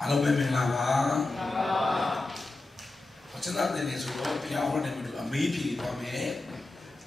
အားလုံးပဲမင်္ဂလာပါဘာချင်တဲ့နေဆိုတော့ဘုရားဟောတယ်မျိုးအမေးဖြေသွားမယ်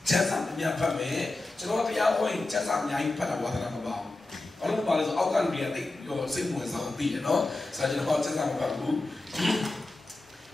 ကျမ်းစာအများဖတ်မယ်ကျွန်တော်ဘုရားဟောရင်ကျမ်းစာအများကြီးဖတ်တာဝါသနာမပါဘူးဘာလို့ပါလဲဆိုအောက်ကလူတွေကသိရောစိတ်ဝင်စားသိတယ်နော်ဆိုတော့ကျွန်တော်ကျမ်းစာမဖတ်ဘူး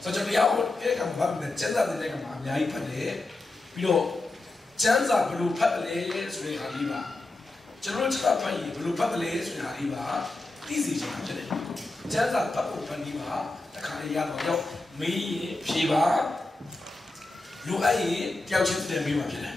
ဆိုတော့ဘုရားဟောတဲ့ကမှာဗတ်ကျမ်းစာတဲ့ကမှာအများကြီးဖတ်တယ်ပြီးတော့ကျမ်းစာဘယ်လိုဖတ်တယ်လဲဆိုတဲ့ဟာလေးပါကျွန်တော်ကျမ်းစာဖတ်ရင်ဘယ်လိုဖတ်တယ်လဲဆိုတဲ့ဟာလေးပါသိစီချင်တာဖြစ်တယ် ကျမ်းစာဖတ်ဖို့ဖန်ပြီးပါတခါလေးရတော့တော့မေးရင်ဖြေပါလူအပ်ရင်တယောက်ချင်းတည်းမေးမှာဖြစ်တယ်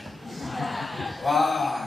ဝါ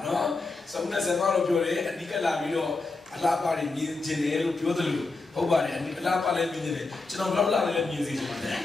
နော်စုံနဲ့စမလို့ပြောတယ်အနိကလာပြီးတော့အလားပါတွေမြင်ကျင်တယ်လို့ပြောတယ်လို့ဟုတ်ပါတယ်အနိကလာပါလည်းမြင်ကျင်တယ်ကျွန်တော်ဘလောက်လာလည်းမြင်စီချင်ပါတယ်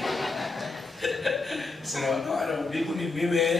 ဆိုတော့တော့အဲ့တော့ဒီခုနေမေးမယ်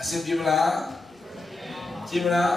အဆင်ပြေမလားကြည့်မလား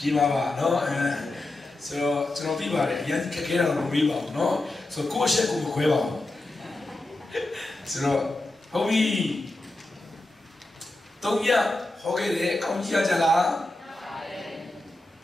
ကြည့်ပါပါနော်အဲ ဆိုတော့ကျွန်တော်ပြပါတယ်အရင်ခက်ခဲတာတော့မမေးပါဘူးเนาะဆိုတော့ကိုယ့်အချက်ကိုမခွဲပါဘူးဆိုတော့ဟုတ်ပြီတုံးရဟောခဲ့တယ်အကောင်းကြီးရကြလား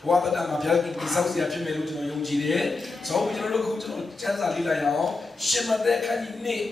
ဘဝတတမှာဘုရားကြီးစောက်စရာဖြစ်မယ်လို့ကျွန်တော်ယုံကြည်တယ်။ဆိုတော့ကျွန်တော်တို့ခုကျွန်တော်စံစာလေးလိုက်အောင်ရှင်မသက်ခန်းကြီးနေ့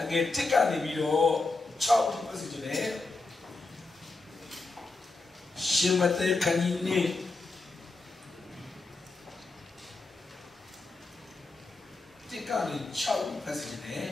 အငယ်တစ်ကနေပြီးတော့6ဒီပတ်စီတယ်ရှင်မသက်ခန်းကြီးနေ့ တစ်ကနေ6ပတ်စီတယ်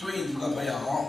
တွေ့ရင်သူကဖတ်ရအောင်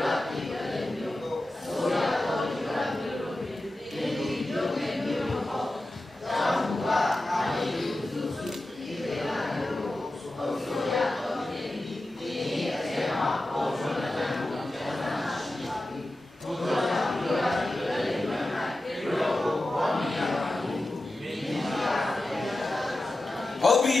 ဟုတ်ပြီ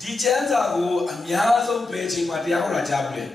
ဒီချမ်းစာကိုအများဆုံးပဲချိန်မှာတရားဟောတာကြားဘူးလေ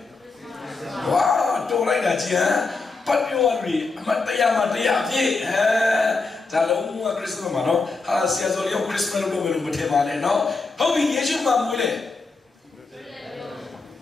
ဝါတော်လိုက်တာကြည်ဟမ်ပတ်ပြောရပြီအမတ်တရားမှာတရားပြည့်ဟမ် ဒါလုံးဝခရစ်စမတ်မှာနော်ဟာဆရာစော်ရောခရစ်စမတ်လို့ဘယ်လိုမထင်ပါနဲ့နော်ဟုတ်ပြီယေရှုမှာမွေးလေ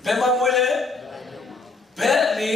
ဘယ်မှာမွေးလေဘယ်လေ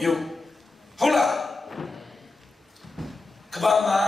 မြို့ဟုတ်လားကဘာမှာ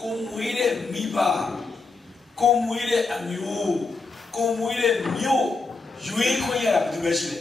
ကိုမွေးတဲ့မိဘကိုမွေးတဲ့အမျိုးကိုမွေးတဲ့မြို့ရွေးခွင့်ရတာဘယ်သူပဲရှိလဲ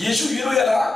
ယေရှုရွေးလို့ရလား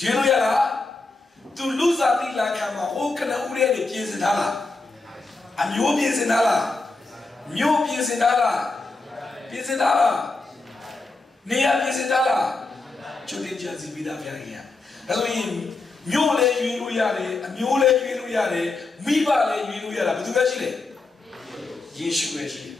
ရွေးလို့ရလား သူလူစားတိလာခံမှာဟိုကနဦးရဲ့နေပြင်စင်ထားလားအမျိုးပြင်စင်ထားလားမြို့ပြင်စင်ထားလားပြင်စင်ထားလားနေရာပြင်စင်ထားလားချွတ်တင်ချစီပြီးသားဖျားကြီးอ่ะဒါဆိုရင်မြို့လည်းရွေးလို့ရတယ်အမျိုးလည်းရွေးလို့ရတယ်မိဘလည်းရွေးလို့ရတာဘယ်သူပဲရှိလဲယေရှုပဲရှိတယ်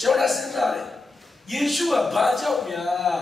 ကျွန်တော်စဉ်းစားတယ်ယေရှုကဘာကြောင့်များ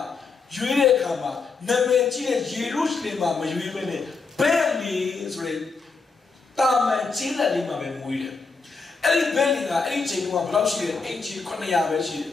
ရွေးတဲ့အခါမှာနာမည်ကြီးတဲ့ယေရုရှလင်မှာမရွေးဘဲနဲ့ ဘယ်လီဆိုတဲ့တာမန်ကြီးလက်လေးမှာပဲမွေးတယ်အဲ့ဒီဘယ်လီကအဲ့ဒီချိန်ကဘယ်လောက်ရှိလဲအင်ဂျီ900ပဲရှိတယ်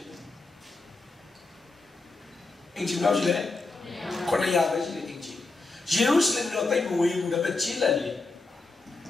အင်ဂျီဘယ်လောက်ရှိလဲ900ပဲရှိတယ်အင်ဂျီယေရုရှလင်တော့တိတ်မဝေးဘူးဒါပေမဲ့ကြီးလက်လေး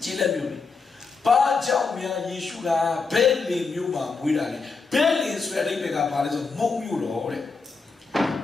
ကြီးလက်မျိုးလေးဘာကြောင့်များယေရှုကဘယ်လီမျိုးမှာမွေးတာလဲဘယ်လီဆိုတဲ့အဓိပ္ပာယ်ကဘာလဲဆိုမုံမျိုးတော်တဲ့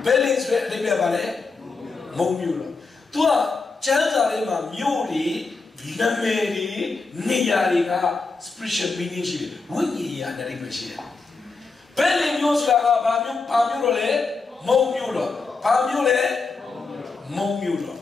ဘယ်လီဆိုတဲ့အဓိပ္ပာယ်ကဘာလဲမုံမျိုးတော် तू က ကျမ်းစာထဲမှာမြို့တွေနာမည်တွေနေရာတွေက spiritual meaning ရှိတယ်ဝိညာဉ်ရေးအဓိပ္ပာယ်ရှိတယ်ဘယ်လီမျိုးဆိုတာကဘာမျိုးဘာမျိုးတော့လဲမုံမျိုးတော်ဘာမျိုးလဲမုံမျိုးတော်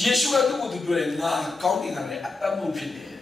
ယေရှုကသူ့ကိုသူပြောတယ်ငါကောင်းကင်ကလည်းအသက်မှုဖြစ်တယ်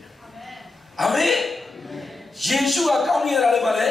အာမင်ယေရှုကကောင်းကင်ကလည်းပါလေ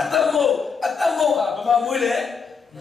အသက်မှုအသက်မှုဟာဘာမှမွေးလဲ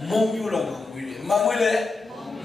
မုံမျိုးတော့မှမွေးတယ်မမွေးလဲ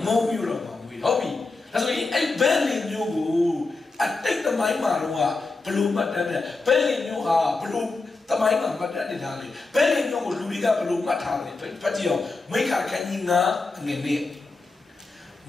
မုံမျိုးတော့မှမွေးဟုတ်ပြီ ဒါဆိုရင်အဲ့ဘယ်လင်မျိုးကိုအတိတ်သမိုင်းမှာတော့ဘလို့မှတ်တမ်းတယ်ဘယ်လင်မျိုးဟာဘလို့တမိုင်းမှာမှတ်တမ်းနေတာလေဘယ်လင်မျိုးကိုလူတွေကဘလို့မှတ်ထားလဲဖတ်ကြည့်အောင်မိခါခန်းကြီးငါအငယ်နဲ့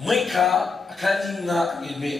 မိခါအခန်းကြီးငါအငယ်နဲ့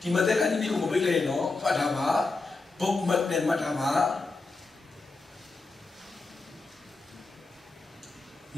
ဒီမသက်ကနေကိုမပိတ်လိုက်နော်ဖတ်ထားပါဘုတ်မတ်နဲ့မှတ်ထားပါ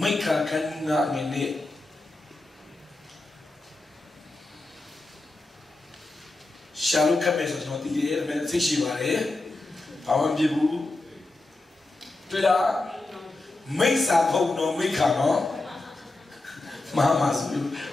မိခါခန်းငါငယ်နဲ့ရှာလို့ခက်မယ်ဆိုတော့တည်တယ်ဒါပေမဲ့သိရှိပါတယ်ဘာမှမဖြစ်ဘူးတွေ့လားမိတ်စာဖုံတော့မိခါနော်မမဆို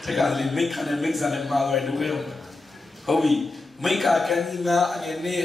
တကယ်လေးမိခါနဲ့မိတ်စာနဲ့မှာတော့လူရောဟုတ်ပြီမိခါခန်းငါအငယ်နဲ့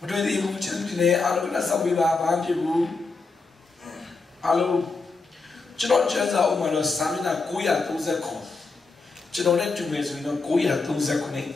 မတွေ့သေးဘူးချစ်တယ်လေအားလုံးလက်ဆောက်ပေးပါဘာမှဖြစ်ဘူးအားလုံး ကျွန်တော်ကျန်းစာဥမာတော့စာမျက်နှာ930ခုကျွန်တော်နဲ့တူမယ်ဆိုရင်တော့930ခုနဲ့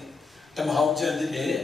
တမဟောင်းကျန်တဲ့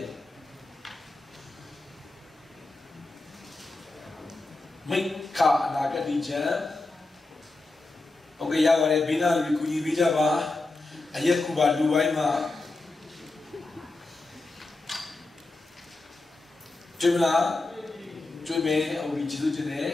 မိခါအနာဂတိကျန်โอเคရပါတယ်ဘေးနာလူကူညီပေးကြပါအရက်ကူပါလူပိုင်းမှာကျွေးမလားကျွေးမယ်အုပ်ကြီးကျေးဇူးတင်တယ်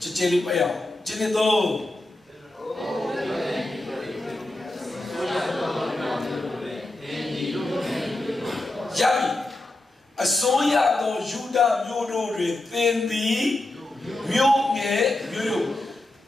ချစ်ချစ်လေးပဲအောင် ကျင်းနေတော့ရပြီအစိုးရသောယူဒမျိုးတို့တွင်သင်သည်မျိုးငယ်မျိုးတို့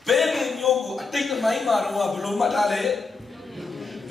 ဘယ်မမျိုးကိုအတိတ်သမိုင်းမှာတော့ဘယ်လိုမှတ်ထားလဲ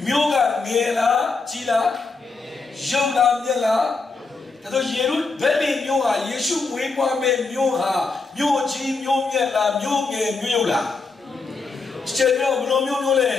မျိုးကငယ်လားကြီးလားရုပ်လားမြက်လားဒါဆိုယေရုဘယ်မမျိုးဟာယေရှုမွေးဖွားမဲ့မျိုးဟာ မျိုးကြီးမျိုးမြက်လားမျိုးငယ်မျိုးရုပ်လားကျဲမျိုးဘယ်လိုမျိုးမျိုးလဲ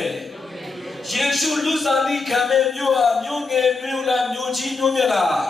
ယေရှုလူစားတိခံမဲ့မျိုးဟာမျိုးငယ်မျိုးလားမျိုးကြီးမျိုးမြက်လား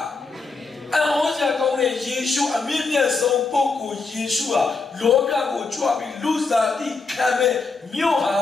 အဟောကြကောင်းတဲ့ယေရှုအမြင့်မြတ်ဆုံးပုဂ္ဂိုလ်ယေရှုဟာလောကကိုကြွပြီးလူစားတိခံမဲ့မျိုးဟာ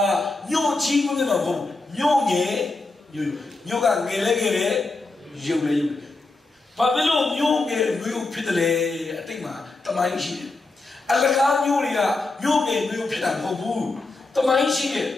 မျိုးကြီးမျိုးမြက်မှာမဟုတ်မျိုးငယ်မျိုးမျိုးကငယ်လဲငယ်တယ်ရုပ်လဲရုပ်ဘာဖြစ်လို့မျိုးငယ်မျိုးဖြစ်တယ်လဲအတိတ်မှာတမိုင်းရှိတယ် အလကားမျိုးတွေကမျိုးငယ်မျိုးဖြစ်တာမဟုတ်ဘူးတမိုင်းရှိတယ်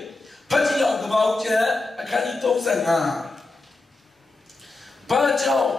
ဖတ်ကြည့်အောင်ကပောက်ကျန်အခန်းကြီး35ဘာကြောင့်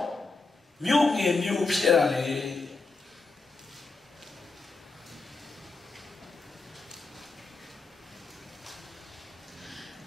မျိုးငယ်မျိုးဖြစ်ရလဲ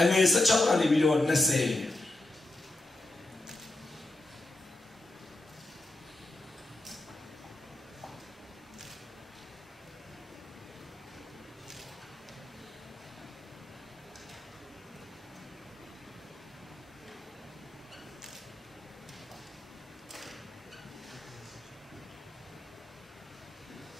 အငယ်16ကနေပြီးတော့20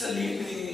14နှစ်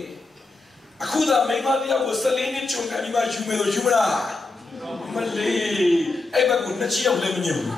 အခုသာမိမတယောက်ကို14နှစ်ချုံကန်ပြီးမှယူမယ်လို့ယူမလားမလေးအဲ့ဘက်ကနှစ်ချီရောက်လည်းမညင်ဘူး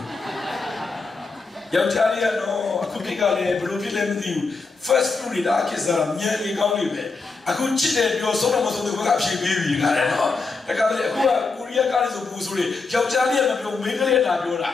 ယောက်ျားလေးကတော့အခုခေတ်ကလည်းဘယ်လိုဖြစ်လဲမသိဘူး first two တွေဒါကိစ္စမြန်နေကောင်းနေပဲအခုချစ်တယ်ပြောဆုံးတော့မဆုံးဘူးကအဖြေပေးပြီခါတယ်နော်တကယ်လည်းအခုကကိုရီးယားကလည်းဆိုပူဆိုတွေယောက်ျားလေးကမပြောမိန်းကလေးကလာပြောတာ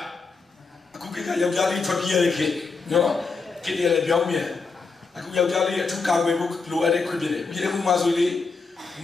အခုခေတ်ကယောက်ျားလေးထွက်ပြေးရတဲ့ခေတ်နော်ခေတ်တည်းလည်းပြောင်းမြန် အခုယောက်ျားလေးအထူးကာကွယ်ဖို့လိုအပ်တဲ့ခွင့်ဖြစ်တယ်ပြည်တယ်မှာဆိုလေ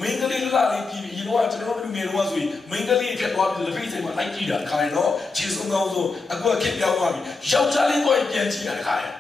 မိန်းကလေးလာလေးပြီးရင်တော့ကျွန်တော်တို့ငယ်တော့ဆိုရင်မိန်းကလေးဖြစ်သွားပြီးလက်ဖိတ်စိမ်မှာလိုက်ကြည့်တာခါရင်တော့ခြေစုံကောင်းဆုံးအခုကခက်ပြောင်းသွားပြီယောက်ျားလေးတော့ပြန်ကြည့်တာခါရင်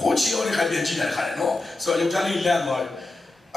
ဟိုချီရောလည်းခါပြန်ကြည့်တာခါရင်နော်ဆိုတော့ယောက်ျားလေးလန့်သွားတယ်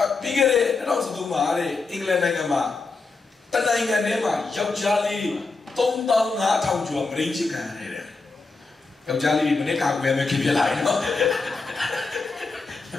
အပြီးခဲ့တဲ့2013မှာတဲ့အင်္ဂလန်နိုင်ငံမှာတနိုင်ငံထဲမှာယောက်ျားလေး3500ကျော်မရင်းချခံရတယ်ယောက်ျားလေးမနေ့ကကွယ်မဲ့ခင်ဖြစ်လာရင်နော်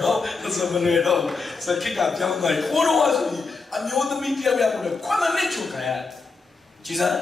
နော်ဆိုမနေတော့စကိကပြောင်းသွားရင်ဟိုတော့ဆိုရင်အမျိုးသမီးတယောက်ယောက်ကိုခွန်းနဲ့ချုံခံရကြည်စမ်း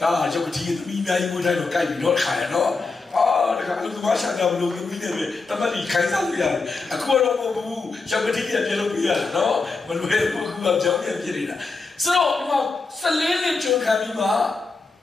ကားရုပ်တီသမီးအများကြီးမွေးတိုင်းတော့ကြိုက်ပြီးတော့ခါရနော်အာတခါလူသမားရှာကြမလို့သမီးတွေပဲတမလီခိုင်းစားလို့ရတယ်အခုတော့မဟုတ်ဘူးရုပ်တီကပြလို့ပြရနော်မလွယ်ဘူးကူကကြောင်းပြပြနေတာဆိုတော့ဒီမှာဆလေးနှစ်ချုံခံပြီးမှ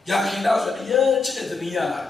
ရာခင်တော့ဆိုအရင်ချစ်တဲ့သမီးရလာ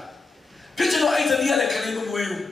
ဖြစ်ချင်တော့အဲ့သမီးကလည်းခလေးမမွေးဘူး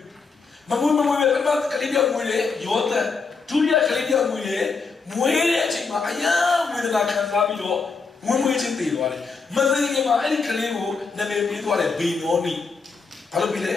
မမွေးမမွေးပဲပထမကလေးပြောင်းမွေးတယ်ရောတဲ့ဒုတိယကလေးပြောင်းမွေးတယ်မွေးတဲ့အချိန်မှာအယံဝေဒနာခံစားပြီးတော့ဝင်းမွေးခြင်းတည်သွားတယ်မသိခင်မှာအဲ့ဒီကလေးကိုနာမည်ပေးသွားတယ်ဘေနောနီဘာလို့ပြီးလဲ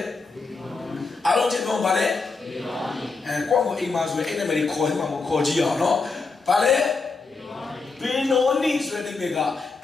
အားလုံးချင်းတော့ဗာလဲဘေနောနီအဲကိုယ့်ကိုအိမ်မှာဆိုရင်အဲ့နာမည်ကိုခေါ်မှမခေါ်ကြည့်အောင်နော်ဗာလဲ ဘေနောနီဆိုတဲ့ဒီက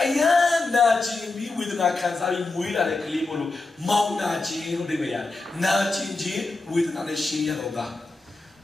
အယံနာကျင်ပြီးဝေဒနာခံစားပြီးမွေးလာတဲ့ကလေးမို့လို့မောင်နာကျင်လို့ဒီပဲရနာကျင်ခြင်းဝေဒနာနဲ့ရှင်းရတော့က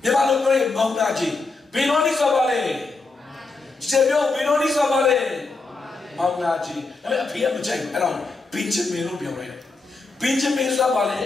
မြန်မာလိုပြောရင်မောင်နာကျင်ဘယ်လိုနည်းဆိုပါလဲကျေပြောဘယ်လိုနည်းဆိုပါလဲမောင်နာကြီးဒါပေမဲ့အဖေကမကြိုက်ဘူးအဲ့တော့ဘင်ဂျမင်လို့ပြောလိုက်တယ်ဘင်ဂျမင်ဆိုပါလေ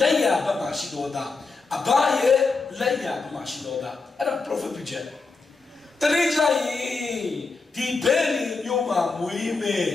လက်ရဘက်မှာရှိတော်သားအဘရဲ့လက်ရဘက်မှာရှိတော်သားအဲ့ဒါ prophet picture တတိကြရင် ဒီဘယ်လီမျိုးမှာမွေးမဲ့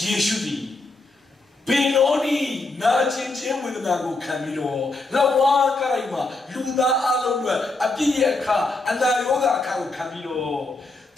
ယေရှုဒီဘင်တော်ဒီနာကျင်ခြင်းဝေဒနာကိုခံပြီးတော့လဝါကိုင်မှာလူသားအလုံးအတွက်အပြည့်ရဲ့အခါအနာရောဂါအခါကိုခံပြီးတော့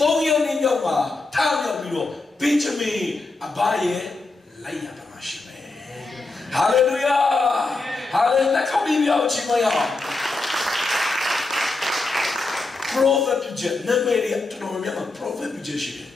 သုံးယောက်နေမြောက်မှာထားမြောက်ပြီးတော့ဘင်ဂျမင်အဘရဲ့လိုက်ရပါမရှိမယ်ဟာလေလုယာဟာလေလက်ခေါ်ပြီးပြောချင်မရအောင် prophet ပြည့်နမေရီတော်တော်များများ prophet ပြည့်ရှိတယ်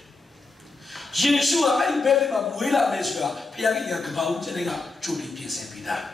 ယေရှုကအဲ့ဒီဘက်မှာမွေးလာတယ်ဆိုတာဘုရားကကဘာဦးကျတဲ့ကကြိုတင်ပြင်ဆင်ပြီးသား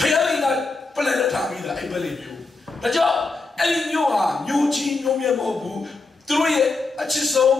ဘုရားကပလက်ရထားပြီးသားအဲ့ဘက်လေးမျိုးဒါကြောင့်အဲ့ဒီမျိုးဟာမျိုးချင်းမျိုးမြတ်မဟုတ်ဘူးသူတို့ရဲ့အချစ်ဆုံး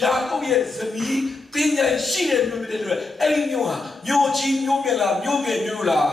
ယာကုပ်ရဲ့ဇနီးပညာရှိတဲ့မျိုးမြတ်တွေအဲ့ဒီမျိုးဟာမျိုးချင်းမျိုးမြတ်လားမျိုးငယ်မျိုးလား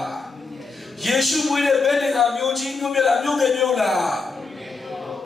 ယေရှုမွေးတဲ့ဘက်တွေကမျိုးချင်းမျိုးမြတ်လားမျိုးငယ်မျိုးလား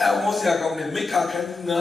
အဝဆရာကောင်းတဲ့မိခါခန်းက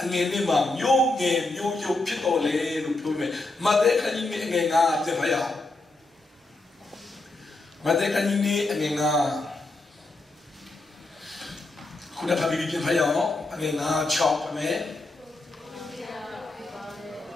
အငယ်လေးမှာမျိုးငယ်မျိုးရုပ်ဖြစ်တော်လေလို့ပြောမယ်မသက်ခန်းကြီးအငယ်ငါပြန်ဖတ်ရအောင်မသက်ခန်းကြီးအငယ်ငါခုနကဖတ်ပြီးပြန်ဖတ်ရအောင်အငယ်ငါ6ပါမယ်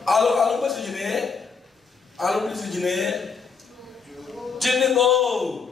အားလုံးအားလုံးပတ်စင်နေအားလုံးပတ်စင်နေကျင်းနေတော့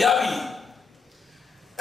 ရပြီ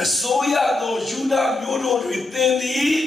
အစိုးရသောယူဒမျိုးတို့တွင်သင်သည်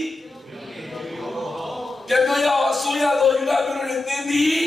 ပြန်ပြောရအောင်အစိုးရသောယူဒမျိုးတို့တွင်သင်သည်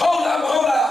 ဟုတ်လားမဟုတ်လား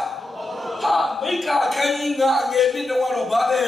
ဟာမိကအခန်းကြီးငါအငယ်နှစ်တော့တော့ဗါလေ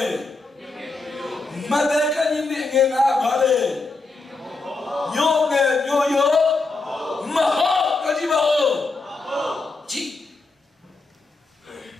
မဒခန်းကြီးနဲ့ငယ်ငါဗါလေမျိုးငယ်မျိုးရောမဟုတ်ကြည့်ပါဦးကြည့်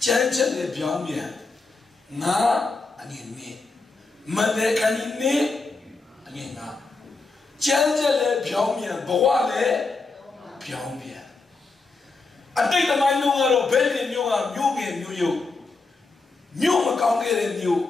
ကျန်ကျန်နဲ့ပြောင်းပြန် ငါအငယ်နဲ့မတဲ့ခဏနဲ့အငယ်ငါကျမ်းကျက်လည်းပြောင်းပြန်ဘဝလည်းပြောင်းပြန်အတိတ်သမိုင်းလုံးကတော့ဘယ်လိုမျိုးကမျိုးငယ်မျိုးရုပ်မျိုးမကောင်းခဲ့တဲ့မျိုး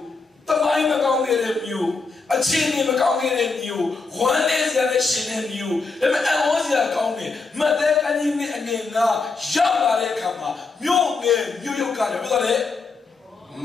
သမိုင်းမကောင်းခဲ့တဲ့မျိုးအခြေအနေမကောင်းခဲ့တဲ့မျိုးဝမ်းနေစရာနဲ့ရှင်တဲ့မျိုးဒါပေမဲ့အဝေါ်စရာကောင်းတယ်မတဲ့ခဏနဲ့အငယ်ငါရောက်လာတဲ့အခါမှာမျိုးငယ်မျိုးရုပ်ကလည်းဘယ်လိုလဲ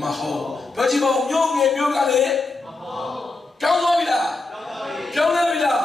မဟုတ်ပြောကြည့်ပါဦးမြို့ငယ်မြို့ကလည်းမဟုတ်ကြောင်းသွားပြီလားကြောင်းသွားပြီလား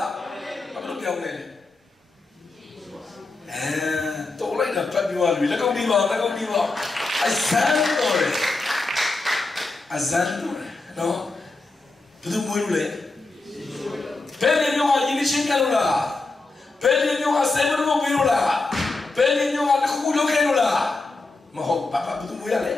ဘာလို့ပြောင်းလဲအဲတော့လိုက်တာပတ်ပြောရပြီလက်ကုပ်ဒီပါလက်ကုပ်ဒီပါအစမ်းတော်တယ်အစမ်းတော်တယ်နော်ဘယ်သူမွေးလို့လဲဘယ်နေမျိုးကယင်းချင်းကလို့လားဘယ်နေမျိုးကဆေမလို့မွေးလို့လားဘယ်နေမျိုးကတခုခုလုပ်ခဲ့လို့လားမဟုတ်ဘာဘာဘယ်သူမွေးရလဲ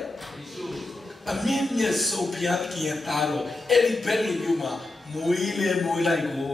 အမြင့်မြတ်ဆုံးဘုရားကင်တာတော့အဲ့ဒီဘယ်နေမျိုးမှာမွေးလေမွေးလိုက်ကို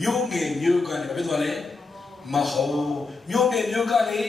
မြို့ငယ်မြို့ကနေဘာဖြစ်သွားလဲမဟုတ်မြို့ငယ်မြို့ကနေ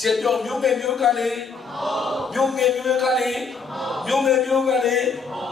ကျေပြောမြို့ငယ်မြို့ကနေမြို့ငယ်မြို့ကနေမြို့ငယ်မြို့ကနေ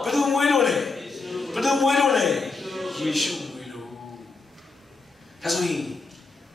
ဘယ်သူမွေးလို့လဲဘယ်သူမွေးလို့လဲယေရှုမွေးလို့ဒါဆိုရင်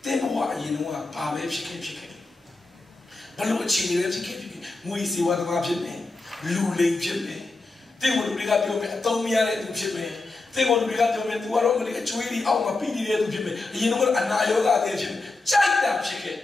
တင်ဘဝအရင်ကဘာပဲဖြစ်ခဲ့ဖြစ်ခဲ့ဘလို့အခြေအနေပဲဖြစ်ခဲ့ဖြစ်ခဲ့ငွေစီဝါသမားဖြစ်မယ် လူလိမ်ဖြစ်မယ်တင်ဘလူတွေကပြောမယ်အသုံးမရတဲ့သူဖြစ်မယ်တင်ဘလူတွေကပြောမယ်သူကတော့မလေးအချွေးလေးအောက်မှာပြီးနေတဲ့သူဖြစ်မယ်အရင်ကအနာရောဂါတဲ့ဖြစ်မယ်ကြိုက်တာဖြစ်ခဲ့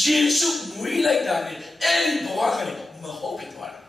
ယေရှုမွေးလိုက်တာနဲ့အဲ့ဒီဘဝကနေမဟုတ်ဖြစ်သွားတာ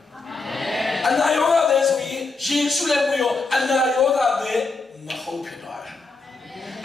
အနာရောဂါတဲ့ဆိုရင်ယေရှုလည်းမွေးရောအနာရောဂါတဲ့မဟုတ်ဖြစ်သွားတာ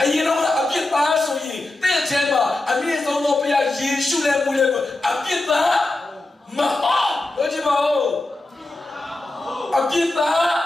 အရင်ကအပြစ်သားဆိုရင်တဲ့အဲမှာအမြင့်ဆုံးသောဘုရားယေရှုလည်းမွေးလည်းအပြစ်သားမဟုတ် လို့ကြည့်ပါဦးအပြစ်သား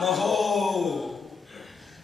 မဟုတ်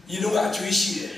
ဒီလိုကအကျွေးရှိတယ်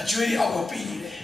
အကျွေးအောက်မှာပြီးနေတယ်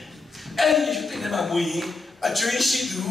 အဲ့ဒီယေရှုတင်မှာမွေးရင်အကျွေးရှိသူ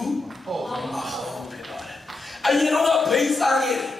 ဟုတ်မဟုတ်ဖြစ်သွားတယ်အရင်ကဘိန်းစားခဲ့တယ်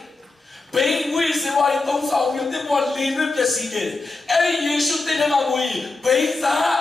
ဘိန်းဝိစေဝါရီသုံးဆောင်ပြီးတဲ့ပေါ်လေးနဲ့ပြစီခဲ့တယ်အဲ့ဒီယေရှုတင်မှာမွေးရင်ဘိန်းစား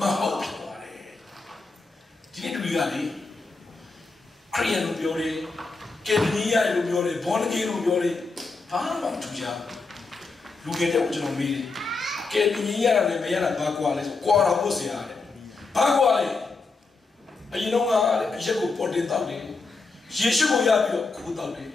မဟုတ်ဖြစ်သွားတယ်ဒီနေ့လူတွေကလေ ခရိယန်လို့ပြောတယ်ကေနီးယားလို့ပြောတယ်ဘောနဂေလို့ပြောတယ်ဘာမှမထူကြလူငယ်တဲ့ကိုကျွန်တော်မေးတယ်ကဲနီးယားလည်းမရတာဘာကွာလဲဆိုကွာတော့ဖို့ဆရာတဲ့ဘာကွာလဲအရင်တော့ကအရက်ကိုပေါ်တင်တောက်တယ်ယေရှုကိုရပြီးတော့ခူးတောက်တယ်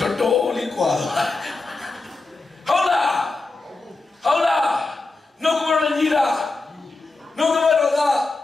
တော်တော်လေးကွာဟုတ်လားဟုတ်လားနှုတ်ကပရညီတာနှုတ်ကပတော်က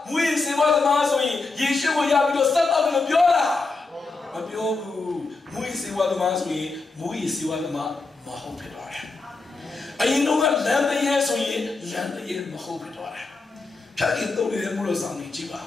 မွေးစေဝါသမားဆိုရင်ယေရှုကိုရပြီးတော့စက်တောက်တယ်လို့ပြောတာမပြောဘူးမွေးစေဝါသမားဆိုရင်မွေးစေဝါသမားမဟုတ်ဖြစ်တော့တယ်အရင်တော့ကလမ်းတည်းရဲဆိုရင်လမ်းတည်းရဲမဟုတ်ဖြစ်တော့တယ်ဖြတ်ရင်တော့လည်းမလို့ဆောင်နေကြည့်ပါ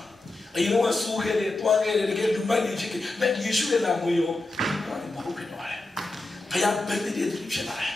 အရင်တော့ဆူခဲ့တယ်တွားခဲ့တယ်တကယ်လူမိုက်နေဖြစ်ခဲ့မဲ့ယေရှုရဲ့နာမွေရောမဟုတ်ဖြစ်တော့တယ်ဖခင်ဘယ်တည်းတည်းဖြစ်လာတယ်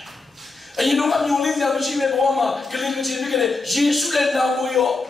အရင်တော့မျိုးလေးစရာမရှိပဲဘဝမှာကလေးကချင်းဖြစ်ခဲ့တယ်ယေရှုရဲ့နာမွေရောမဟုတ်ဖြစ်တော့တယ်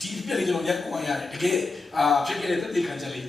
ဒီပြည့်လေးကျွန်တော်ရက်ကွန်ရတယ်တကယ်အာဖြစ်ခဲ့တဲ့တတိခံချက်လေး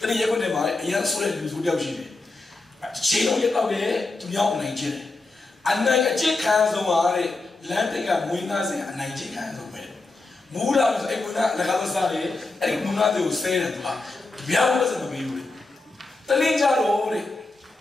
တတိရက်ကွန်တယ်မှာအရင်ဆိုတဲ့လူစုတယောက်ရှိတယ်ခြေလုံးရက်တော့တယ်သူများအောင်နိုင်ခြင်းတယ်အနိုင်အကျင့်ခံဆုံးပါတဲ့လမ်းတိတ်ကမွေးသားစဉ်အနိုင်ကျင့်ခံဆုံးပဲမူလာဆိုအဲ့မွေးသားလကားစားတယ်အဲ့ဒီမွေးသားတွေကိုဆဲတယ်သူကဗျာဝတ်စမပေးဘူးတလင်းကြတော့တဲ့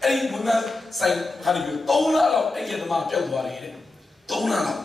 အဲ့ဒီမွေးသားဆိုင်ခါနေပြီး၃လလောက်အဲ့ဒီသမားပျောက်သွားတယ်တဲ့၃လလောက်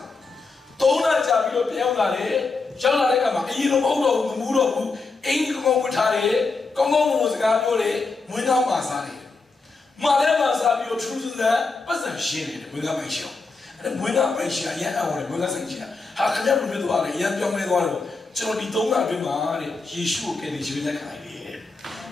၃လကြာပြီးတော့ပြောင်းလာတယ် ရောက်လာတဲ့အခါမှာအရင်တော့မဟုတ်တော့ဘူးမမူတော့ဘူးအင်းကောင်းကောင်းဝတ်ထားတယ်ကောင်းကောင်းမွန်စကားပြောတယ်မွေးသားပါစားတယ်မာလဲမှာစားပြီးတော့ထူးထူးဆန်းပတ်စံရှင်းတယ်မွေးသားပိုင်ရှင်းအဲ့မွေးသားပိုင်ရှင်းအရင်အော်တယ်မွေးသားဆိုင်ရှင်းဟာခင်ဗျားဘယ်လိုသွားလဲအရင်ပြောင်းလဲသွားတော့ကျွန်တော်ဒီသုံးလအတွင်းမှာတဲ့ယေရှုကိုကယ်တင်ရွေးလက်ခံလိုက်တယ်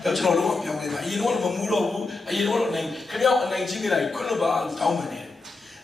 တော့ကျွန်တော်တို့ကပြောင်းလဲသွားအရင်တော့မမူတော့ဘူးအရင်တော့နိုင်ခင်ဗျားအနိုင်ချင်းနေတာခွန်းလို့ပါတောင်းမှန်တယ်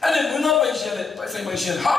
အဲ့ဒီမွေးသားပိုင်ရှင်းလဲပိုင်ဆိုင်ပိုင်ရှင်းဟာ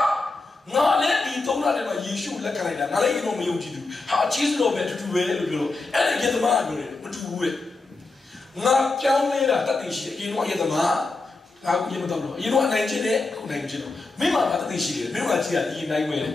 ငါလည်းဒီသုံးလထဲမှာယေရှုလက်ခံလိုက်တာငါလည်းရင်တော့မယုံကြည်ဘူးဟာအချီးစလို့ပဲတူတူပဲလို့ပြောတော့အဲ့ဒီယေသမားပြောတယ်မတူဘူးတဲ့ငါပြောင်းလဲတာတတ်သိရှိတယ်အရင်တော့ယေသမားငါကိုရင်မတော့တော့အရင်တော့နိုင်ချင်းတယ်ခုနိုင်ချင်းတော့မင်းမှာတတ်သိရှိတယ်မင်းကကြည့်ရအရင်နိုင်မယ်လေ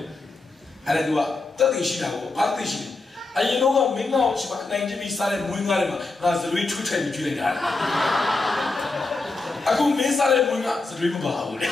အဲ့ဒါသူကတတ်သိရှိတာကိုဘာသိရှိတယ်အရင်တော့မင်းကတော့ရှိပါနိုင်ချင်းပြီးစားတဲ့မွေးကားတွေမှာငါဇလွေးထွေးထွက်ပြီးကြည့်လိုက်တာအခုမင်းစားတဲ့မွေးကဇလွေးမပါဘူးလေ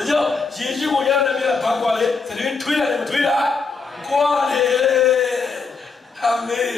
ဒါကြောင့်ယေရှုကိုရတယ်မြတ်ဘာကွာလဲသတရင်ထွေးရတယ်မထွေးတာကွာလေအာမင်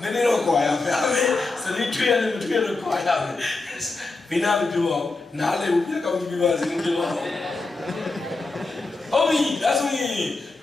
နည်းနည်းတော့ကွာရမယ်အာမင်သတရင်ထွေးရတယ်မထွေးလို့ကွာရမယ်ဘိနာမပြောအောင်နားလေဘူးပြကောင်းကြည့်ပါစေလို့ပြောအောင်ဟုတ်ပြီဒါဆိုရင်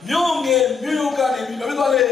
မြို့ငယ်မြို့ကနေပြီးဘာဖြစ်သွားလဲ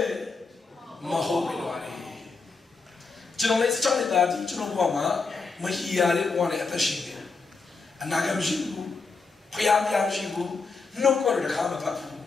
မဟုတ်ပြီတော့လေကျွန်တော်လည်းစချောင်းနေတာဒီကျွန်တော်ဘဝမှာမဟီရတဲ့ဘဝနဲ့အသက်ရှင်နေအနာဂတ်မရှိဘူး ဖျားပြားရှိဘူးနှုတ်ကရတဲ့ခါမဖတ်ဘူး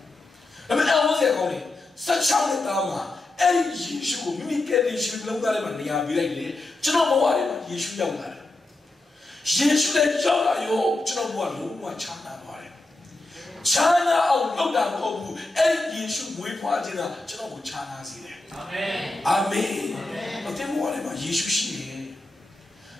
ဒါပေမဲ့အဝတ်ဆက်ကောင်းတယ်ဆက်ချောင်းတဲ့သားမှာအဲ့ဒီယေရှုကိုမိမိကယ်တင်ရှင်လုံးသားထဲမှာနေရာပေးလိုက်လေကျွန်တော်ဘဝထဲမှာယေရှုရောက်လာတယ်ယေရှုလည်းရောက်လာရောကျွန်တော်ဘဝလုံးဝချမ်းသာသွားတယ်ချမ်းသာအောင်လုပ်တာမဟုတ်ဘူးအဲ့ဒီယေရှုမွေးဖွားခြင်းကကျွန်တော်ကိုချမ်းသာစေတယ်အာမင်အာမင်အသင်ဘဝထဲမှာယေရှုရှိတယ်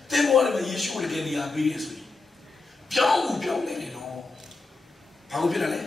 သတင်းပေါ်လည်းယေရှုကိုတကယ်နေရာပေးရဆိုရင်ပြောင်းဖို့ပြောင်းနေတယ်နော် ဘာလို့ဖြစ်တယ်လဲ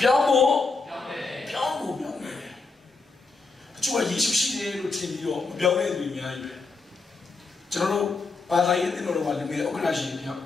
ပြောင်းဖို့ပြောင်းဖို့ပြောင်းနေတယ်အချို့ကယေရှုရှိတယ်လို့ထင်ပြီးတော့မပြောင်းတဲ့သူတွေအများကြီးပဲကျွန်တော်တို့ဘာသာရေးတင်တော်ကလူငယ်ဥက္ကဋ္ဌရှင်ပြော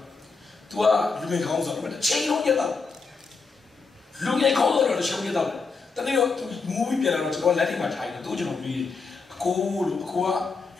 သူကလူငယ်ကောင်းဆောင်တယ်ချိန်လုံးရတော့လူငယ်ကောင်းဆောင်တော့ချိန်ရတော့တနေ့တော့သူမူဗီပြန်လာတော့ကျွန်တော်လက်ထိပ်မှာထိုင်တယ်သူကျွန်တော်ပြီးအကိုလို့အကိုက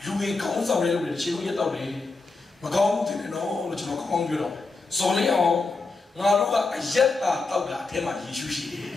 လူငယ်ကောင်းဆောင်တယ်လို့ချိန်လုံးရတော့တယ်မကောင်းဘူးတင်တယ်နော်လို့ကျွန်တော်ကောင်းပြောတော့ဇော်လေးအောင် ငါတို့ကအယက်တာတောက်တာအထက်မှာယေရှုရှိတယ်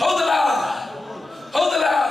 ဟုတ်သလားဟုတ်သလား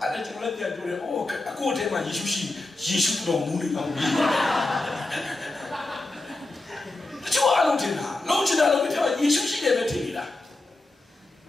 အဲ့ဒါကျွန်တော်လည်းပြန်ပြောတယ်အိုးအကိုအထက်မှာယေရှုရှိယေရှုတော်မူနေတော့ပြီတချို့အလုံးတင်တာလုံးချင်တာလုံးမပြောယေရှုရှိတယ်ပဲထင်နေတာ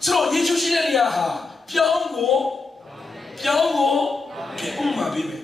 ဆိုတော့ယေရှုရှိတဲ့နေရာဟာပြောင်းကိုပြောင်းကိုကဲဥမာပေးမယ်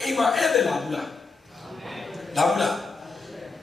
အိမ်မှာဧည့်သည်လာဘူးလားလာဘူးလား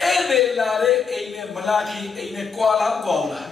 ဧည့်သည်လာတဲ့အိမ်နဲ့မလာခင်အိမ်နဲ့ကွာလားကွာဘူးလား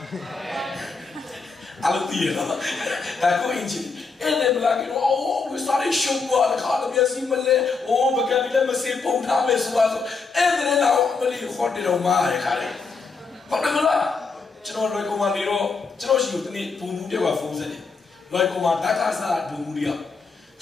အလုံးတည်ရတော့ဒါကိုအင်ဂျင်အဲ့လေမလာကီအိုးဝစားရရှုံးသွားတဲ့ခါတော့စီမလဲအိုးဘကဘီလည်းမစေပုံထားမယ်ဆိုတော့အဲ့ဒါလည်းတော့မလီခေါ်တယ်တော့မာရခါလေဟုတ်တယ်မလားကျွန်တော်လွယ်ကုံမှာနေတော့ကျွန်တော်ရှိကိုတနေ့ဘုံမှုပြကဖုန်းဆက်တယ်လွယ်ကုံမှာဒတာစာဘုံမှုတွေက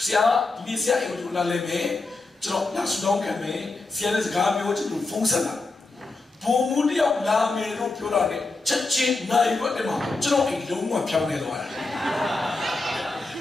ဆရာဒီဆရာအိမ်ကိုလာလဲမယ်ကျွန်တော်လာစတော့ခံမယ်ဆရာလည်းစကားပြောကျွန်တော်ဖုန်းဆက်လာ ဘုံမှုတယောက်လာမယ်လို့ပြောတာနဲ့ချက်ချင်းနိုင်ရွက်တယ်မှာကျွန်တော်အိမ်လုံးဝဖြောင်းနေသွားတာ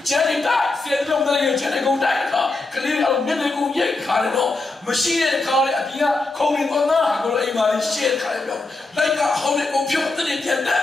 ကျန်တဲ့ဆရာတို့လည်းကျန်တဲ့ကုန်တိုင်းတော့ကလေးကတော့မျက်နှာကုန်ရိတ်ခါတယ်တော့မရှိတဲ့ခါလေအပြင်ကခုံနေတော့နာကိုအိမ်မှာရှေ့ခါလေပြောလိုက်ကဟောင်းနေကုန်ဖြုတ်တဲ့ပြန်တဲ့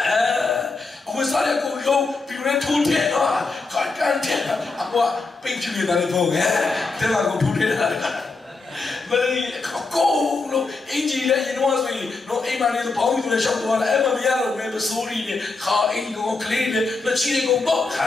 အဝစားရကုန်လုံးပြီးရထိုးတဲ့တော့ခါကန်တဲ့အကွာပိတ်ချနေတာလည်းပေါ့ငယ်တဲ့မှာကုန်ထိုးတဲ့တာ မလေးကိုလို့အင်ဂျီလည်းရင်တော့ဆိုရင်တော့အိမ်မှာနေတော့ဘောင်းပြီးတော့ရှောက်သွားတယ်အဲ့မမရတော့မဲပစိုးရီနဲ့ခါအင်ကိုကလေးနဲ့လက်ချီကိုပေါ့ခါ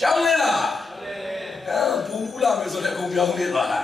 ကြောင်းလဲလားအဲဘူးဘူးလာမယ်ဆိုတော့အကုန်ပြောင်းနေသွားတာ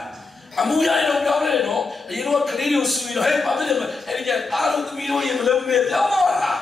အမှုရရင်တော့ပြောင်းနေတယ်နော်အရင်တော့ကလေးတွေကိုဆူပြီးတော့ဟဲ့ဘာဖြစ်လဲအဲ့ဒီကျအားလုံးသမီးတို့ရင်မလုံးနဲ့ပြောင်းသွားတာ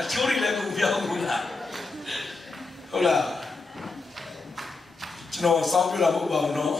အချိုးတွေလည်းကုန်ပြောင်းဘူးလားဟုတ်လားကျွန်တော်စောင်းပြတာမဟုတ်ပါဘူးနော်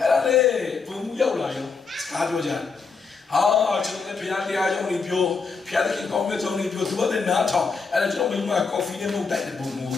အဲ့ဒါလေဘုံမှုရောက်လာရောစကားပြောကြတယ်ဟာကျွန်တော်လည်းဖျားတရားကြောင့်နေပြောဖျားတဲ့ကောင်းမြတ်ကြောင့်နေပြောသူကလည်းနားထောင်အဲ့ဒါကျွန်တော်မိမကော်ဖီနဲ့မဟုတ်တိုက်တဲ့ဘုံမှု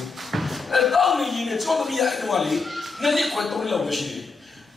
အဲ့တော့နေရင်ကျွန်တော်သမီးရဲ့အဲ့တော့လေနှစ်နှစ်ခွဲသုံးလောက်ပဲရှိတယ်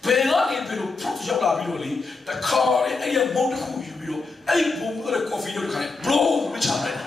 ဘယ်ကနေပြီးတော့ဖုတ်ရောက်လာပြီးတော့လေတခါလေအဲ့ရမုတ်တစ်ခုယူပြီးတော့အဲ့ဘုံမှုရဲ့ကော်ဖီတို့ခါဘလိုမချလိုက်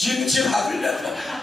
ရင်ချင်ပါပြီလေ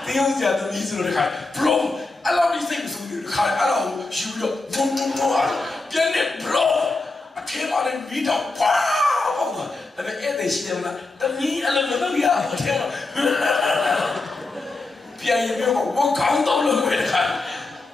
တင်းဦးစရာသမီးဆိုတော့ခါဘလိုအဲ့လိုဒီစိတ်ဆိုပြီးခါအဲ့တော့ယူတော့ ဘုံဘုံတော့ပြန်နေဘလိုအထေးပါလေမိတော့ပါဘောဒါပေမဲ့အဲ့တဲ့ရှိတယ်မလားတမီးအလုံးမလုပ်ရအထေးပါပြန်ရင်ပြောဝကောင်းတော့လို့ပဲခါ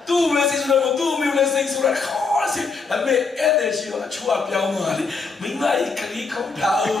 သူ့ပဲစိတ်ဆိုတော့သူ့မျိုးလည်းစိတ်ဆိုတော့ခေါ်စီဒါပေမဲ့အဲ့တဲ့ရှိတော့အချူအပြောင်းသွားလေမိမကြီးကလေးခုန်ထားအောင်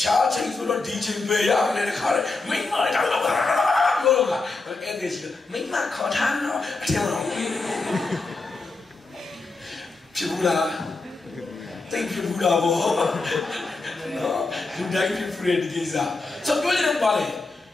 ချားချင်းဆိုတော့ဒီချင်းပဲရတယ်တခါလေမိမကြီးတော့လို့ကအဲ့တဲ့ရှိမိမခေါ်ထားတော့အထင်တော့ ဖြစ်ဘူးလားတိတ်ဖြစ်ဘူးလားဘောနော်လူတိုင်းဖြစ်ဘူးတဲ့ဒီကိစ္စဆိုပြောရင်ပါလေ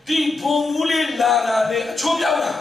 ဒီဘုံမူလေးလာတာနဲ့အချိုးပြောင်းတာ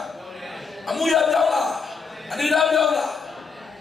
အမှုရပြောင်းလားအနေသားပြောင်းလား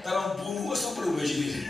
ဒါတော့ဘုံမူအစုပ်ပလို့ပဲရှိသေးတယ်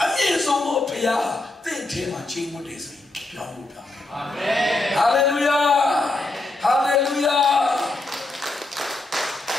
အမြင့်ဆုံးသောဘုရားတင့်ထဲမှာချိန်မွတ်တယ်ဆိုရင်ပြောင်းဖို့ပြောင်းအာမင်ဟာလေလုယာဟာလေလုယာ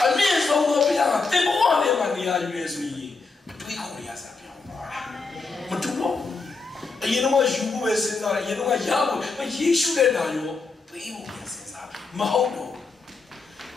အမြင့်ဆုံးသောဘုရားတင့်ဘဝထဲမှာနေရာယူရဆိုရင် တွေးခေါ်ရစားပြောင်းပါမတူတော့အရင်တော့ယူဖို့ပဲစဉ်းစားတယ်အရင်တော့ရဖို့ယေရှုတဲ့နာရောပေးဖို့ပဲစဉ်းစားမဟုတ်တော့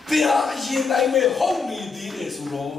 တရားအရင်တိုင်းပဲဟုတ်နေသေးတယ်ဆိုတော့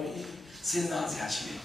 စဉ်းစားစရာရှိတယ်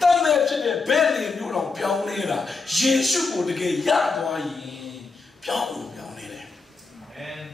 တမ်းမဲ့ဖြစ်တဲ့ဘယ်နေမျိုးတော့ပြောင်းနေတာယေရှုကိုတကယ်ရသွားရင်ပြောင်းလို့ပြောင်းနေတယ်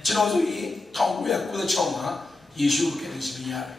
ကျွန်တော်ဆိုရင်1996မှာယေရှုကိုကယ်တင်ရှင်ရတယ်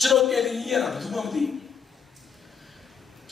ကျွန်တော်ကယ်တင်ရတာဘယ်သူမှမသိ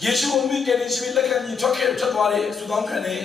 ယေရှုကိုမြင်ကယ်တင်ရှင်လက်ခံပြီးထွက်ခဲ့ထွက်သွားတယ်ဆူတောင်းခံတယ်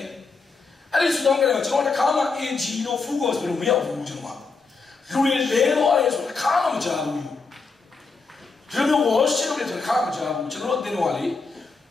အဲ့ဒီဆူတောင်းခံတယ်ကျွန်တော်တခါမှ AG တို့ Fugos တို့မရောက်ဘူးကျွန်တော်လူတွေလဲသွားတယ်ဆိုတခါမှမကြားဘူးကျွန်တော်ဝါရှင်တို့လည်းတခါမှမကြားဘူးကျွန်တော်တင်တော့လေ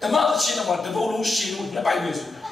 ဓမ္မအချင်းတော့တပုံလုံးရှင်လို့နှစ်ပိုက်ပဲဆိုတာ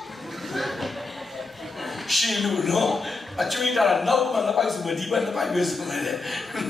ရှင်လို့နော်အကျွေးတာနောက်မှနှစ်ပိုက်ဆိုမှဒီဘက်နှစ်ပိုက်ပဲဆိုမှလေ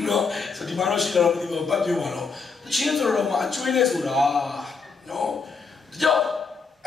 နော်ဆိုဒီမှာတော့ရှိတော့မသိဘူးပတ်ပြောပါတော့ချင်းဆိုတော့မှအကျွေးနဲ့ဆိုတာ နော်ဒါကြောင့်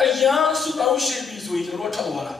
အယံစုတောင်းရှိပြီဆိုရင်ကျွန်တော်ထောက်သွားတာ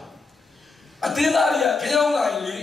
အသင်းသားတွေကကြောင်းလာရင်လေ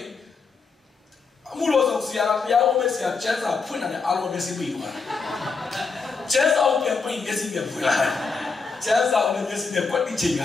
အမှုလို့ဆိုဆရာကတရားတော်မဲ့ဆရာကျန်းစာဖွင့်လာတဲ့အားလုံးမျက်စိပိတ်သွားတာကျန်းစာကိုပြန်ပိတ်မျက်စိပြန်ဖွင့်လာကျန်းစာကိုမျက်စိနဲ့ကွက်တိချိန်က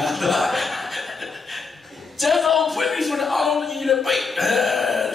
ကျန်းစာကိုဖွင့်ပြီးဆိုတော့အားလုံးကြီးလည်းပိတ်အဲ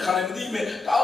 ခါလည်းမသိမဲ့အာ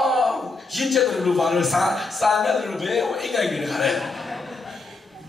ရင်းချက်တယ်လို့ပါလို့စာစာနဲ့လို့ပဲအိတ်ကိုက်နေတယ်ခါလည်း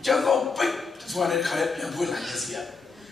ကျန်းစာပိတ် ဆိုတဲ့ခါလည်းပြန်ဖွင့်လာမျက်စိက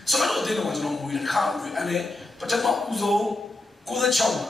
ဆိုတော့ဒီတော့ကျွန်တော်ငွေတစ်ခါဝင်အဲ့ပထမဦးဆုံး96မှာ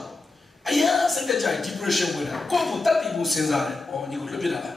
အရာစိတ်ကြိုက် depression ဝင်တာကိုယ့်ကိုတတ်တည်ဖို့စဉ်းစားတယ်။အော်ညီကိုလွတ်ပြတာလား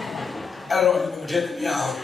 ။အဲ့တော့ဒီမထက်မရအောင်။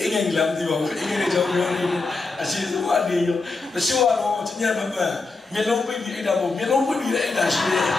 အင်္ဂလိပ်လမ်းဒီပါဘူးအင်္ဂလိပ်ကြောင့်ပြောနေအရှိဆုံးအနေရောတချို့ကတော့ကျညမပန်းမျက်လုံးပိတ်ပြီးအိတ်တာပေါ့မျက်လုံးပိတ်ပြီးအိတ်တာရှိတယ်။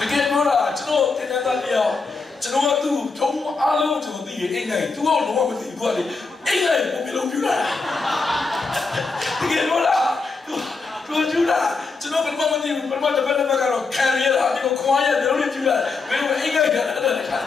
တကယ်ပြောတာကျွန်တော်တင်တဲ့သားတရား ကျွန်တော်ကသူ့ထုံးအားလုံးကျွန်တော်သိတယ်အင်္ဂလိပ်သူကလုံးဝမသိဘူးသူကလေအင်္ဂလိပ်ကိုမျက်လုံးပြူတာ။တကယ်ပြောတာသူကျူတာကျွန်တော်ဘယ်မှမသိဘူးဘယ်မှတပတ်တစ်ပတ်ကတော့ခံရတာဒီကိုခွာရတယ်လို့ကျူတာဘယ်လိုအိတ်ကြတာလဲခါ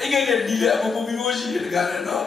အိတ်ကြတဲ့ဒီလေအပူပူမျိုးရှိတယ်ကလည်းနော်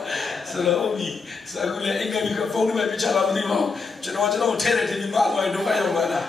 ဆိုတော့ဒီစကူလေအိတ်ကြပြီးဖုန်းနဲ့ပြချလာမသိပါဘူးကျွန်တော်ကျွန်တော်ထဲတဲ့ဒီမှာအလွယ်ဒုက္ခရောက်လာတာ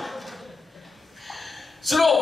ဆိုတော့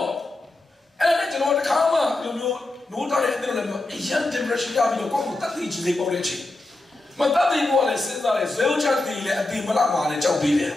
အဲ့ဒါကျွန်တော်တခါမှဒီလို နိုးတာတဲ့အဲ့ဒါလည်းအရင် depression ရပြီးတော့ကိုယ့်ကိုတတ်သိချင်သေးပေါ်တဲ့အချိန်မတတ်သိဖို့လည်းစဉ်းစားတယ်ဇေယျချက်တည်လည်းအတိမလာပါနဲ့ကြောက်သေးတယ်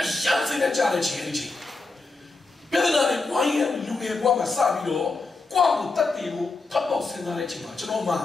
အရန်စိတ်နဲ့ကြားတဲ့ချိန်လေးချိန်ပြဿနာတွေဝိုင်းရလူငယ်ဘဝမှာစပြီးတော့ကိုယ့်ကိုတတ်တည်ဖို့ဖတ်ဖို့စဉ်းစားတဲ့ချိန်မှာကျွန်တော်မှ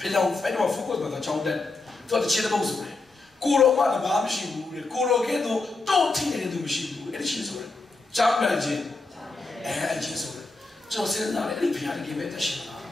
ဖေလောင်ဖဲတော့ focus မှာချောင်းတဲ့သူတချင်တဲ့ပုံစံပဲကိုရောမှတဘာမရှိဘူးလေကိုရောကဲတော့တော့ထိနေတဲ့သူမရှိဘူးအဲ့ဒီချင်းဆိုရယ်ကြောင်းပြန်ခြင်းအဲအဲ့ချင်းဆိုရယ် ကျွန်တော်စဉ်းစားတယ်အဲ့ဒီဖျားတကယ်ပဲတရှိလား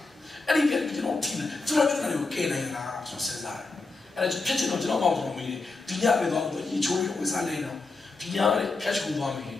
အဲ့ဒီပြန်ကျွန်တော်ထိနေကျွန်တော်ပြဿနာတွေကိုကဲနိုင်လားကျွန်တော်စဉ်းစားတယ်အဲ့ဒါဖြစ်ချင်တော့ကျွန်တော်မောက်ကျွန်တော်မေးတယ်ဒီညပဲတော့ဒီချိုးပြီးဝေစားနေတော့ဒီညလည်းဖြတ်ချူသွားမယ်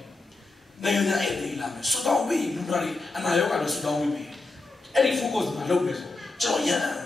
နိုင်ငံသားအဲ့ဒီလာမယ်ဆူတောင်းပြီးလူနာတွေအနာရောဂါတော့ဆူတောင်းပြီးပြီအဲ့ဒီ focus မှာလုပ်မယ်ဆိုကျွန်တော်ရန်တယ်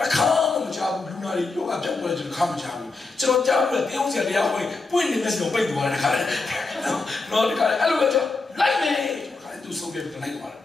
တခါမှမကြောက်ဘူးလူနာတွေယောဂပြောင်းလဲကျွန်တော်ခါမကြောက်ဘူးကျွန်တော်ကြောက်ပြီးတယောက်စီတရားဟောပွင့်နေမယ်ဆိုတော့ပိတ်သွားတယ်တခါလေနော်တခါလေအဲ့လိုပဲကျွန်တော်လိုက်မယ်ခါလေ သူဆုံးပြပြီးလိုက်သွားတယ်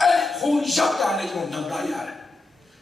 အဲ့ဟိုရောက်တာနဲ့ကျွန်တော်နောက်လာရတယ်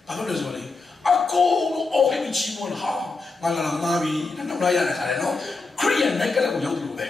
ဘာလို့လဲဆိုတော့လေအကုန်လုံးအော်ဟိမချီမွန်ဟာမလာလာမာပြီးနောက်လာရတယ်ခါလေနော်ခရီးယန်နိုင်ကလည်းကိုရောက်တယ်လို့ပဲ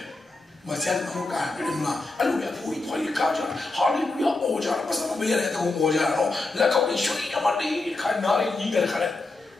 မဆန်ခေါကတယ်မလားအဲ့လိုပဲဖူးထွေးကားကြဟာလေဘုရားအော်ကြပတ်စမမေးရတဲ့ကောင်အော်ကြတော့လက်ကောက်ရွှေရမနေခိုင်နာရီညီးကြတယ်ခါလေ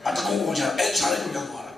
အတကောင်အော်ကြအဲ့ချာလေးကိုရောက်သွားတာ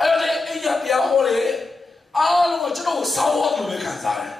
အဲ့ဒါလေအဲ့ရတရားဟောလေအားလုံးကကျွန်တော်ဆောင်းဟောလို့ပဲခံစားတယ်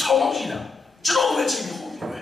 ဆောင်းတော့ရှိတာကျွန်တော်ပဲချိန်ဟောလို့ပဲ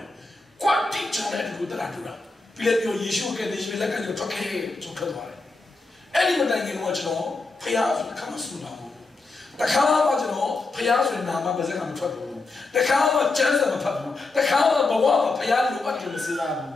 ကွာတိကျွန်တော်လည်းဒီလိုတရာတူတာပြီးလည်းပြောယေရှုကလည်းယေရှုလက်ကနေထွက်ခဲ့ကျွန်တော်ထွက်သွားတယ်အဲ့ဒီမတိုင်ခင်တော့ကျွန်တော်ဖခင်ကခမဆူလာဘူးတခါမှကျွန်တော်ဖခင်ဆိုတဲ့နာမပါစက်ကမထွက်ဘူးတခါမှကျမ်းစာမဖတ်ဘူးတခါမှဘဝမှာဖခင်လိုအပ်တယ်မစလာဘူး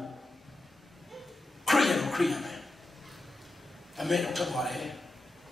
ခရိယန်ခရိယန်ပဲအမေတော့ထွက်သွားတယ်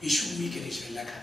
ယေရှုမိခင်ရဲ့လက်ခံတယ်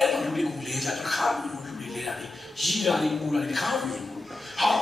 အဲ့တော့လူတွေကိုလဲကြတခါမှလူတွေလဲတာလေရီတာလေမူတာလေတခါမှမမြင်ဘူးဟာ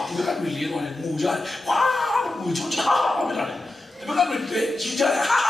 ဒီကလူလေးတော့လေမူကြတယ်ဝါမူချချာမလာတယ်ဒီကလူတွေကြီးကြတယ်ဟာ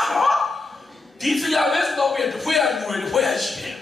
ဒီစရာလဲတော့ပြတဖွဲရငွေတဖွဲရရှိတယ်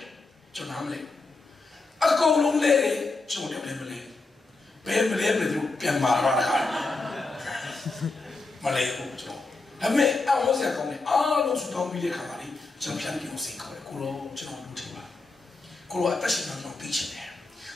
ကျွန်တော်မလဲအကုန်လုံးလဲတယ်ကျွန်တော်လည်းမလဲဘယ်မလဲမလဲသူပြန်มาတော့တာမလဲဘူးကျွန်တော်ဒါပေမဲ့အဝတ်စရာကောင်းတယ်အားလုံးဆူတောင်းပြီးတဲ့ခါမှာလေကျွန်တော်ပြန်ကြည့်လို့စိတ်ခေါ်တယ်ကိုတော့ကျွန်တော်လူထင်ပါ ကိုတော့အသက်ရှင်နေတော့ပြီးချင်တယ်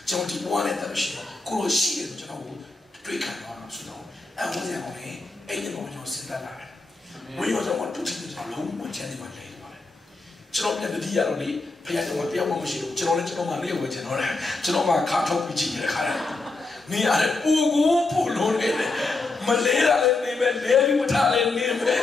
ကျွန်တော်ဒီဘဝနဲ့တက်ရှိတော့ကိုတော့ရှိတယ်ကျွန်တော်တွေးခံတော့ဆူတောင်းအဝတ်စရာကောင်းတယ်အဲ့ဒီတော့ကျွန်တော်စဉ်းစားလာတယ်ဝိရောကျွန်တော်တူချင်တယ်ကျွန်တော်လုံးဝချမ်းနေပါလေကျွန်တော်ပြန်တတိယတော့လေဖခင်တော်တယောက်မှမရှိဘူးကျွန်တော်လည်းကျွန်တော်မှလေးဝယ်ကျွန်တော်လည်းကျွန်တော်မှခါထုတ်ပြီးကြည့်ရတဲ့ခါတယ်နေရတယ်ပူကူပူလုံးနေတယ်မလဲရလည်းနေမယ်လဲပြီးမထားလည်းနေမယ်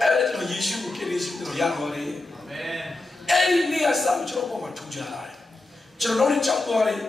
အဲ့ဒါကျွန်တော်ယေရှုကိုခင်ယေရှုကိုရတော်တယ် အာမင်အဲ့ဒီနေရာဆောင်ကျွန်တော်ပေါ်မှာထူကြလာတယ်ကျွန်တော်တို့ကြောက်သွားတယ်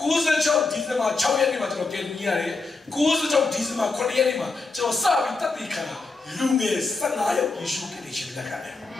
96ဒီဇင်ဘာ6ရက်နေ့မှာကျွန်တော်ကယ်နီရတယ်96ဒီဇင်ဘာ9ရက်နေ့မှာကျွန်တော်စပြီးတက်တည်ခံတာလူငယ်15ယောက်ယေရှုခရစ်ရှင်လက်ခံတယ်အာမင်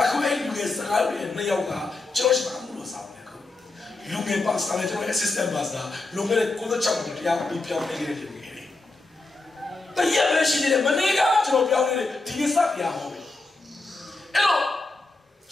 အခုအဲ့လူငယ်15ယောက်ရဲ့နှစ်ယောက်ကကျွန်တော်ရှိမှမလို့ဆောင်တယ်အခုလူငယ်ပါစတာလည်းကျွန်တော် assistant pastor လူငယ်96တရားပြီးပြောင်းနေခဲ့တဲ့လူငယ်တွေတရပဲရှိနေတယ်မနေ့ကကျွန်တော်ပြောင်းနေတယ်ဒီနေ့စပြဟောပြီအဲ့တော့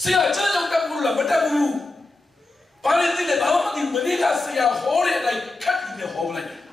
ဆရာကျမ်းကြောင့်တက်ဘူးလားမတက်ဘူးဘာလဲသိလဲဘာမှမသိမနေ့ကဆရာဟောတဲ့အတိုင်းခက်ပြီးဟောလိုက်တယ်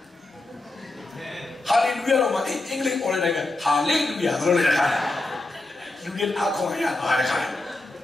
လူရတော့မှအင်္ဂလိပ် online ကဟာလေလူရဆိုတော့လည်းခါလူရအခေါ်ရပါရခါ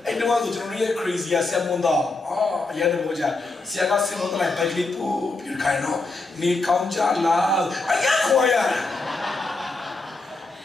အဲ့တော့ဆိုကျွန်တော်ရဲ့ crazy ဆရာမွန်တော့အော်အရင်တော့ကြာဆရာကစင်လို့လိုက်ပိုက်ကလေးပို့ပြီးခိုင်းတော့နေကောင်းကြလားအရင်ခေါ်ရ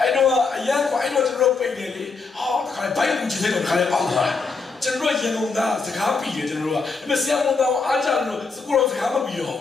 အဲ့တော့အရင်ခေါ်အဲ့တော့ကျွန်တော်ပိတ်နေလေဟာတခါဘိုက်ဘူးချစ်တဲ့တော့ခါလေးပေါက်သွားတယ် ကျွန်တော်ရေလုံးသားစကားပြီးတယ်ကျွန်တော်တို့ကဒါပေမဲ့ဆရာမွန်တော့အားကြလို့စကူတော့စကားမပြီးတော့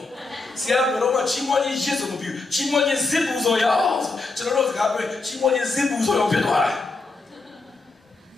ဆရာကတော့ချီမွန်ကြီးရစ်ဆိုမပြီးချီမွန်ကြီးဇစ်ဘူးဆိုရအောင်ကျွန်တော်တို့စကားပြောချီမွန်ကြီးဇစ်ဘူးဆိုရအောင်ဖြစ်သွားတယ်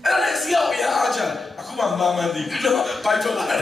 အဲ့ဒါဆရာကအားကြအခုမှမမှန်သေးဘူးတော့ဘိုက်ထွက်လာတယ်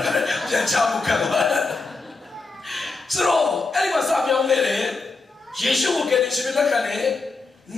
ပြန်ချမှုခတ်သွားတယ်ဆိုတော့အဲ့ဒီမှာစပြောင်းလဲတယ်ယေရှုကိုကယ်တင်ရှင်လက်ခံတယ်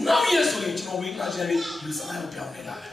နောက်ရဆိုရင်ကျွန်တော်ဝိညာဉ်ချင်းလေးလူစမိုင်းကိုပြောင်းလဲလာတယ်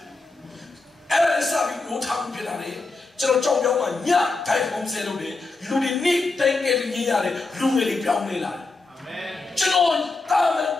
အဲ့ဒါစပြီးလို့ထားမှုဖြစ်လာတယ်ကျွန်တော်ကြောက်ပြောင်းမှညတိုင်ဖုံးဆဲလို့လေလူတွေနေ့တိုင်းငယ်တွေညရတယ်လူငယ်တွေပြောင်းလဲလာတယ်အာမင်ကျွန်တော်တာမန်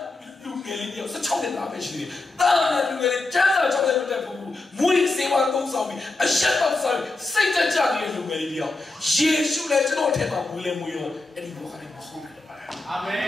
လူငယ်လေးတယောက်16နှစ်သားပဲရှိတယ်တာမန်လူငယ်လေးကျမ်းစာ6နှစ်တက်ဖို့မွေးစေဝါသုံးဆောင်ပြီးအရှက်တော့ဆောင်စိတ်ကြကြနေတဲ့လူငယ်လေးတယောက်ယေရှုလည်းကျွန်တော်ထဲမှာမွေးလဲမွေးရောအဲ့ဒီဘောကလည်းမဟုတ်ဘူးပါအာမင်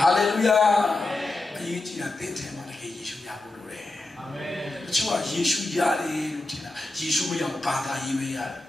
ဟာလေလုယာအရေးကြီးတာသင် တယ်အာမင်တချို့ကယေရှုရတယ်လို့ထင်တာယေရှုမရောက်ဘာသာရေးပဲရတယ်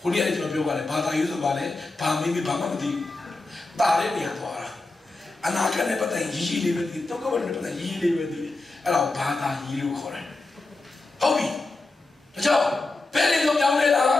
ခုနေ့အဲ့ကျွန်တော်ပြောပါတယ်ဘာသာရေးဆိုပါလေဘာမင်းမဘာမှမသိဘူးတာတဲ့နေရာသွားတာအနာဂတ်နဲ့ပတ်သက်ရည်ရည်လေးပဲသိတော့ကဘယ်နဲ့ပတ်သက်ရည်ရည်လေးပဲသိအဲ့ဒါဘာသာရေးလို့ခေါ်တယ်ဟုတ်ပြီဒါကြောင့်ဘယ်နေကိုပြောင်းလဲလား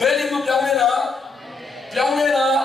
ဘယ်နေကိုပြောင်းလဲလားပြောင်းလဲလား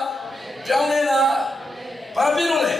ပြောင်းလဲလားဘာဖြစ်လို့လဲ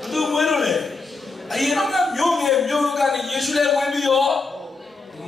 ဘသူမွေးလို့လဲ အရင်တော့မျိုးငယ်မျိုးကနေယေရှုလည်းဝင်ပြီးရော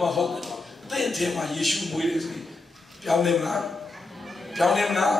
မဟုတ်ဘူးတဲ့ထဲမှာယေရှုမွေးတယ်ဆိုရင်ပြောင်းလဲမလားပြောင်းလဲမလား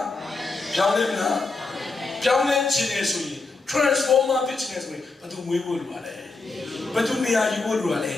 ပြောင်းလဲမလားပြောင်းလဲခြင်းနဲ့ဆိုရင် transformer ဖြစ်ခြင်းနဲ့ဆိုရင်ဘသူမွေးဖို့လိုပါလဲဘသူနေရာယူဖို့လိုပါလဲ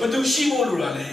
ဘသူရှိဖို့လိုတာလဲ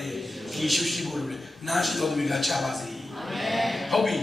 ယေရှုရှိဖို့လိုတယ်နားရှိတော်သူတွေကချပါစေအာမင်ဟုတ်ပြီ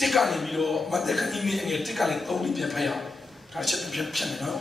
တစ်ကနေပြီးတော့မသက်ခဏီးမင်းငယ်တစ်ကနေသုံးပြီးပြန်ဖတ်ရအောင်ဒါချက်ပြန်ဖြတ်မယ်နော်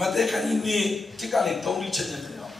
မသက်ခဏီးမင်းတစ်ကနေသုံးပြီးချက်ပြန်ဖတ်ရအောင်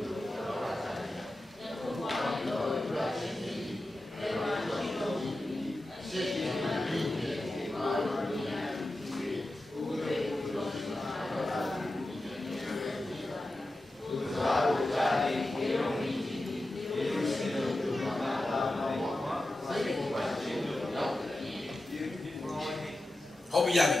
ဟုတ် ပြီရပြီ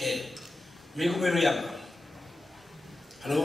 ကဲမိကုမေလို့ရမလားဟယ်လို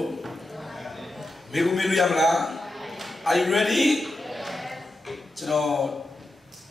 မိကုမေလို့ရမလား Are you ready ကျွန်တော်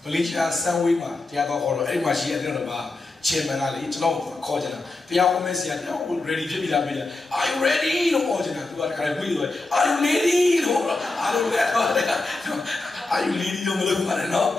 ဗလီချာဆန်ဝေးမှာတရားတော်ခေါ်တော့အဲ့မှာရှိတဲ့တော့ပါချင်မန်ကလေကျွန်တော်ခေါ်ကြတာတရားဟောမဲဆရာတရား ready ဖြစ်ပြီလားပြည် Are you ready လို့ခေါ်ကြတာသူကတခါလေပြီးတော့ Are you ready လို့အားလုံးလည်းတော့တယ် Are you ready လို့မလုပ်ပါနဲ့နော်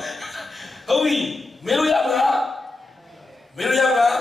ဟုတ်ပြီမေလို့ရမလားမေလို့ရမလားဟုတ်ပြီ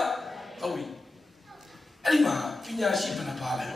အဲ့ဒီမှာပညာရှိဘယ်နှပါလဲ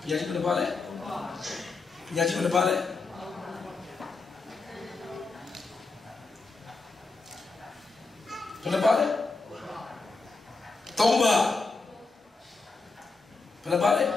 ပညာရှိဘယ်နှပါလဲပညာရှိဘယ်နှပါလဲဘယ်နှပါလဲသုံးပါဘယ်နှပါလဲဘယ်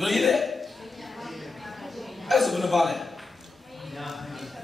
လိုရလဲအဲ့ဆိုဘယ်နှပါလဲအ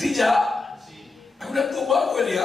တိကျအခုလည်းတော့ဘာဝယ်ရ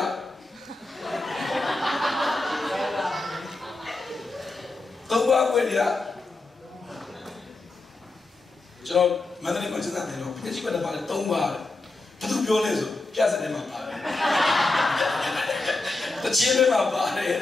တော့ဘာဝယ်ရကျွန်တော်မန္တလေးမှာစတဲ့တယ်တော့ပြည့်စုံတဲ့ပါလေ၃ပါဘယ်သူပြောလဲဆိုပြဿနာမှာပါတယ်တချင်းထဲမှာပါတယ်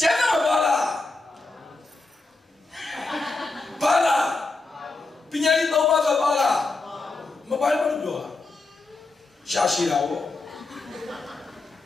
ကျန်တော့ပါလားပါလားပညာရေးတော့ပါကပါလားမပိုင်ဘူးပြောတာ ရှာရှိတာပေါ့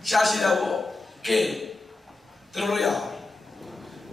ရှာရှိတာပေါ့ကဲတော်လို့ရအောင်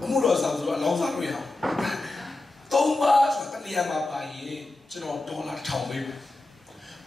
အမှုတော်ဆောင်ဆိုတော့အလောင်းစားလို့ရအောင်သုံးပါဆိုတာတနေရာမှာပါရင်ကျွန်တော်ဒေါ်လာ1000ပေးမယ်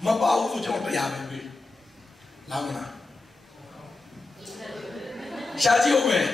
မပါဘူးဆိုကျွန်တော်100ပဲပေးလာမလားရှာကြည့်ဦးမယ်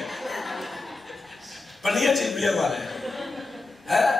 ဘယ်နည်းချင်းပြရပါလဲဟမ်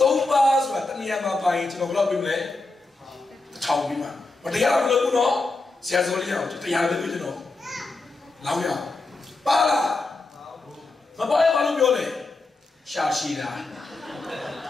သုံးပါနေရာမှာပါရင်ကျွန်တော်ဘယ်လောက်ပြင်မလဲချောင်းပြီးမှာ မတရားမလုပ်ဘူးနော်ဆရာစောလေးအောင်တရားပဲပြကျွန်တော်လောင်းရပါလားမပါရဘာလို့ပြောလဲရှာရှိတာ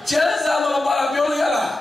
ကျန်းစာမပါလားပြောလို့ရလား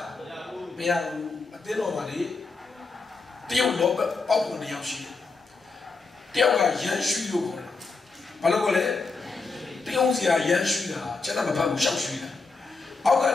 မရဘူးအတင်းတော်ပါလေတယောက်တော့ပေါက်ပုံတယောက်ရှိတယ်တယောက်ကရန်ရွှီလို့ခေါ်တာဘာလို့ခေါ်လဲတယောက်စီကရန်ရွှီတာကျန်တာမဖတ်ဘူးရှောက်ရွှီတာအောက်က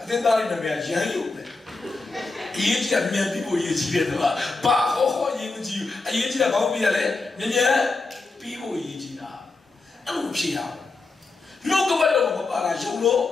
အတင်းသားလေးနာမည်ရန်ယုတ်ပဲ အရေးကြီးတာမြန်ပြီးဖို့အရေးကြီးတယ်တော့ဘာဟောဟောအရေးမကြီးဘူးအရေးကြီးတာဘာလို့ပြရလဲမြန်မြန်ပြီးဖို့အရေးကြီးတာအဲ့လိုဖြစ်ရအောင်နှုတ်ကပတ်တော်မပါတာယုံလို့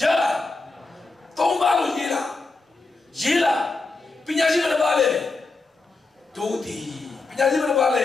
ရလားသုံးပါလို့ရေးလားရေးလားပညာရှိမလည်းပါလေတို့ဒီပညာရှိမလည်းပါလေ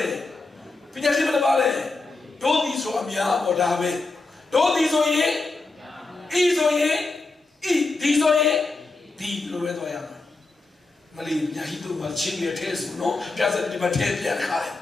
ပညာရှိမလည်းပါလေတို့ဒီဆိုအများပေါ်ဒါပဲတို့ဒီဆိုရင်ဤဆိုရင်ဤဒီဆိုရင် ဒီလိုပဲတော့ရမှာမလီညာဟိတုမှာချင်းရတဲ့ဆိုတော့ပြဿနာဒီမှာထဲပြန်ခါတယ်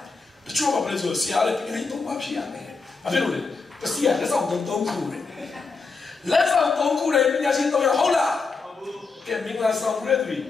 တချို့ကဘယ်လိုဆိုဆရာလည်းပညာဟိတုမှာဖြစ်ရမယ်ဘာဖြစ်လို့လဲပစီရလက်ဆောင်သုံးသုံးခုတယ်လက်ဆောင်သုံးခုတယ်ပညာရှိတော့ရဟုတ်လားကဲမင်္ဂလာဆောင်ရတဲ့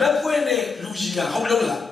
လက်ပွဲနဲ့လူကြီးတာဟုတ်လို့လား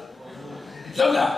လောက်လား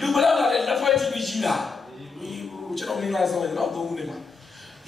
လူဘလောက်လာတဲ့လက်ပွဲကြီးကြီးတာဒီကျွန်တော်မင်္ဂလာဆောင်ရတော့သုံးခုနေမှာ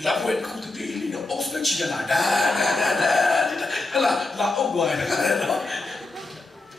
လက်ပွဲခုတည်းလေးတော့အောက်စချီလာဒါဒါဒါဒါဟလာလာအုပ်သွားတယ်နော်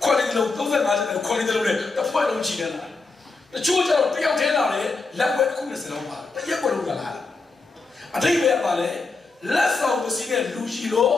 ခွက်လေးလုံး35ကျတဲ့ခွက်လေးလုံးနဲ့တစ်ဖွဲ့လုံးချီတယ်လားတချို့ကျတော့တယောက်တည်းလာတယ်လက်ပွဲတစ်ခုနဲ့စလုံးပါတရက်ပွဲလုံးကလာတယ်အတိတ်ပဲပါလေလက်ဆောင်ပစီနဲ့လူရှိလို့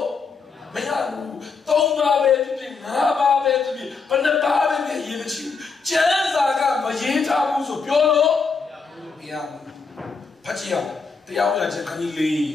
မရဘူးသုံးပါပဲဖြစ်ဖြစ်ငါးပါပဲဖြစ်ဖြစ်ဘယ်နှပါပဲဖြစ်ရေးမချဘူးကျမ်းစာကမရေးထားဘူးဆိုပြောလို့မရဘူးဖတ်ကြည့်အောင် တရားဥပဒေချက်ခဏလေး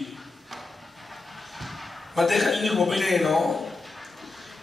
မတဲ့ခဏလေးကိုမလေးနော်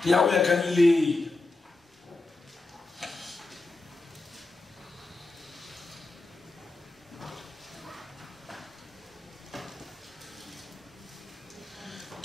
တရားဥပဒေခဏလေး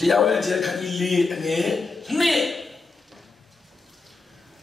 တရားဝဲတဲ့ခဏလေးအငယ်နှစ်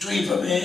တွေးပါမယ်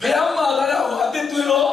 ဘယ်မှာလာတော့အတင်းတွေးလို့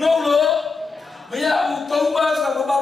နှုတ်လို့မရဘူးသုံးပါး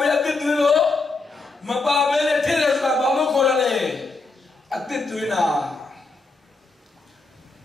ဆိုမပါဘဲအတင်းတွေးလို့မပါဘဲနဲ့ထိတယ်ဆိုတာဘာလို့ခေါ်ရလဲအတင်းတွေးတာ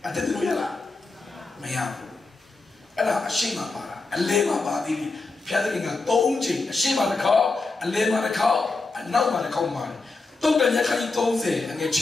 အတက်လို့ရလားမရဘူးအဲ့ဒါအရှိမပါတာအလဲမပါသေးဘူးဖျားတဲ့က၃ချိန်အရှိမတစ်ခေါက်အလဲမတစ်ခေါက်အနောက်မတစ်ခေါက်မှာတုတ်တရခိုင်30အငယ်6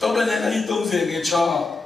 တုတ်တရခိုင်30ငယ်6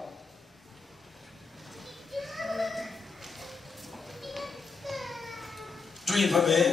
တွေ့ပါမယ်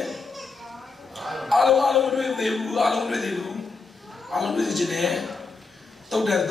အားလုံးအားလုံးတွေ့သေးဘူးအားလုံးတွေ့သေးဘူးအားလုံးတွေ့ချင်တယ်တုတ်တဲ့36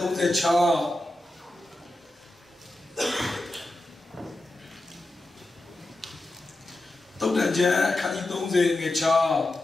တုတ်တဲ့ကျန်ခန်းကြီး30ငွေ6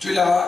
တွေ့လား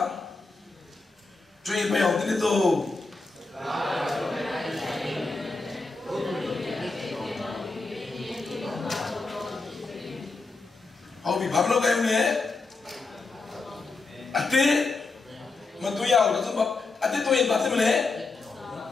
တွေ့မအောင်ဒီလို ဟုတ်ပြီဘာမလုပ်ကြဘူးလဲအတင်းမတွေ့ရဘူးတော့အတင်းတွေ့ရင်ဘာဖြစ်မလဲ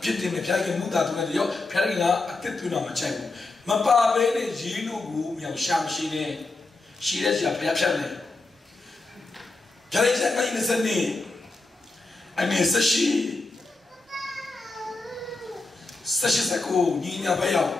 ဖြစ်တယ်ဖျားခင်မူတာသူလည်းရောဖျားခင်ကအတင်းတွေ့တော့မချိုက်ဘူးမပါဘဲနဲ့ရေးလို့ကိုမြောင်ရှာမရှိနဲ့ရှိတဲ့ကြာဖျားဖြတ်တယ်ဖျားခင်ကလည်းစနေအနေစရှိ စရှိစကိုညီညာဖျောက်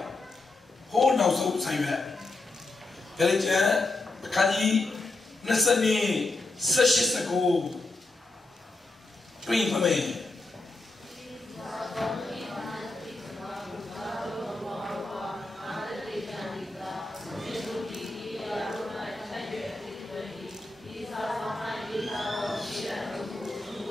ဟိုးနောက်ဆုံးဆိုင်ရွက်ဖျားခင်အခန်းကြီး20နှစ်18စကိုတွင်ဖမေ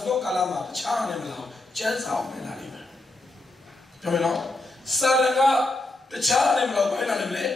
ကလေးနောက်ဆုံးကာလမှာတခြားနေမလားကျမ်းစာကိုမလာလိမ့်မယ်ပြောမယ်နော်စာရကတခြားနေမလားဘယ်လာလိမ့်မလဲ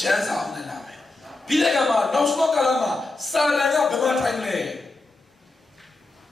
ကျမ်းစာကိုလာမယ်ပြီးတဲ့ကမှာနောက်ဆုံးကာလမှာစာရကဘယ်မှာထိုင်လဲ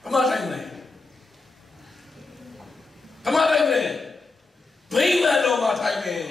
ဘယ်မှာထိုင်လဲဘယ်မှာထိုင်လဲဗိမာန်တော်မှာထိုင်မယ်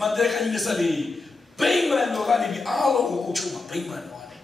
မန္တခဏိစလီဗိမာန်တော်ကနေပြီးအားလုံးကိုအုပ်ချုပ်မှာဗိမာန်တော်ကနေ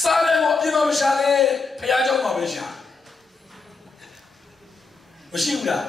စာရကိုအပြစ်မရှာလဲဖခင်เจ้าမှာပဲရှာ မရှိဘူးလား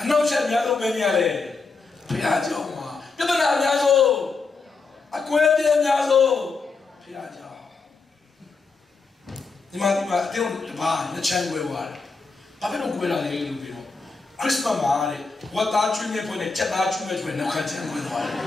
အနောက်ချက်အများဆုံးပဲနေရတယ်ဘုရားကျောင်းမှာပြဿနာအများဆုံးအကွဲအပြဲအများဆုံးဘုရားကျောင်းဒီမှာဒီမှာအတင်းတစ်ပါးနှစ်ချမ်းွယ်သွားတယ်ဘာဖြစ်လို့ကွဲလာလဲလို့ပြီးတော့ခရစ်မတ်မှာတဲ့ဝတ်သားချွေးမဲ့ဖွင့်တဲ့ချက်သားချွေးမဲ့ဖွင့်နောက်ခံချမ်းွယ်သွားတယ်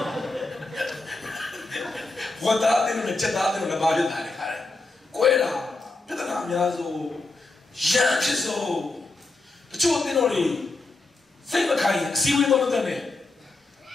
ဝတ်သားတင်းနဲ့ချက်သားတင်းနဲ့ဘာဖြစ်တာလဲခါတယ်ကွဲလာပြဿနာအများဆုံးရန်ဖြစ်ဆုံး တချို့အတင်းတော်တွေစိတ်မခိုင်အစည်းအဝေးမမတဲ့နဲ့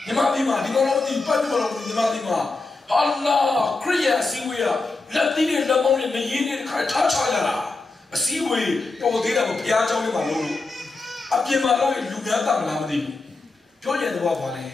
ညီမဒီမှာဒီကောင်လုံးဒီပတ်ပြောလို့ညီမဒီမှာဟာလာခရိယာအစည်းအဝေးကလက်သီးနဲ့လက်မောင်းနဲ့နေရင်းနဲ့ခါထားချရတာအစည်းအဝေးတော်သေးတာမဘုရားကျောင်းလေးမှာလုံးလို့အပြင်မှာတော့လူများတာမလားမသိဘူးပြောရတဲ့ဘာပါလဲ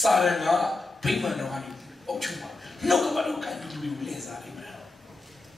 စာရန်ကဗိမာန်တော်ကနေအုပ်ချုပ်ပါနှုတ်ကပတ်တော်ကိုင်ပြီးလူကိုလည်စားလိုက်မယ်။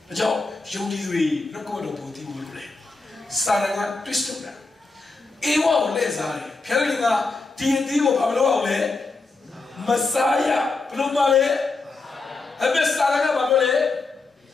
ဒါကြောင့်ယုံကြည်သူတွေနှုတ်ကပတ်တော်ကိုသိဖို့လိုတယ်။ စာရန်က twist လုပ်တာ။အေဝါကိုလည်စားတယ်။ဖျားခင်ကဒီအသီးကိုဘာလို့အောင်လဲ။မဆာယဘလို့မလဲ။အဲ့မဲ့စာရန်ကဘာပြောလဲ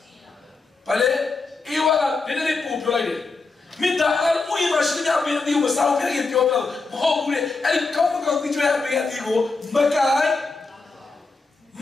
။ဘာလဲ။အေဝါကနည်းနည်းပို့ပြောလိုက်တယ်။မိသားအမှုရမရှိတဲ့ဘယ်ဒီကိုစောင့်ပြရင်ပြောပြောမဟုတ်ဘူးလေအဲ့ဒီကောင်းကောင်းသိချင်တဲ့ဘယ်ဒီကိုမကိုင်း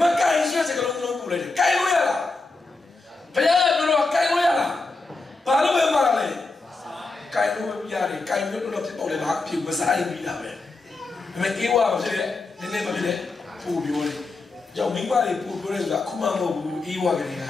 မကင်ဆွဲစကလုံးလုံးပူလိုက်တယ်ကင်လို့ရလားဘုရားပြောတော့ကင်လို့ရလားဘာလို့ပဲမှာလဲ ကင်လို့ပြရတယ်ကင်လို့တော့ဖြစ်ပေါ့လေဘာဖြစ်မစားရင်ပြီးတာပဲဒါပေမဲ့အေးဝါဖြစ်တဲ့နည်းနည်းမဖြစ်တဲ့ပူပြောတယ်ကြောင့်မိမတွေပူပြောတယ်ဆိုတာခုမှမဟုတ်ဘူးအေးဝါကလေးက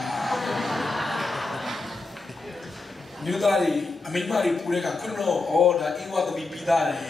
မြို့သားတွေအမိမတွေပူတဲ့ကခုနတော့ဩဒါအေးဝါသမီးပြီးသားတယ်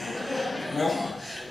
နော်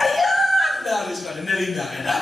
အယားဒါလေးဆိုတာနည်းနည်းလေးနားနေတာ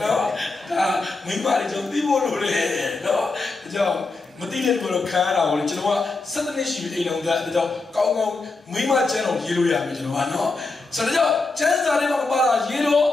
နော်ဒါမိမတွေကျွန်တော်သိဖို့လိုတယ်နော်ဒါကြောင့် မသိတဲ့လူတော့ခံရတာကိုကျွန်တော်က7နှစ်ရှိပြီအိမ်တော်ကဒါကြောင့်ကောင်းကောင်းမိမကျန်းတော်ရေးလို့ရမယ်ကျွန်တော်ကနော်ဆိုတော့ကျန်းစာထဲမှာမပါတာရေးလို့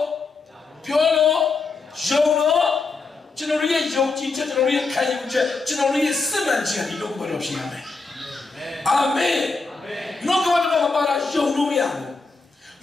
ပြောလို့ယုံလို့ကျွန်တော်ရဲ့ယုံကြည်ချက်ကျွန်တော်ရဲ့ခံယူချက်ကျွန်တော်ရဲ့စစ်မှန်ခြင်းဒီလိုကတော့ဖြစ်ရမယ်အာမင်နှုတ်ကပတ်တော်မှာပါတာယုံလို့မရဘူး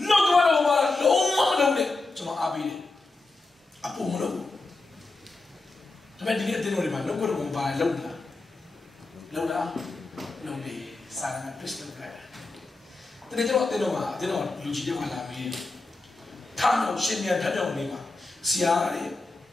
နှုတ်ကပတ်တော်မှာလုံးဝမလုပ်နဲ့ကျွန်တော်အားပေးတယ်အပေါ်မလုပ်ဘူးဒါပေမဲ့ဒီနေ့အတင်းတော်တွေမှာလောက်ကတော့ဘာလောက်လား လောက်လားလုံးလေစာရန်ပစ္စတိုကတကယ်တော့အတင်းတော်မှာအတင်းတော်လူကြီးတွေကလာမေးတယ်ထားတော့ရှင်မြန်ထက်တော့နေမှာဆရာတဲ့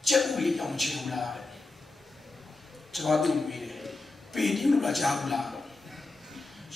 ကြက်ဥတွေအကြောင်းချင်ဘူးလားတဲ့ကျွန်တော်သူ့မေးတယ်ပေတိလူလားကြားဘူးလား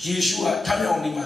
ယေရှုကထမြောင်နေမှာ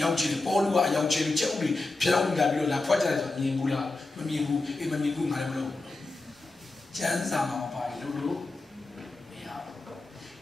ရောက်ချင်ပေါ်လူကအရောက်ချင်ကြက်ဥတွေဖြောင်းလာပြီးတော့လာဖွက်ကြတယ်ဆိုမြင်ဘူးလားမမြင်ဘူးအေးမမြင်ဘူးငါလည်းမလုပ်ဘူးကျမ်းစာမှာမပါတယ်လို့လို့မရဘူး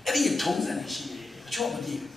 အဲ့ဒီထုံးစံနေရှိတယ်အချောမသိဘူး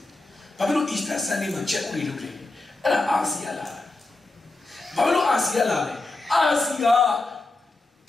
ဘာဖြစ်လို့ Easter Sunday မှာချက်ဥတွေလုပ်တယ်အဲ့ဒါအာစီယာလာဘာဖြစ်လို့အာစီယာလာလဲအာစီက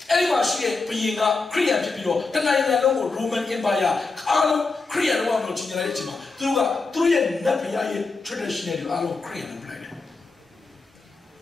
အဲ့ဒီမှာရှိတဲ့ဘုရင်ကခရိယန်ဖြစ်ပြီးတော့တနိုင်ငံလုံးကို Roman Empire အားလုံးခရိယန်လုံးအောင်ကြီးညာတဲ့အချိန်မှာသူတို့ကသူတို့ရဲ့နတ်ဘုရားရဲ့ traditional တွေအားလုံးခရိယန်လုံးပြလိုက်တယ်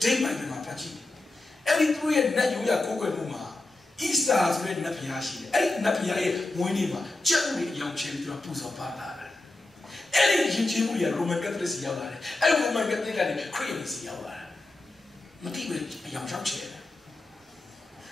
ဒိတ်ပိုင်မှာဖတ်ကြည့်အဲ့ဒီသူတို့ရဲ့နတ်ရိုးရကိုးကွယ်မှုမှာ Easter ဆိုတဲ့နတ်ဘုရားရှိတယ်အဲ့ဒီနတ်ဘုရားရဲ့ဝင်းလေးမှာကြက်ဥတွေအယောင်ချဲပြီးသူကပူဇော်ပါလာတယ်အဲ့ဒီရင်ချင်းမှုတွေက Roman Catholic စီရောက်လာတယ်အဲ့ Roman Catholic ကနေခရိယန်စီရောက်လာတယ်မတိပဲအယောင်ချောက်ချဲတယ်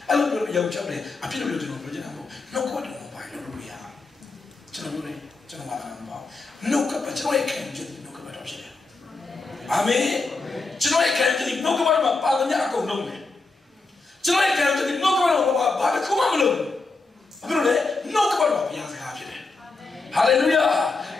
အဲ့လိုမျိုးအယောင်ချောက်တယ်အဖြစ်လို့ကျွန်တော်ပြောချင်တာမဟုတ်နှုတ်ကတော့မပါလို့လို့ရကျွန်တော်ပြောတယ်ကျွန်တော်မလာမှာနှုတ်ကပတ်ကျွန်တော်ရဲ့ခံချက်နှုတ်ကပတ်တော့ဖြစ်တယ်အာမင်ကျွန်တော်ရဲ့ခံချက်နှုတ်ကပတ်မှာပါသမျှအကုန်လုံးတယ် ကျွန်တော်ရဲ့ခံချက်နှုတ်ကပတ်တော့ဘာတစ်ခုမှမလုပ်ဘူးဘာလို့လဲနှုတ်ကပတ်တော့ဘုရားစကားဖြစ်တယ်ဟာလေလုယာ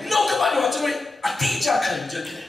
နှုတ်ကပတ်တော့ကျွန်တော်အတိအကျခံချက်ဖြစ်တယ်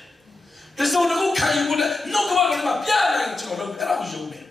ဒီစုံတစ်ခုခံယူဖို့လဲနှုတ်ကပတ်တော့မှာပြနိုင်ကျွန်တော်လုပ်အဲ့ဒါကိုယုံတယ်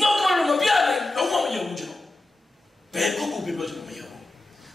နှုတ်ကပတ်တော့မပြနိုင်လုံးဝမယုံဘူးကျွန်တော်ဘယ်ပုဂ္ဂိုလ်ပြပြောကျွန်တော်မယုံဘူး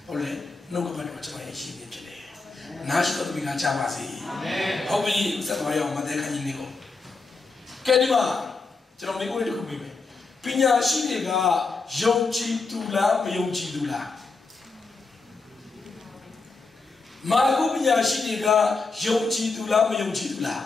ဟုတ်လဲနှုတ်ကပတ်တော့ကျွန်တော်ရဲ့ရှိနေဖြစ်တယ်နာရှိတော်သူကကြားပါစေအာမင်ဟုတ်ပြီဆက်သွားရအောင်မတဲ့ခန်းကြီးနေကိုကဲဒီမှာကျွန်တော်မိကိုလေးတစ်ခုမေးမယ် ပညာရှိတွေကယုံကြည်သူလားမယုံကြည်သူလားမာကုပညာရှိတွေကယုံကြည်သူလားမယုံကြည်သူလား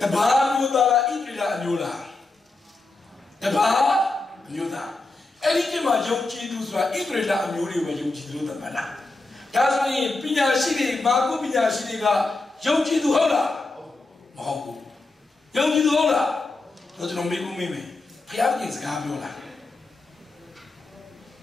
တဘာမျိုးသားလားဣသရေလအမျိုးလားတဘာအမျိုးသားအဲ့ဒီကျမှယုံကြည်သူဆိုတာဣသရေလအမျိုးတွေပဲယုံကြည်သူလို့သတ်မှတ်တာဒါဆိုရင်ပညာရှိတွေမာကုပညာရှိတွေကယုံကြည်သူဟုတ်လားမဟုတ်ဘူးယုံကြည်သူဟုတ်လားတော့ကျွန်တော်မေးဖို့မေးမယ် ဖျားခင်စကားပြောလား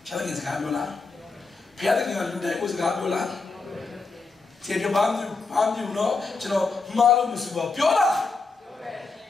ဖျားခင်စကားပြောလားဖျားခင်ကလူတိုင်းကိုစကားပြောလားကျေပြပါမျိုးပါမျိုးတော့ကျွန်တော်မှားလို့မစပါပြောလား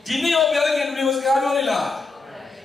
ဒီနေ့ရောဖျားခင်လူတွေကိုစကားပြောနေလား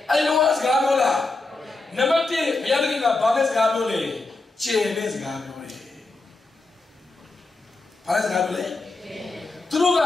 အဲ့လိုစကားပြောလားနံပါတ်1ဘုရားသခင်ကဘာနဲ့စကားပြောလဲခြေနဲ့စကားပြောတယ်ဘာနဲ့စကားပြောလဲသူတို့က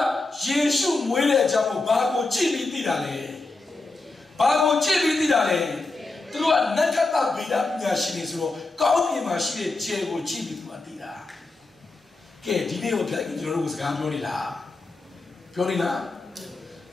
ယေရှုမွေးတဲ့အကြောင်းကိုဘာကိုကြည့်ပြီးသိတာလဲ ဘာကိုကြည့်ပြီးသိတာလဲသူတို့ကနက္ခတ္တဗေဒပညာရှင်တွေဆိုတော့ကောင်းကင်မှာရှိတဲ့ခြေကိုကြည့်ပြီးသူကသိတာကဲဒီနေ့ကိုပြလိုက်ကျွန်တော်တို့စကားပြောနေလားပြောနေလား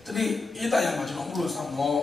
တနေ့အေးတရမှာကျွန်တော်မှုလို့ဆောင်တော့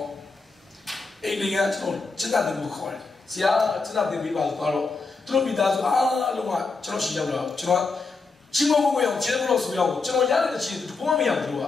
အိမ်လေးကကျွန်တော်စက်တဲ့ကိုခေါ်တယ်ဆရာစက်တဲ့ပြီးပါဆိုတော့သူတို့မိသားစုအားလုံးကကျွန်တော်ရှိရောက်တော့ကျွန်တော်ချင်းမမမရောက်ချင်းမလို့ဆိုရောက်ကျွန်တော်ရတဲ့ချင်းတပုံမရဘူးသူက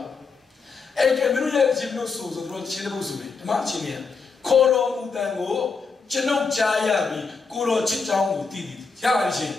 အဲ့ကမင်းတို့ရတဲ့ချင်းလို့ဆိုဆိုသူတို့ချင်းလို့ဆိုတယ်ဓမ္မချင်းเนี่ยခေါ်တော်မူတန်ကိုကျွန်ုပ်ကြားရပြီးကိုတော်ချစ်ချောင်းကိုတည်တည်ရပါလိမ့်ရှင်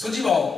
ဆိုကြည့်ပါဦး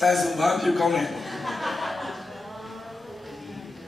တိုင်စုံဘာပြုကောင်းလဲ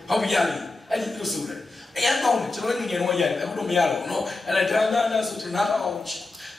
ဟုတ်ပြီရတယ်အဲ့ဒီလိုဆိုတယ်အရင်ကောင်းတယ်ကျွန်တော်လည်းငယ်ငယ်တော့ရတယ်အခုတော့မရတော့ဘူးเนาะအဲ့ဒါဒါနာဆိုတနာတော့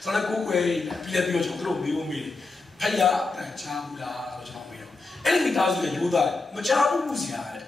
ဆိုတော့ကိုယ်ကိုယ်ပြီးလည်းပြောကျွန်တော်တို့မေးဖို့မေးတယ် ဖယားတန်ချာဘူးလားလို့ကျွန်တော်မေးတော့အဲ့ဒီမိသားစုရဲ့ယူသားမချာဘူးဘူးစီရတယ်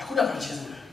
အခုတော့မချင်းဆိုတယ်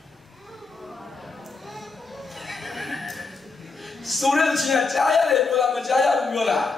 ဆိုတဲ့ချင်းကြားရတယ်ပြောလားမကြားရဘူးပြောလား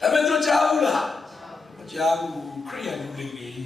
ဒါပေမဲ့သူကြားဘူးလားမကြားဘူးခရိယန်လူလေးကြီး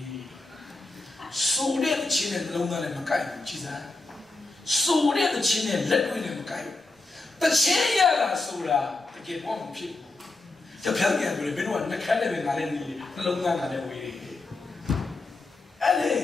ဆိုတဲ့ချင်းနဲ့လုံးသားနဲ့မကိုက်ဘူးကြည်စားဆိုတဲ့ချင်းနဲ့လက်တွေနဲ့မကိုက်ဘူးတချင်းရတာဆိုတာတကယ်ပေါ့မဖြစ်ဘူး တပြားပြန်ပြောလေဘယ်တော့နှခမ်းနဲ့ပဲငါလည်းနေနှလုံးသားငါလည်းဝေးတယ်အဲ့လေ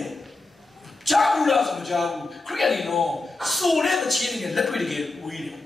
ကြားဘူးလားဆိုမကြားဘူးခရိယန်နေတော့ဆိုတဲ့ချင်းနဲ့လက်တွေတကယ်ဝေးတယ်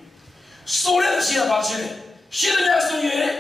ဆိုတဲ့ချင်းကဘာချင်းလဲရှင်းတယ်ဆိုရင်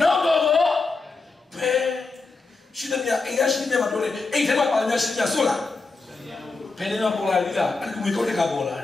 နောက်တော့ဘယ်ရှိတယ်မြအိမ်ရရှိတယ်မှာပြောတယ်အိမ်ထဲမှာပါများရှိတယ်ဆိုလားဘယ်နေမှာပေါ်လာလိလားအလူဝေကောတကပေါ်လာတယ်အ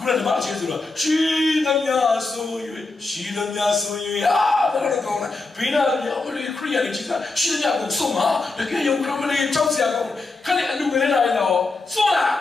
ခုလည်းဒီမှာအချင်းဆိုတော့ရှိတယ်များဆို၍ရှိတယ်များဆို၍အာဘယ်လိုကောင်းလဲဘေးနာလည်းအမလေးခရိယာလေးကြီးကရှိတယ်များကိုဆုံးမှာတကယ်ရုံခရမလေးကြောက်စရာကောင်းခဏအလူဝေလေးလာရင်တော့ဆိုလား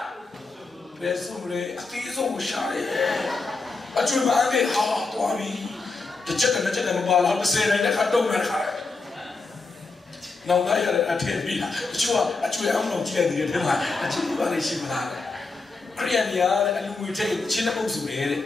ဘယ်ဆိုလဲအသေးဆုံးကိုရှာတယ်အကျွမ်းမအနေဟာတော်ပြီတစ်ချက်ကတစ်ချက်ကမပါတော့တစ်စဲတိုင်းတစ်ခါတုံးနေခါနောက်လိုက်ရတဲ့အထက်ပြီးအချို့ကအကျွေးအောင်လို့ကြည့်လိုက်တဲ့ထဲမှာအချို့ဘာလဲရှိမလား ခရီးနီယာတဲ့အလူငွေထိတ်ချင်းတဲ့ပုတ်စုပဲတဲ့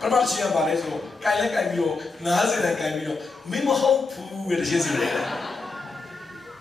ပထမချင်းကပါလဲဆိုကင်လက်ကင်ပြီးတော့90တန်ကင်ပြီးတော့မင်းမဟုတ်ဘူးတဲ့ချင်းစီတယ်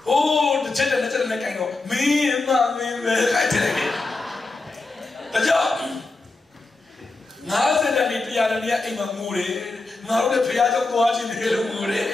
ဟိုးတစ်ချက်တစ်ချက်နဲ့ကင်တော့မင်းမမင်းပဲခိုင်တယ်လေတကြောင်90တန်ဒီတရားတန်ဒီအိမ်မှာငိုတယ်ငါတို့လည်းဖះကြောင့်သွားခြင်းတယ်လို့ငိုတယ်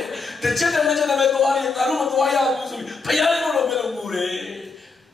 တချက်နဲ့ချက်နဲ့သွားရင်ငါတို့မသွားရဘူးဆိုပြီးဖះလည်းမလို့ပြောလို့ငိုတယ်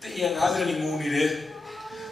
တည့်ရ90တန်ငိုနေတယ်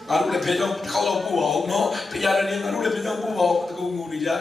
ငါတို့လည်းဖះကြောင့်ခေါက်တော့ပို့အောင်နော်ဖះလည်းငါတို့လည်းဖះကြောင့်ပို့အောင်တကူငိုနေကြတယ်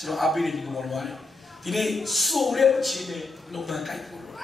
ကျွန်တော်အားပေးနေဒီကောင်တော်ပါတယ်ဒီနေ့ဆိုတဲ့အချင်းနဲ့လုံမှန်ကြိုက်ပို့လို့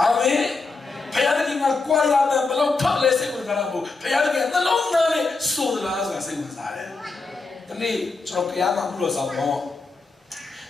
အာမင်ဖခင်ကငါကွာရမယ်ဘလို့ထောက်လဲစိတ်ဝင်စားတာမဟုတ်ဖခင်ကနှလုံးသားနဲ့ဆိုသလားဆိုတာစိတ်ဝင်စားတယ်ဒီနေ့ကျွန်တော်ကြားမှာဘူးလို့ဆိုတော့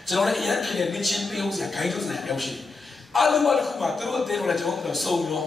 ကျွန်တော်လည်းအရင်ကလည်းမင်းချင်းပြုံးစရာခိုင်းလို့စရာရောက်ရှိတယ်အာလူမတစ်ခုမှသူတို့အသေးလို့လည်းကျွန်တော်တို့စုံရော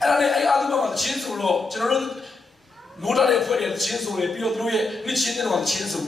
အဲ့ဒါနဲ့အဲ့အာလူမမှာချင်းဆိုတော့ကျွန်တော်တို့ နိုးတာတဲ့ဖွဲ့တဲ့ချင်းဆိုရပြီးတော့သူတို့ရဲ့နှစ်ချင်းတဲ့တော့ချင်းဆို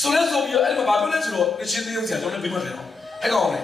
ဆိုလဲဆိုပြီးတော့အဲ့မှာဘာပြောလဲဆိုတော့နှစ်ချင်းပြုံးစရာကျွန်တော်လည်းပြီးမှတယ်နော်အဲ့ကောင်လေ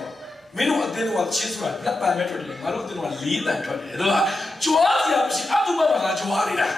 မင်းတို့အတင်းတော့ချင်းဆိုတာလက်ပံမဲ့ထွက်တယ်ငါတို့အတင်းတော့လေးတန်ထွက်တယ်တို့ကကြွားစရာမရှိအတူမပါလားကြွားနေတာ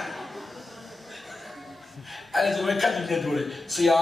အဲ့ဒါဆိုရင်ကတ်ပြီးနေတို့ဆရာ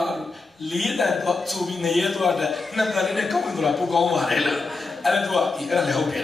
လေးတန်တော့ဆိုပြီးနေရတော့တဲ့နှစ်တန်နဲ့ကောင်းဝင်တော့ပိုကောင်းပါတယ်လို့အဲ့ဒါတော့ဒီအဲ့ဒါလည်းဟုတ်တယ်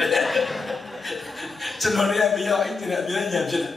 ကျွန်တော်လည်းမရအဲ့ဒီအမြဲညံဖြစ်တယ်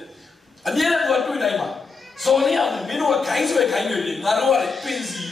အမြဲတမ်းတော့တွေ့တိုင်းမှာဇော်နေအောင်မင်းတို့ကခိုင်းဆွဲခိုင်းတွေငါတို့ကလည်းပင်စီ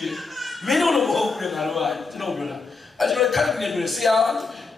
မင်းတို့လည်းမဟုတ်ဘူးငါတို့ကကျွန်တော်ပြောတာအဲ့ကျွန်တော်ခက်နေတယ်ဆရာ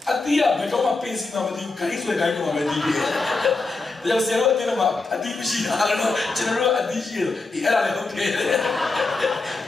အတီးကဘယ်တော့မှပင်စီမှာမသိဘူးခိုင်းဆွဲခိုင်းတော့မှပဲတီးတယ်။ဒါကြောင့်ဆရာတို့အတင်းတော့အတီးမရှိတာလည်းတော့ကျွန်တော်တို့အတီးရှိတယ်ဒီအဲ့ဒါလည်းဟုတ်တယ်။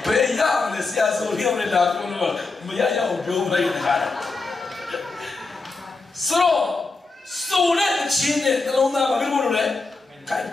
ဘယ်ရမလဲဆရာဆိုလျောင်းနေတာပြောလို့မရရအောင်ပြောမလိုက်တဲ့ခါ။ဆိုတော့ဆိုတဲ့အချင်းနဲ့နှလုံးသားဘာဖြစ်လို့လဲ။ခိုင်း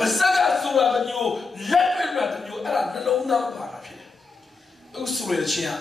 ပါစကားဆိုတာတမျိုးလက်တွေ့မှာတမျိုးအဲ့ဒါနှလုံးသားပါတာဖြစ်တယ်။အခုဆိုရချင်း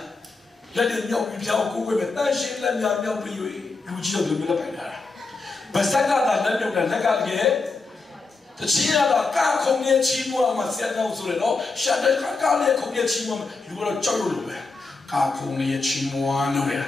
ကလက်တွေမြောက်ပြီးပြောင်းကိုယ်ပဲတန်ရှင်းလက်များမြောက်ပြီးလူကြီးတို့မျိုးလက်ပိုင်တာ။ဗစက်ကသာလက်မြောက်တဲ့လက်ကတကယ်တချီရတာကာခုံရဲ့ချီမွားမှာဆက်တော့ဆိုရတော့ရှာတဲ့ကာကာလေးခုံရဲ့ချီမွားလူကတော့ကြောက်လို့ပဲကာခုံရဲ့ချီမွားလို့ရ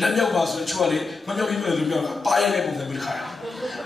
လက်မြောက်ပါဆိုချွတ်လေမမြောက်ပြီးမဲ့လူပြောတာပါရတဲ့ပုံစံမျိုးခါရ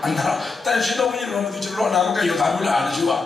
အန်တာတန်ရှင်းတော့ရင်တော့မသိကျွန်တော်နာမကရတာလို့လားတချို့ကဘာ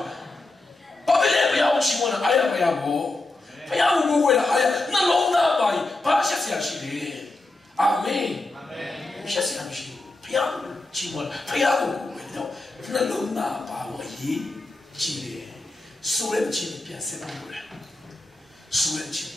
ဖြစ်လဲဘုရားချီမွားတာအားရဘုရားဘောဘုရားကိုကိုယ်လာအားရနှလုံးသားပါရင်ဘာရှက်စရာရှိလဲအာမင်အာမင်ရှက်စရာမရှိဘူးဘုရားချီမွားဘုရားကိုကိုယ်တော့နှလုံးသားပါဝရေးကြည့်တယ်ဆိုရချင်းပြန်ဆက်လို့ရတယ်ဆိုရချင်း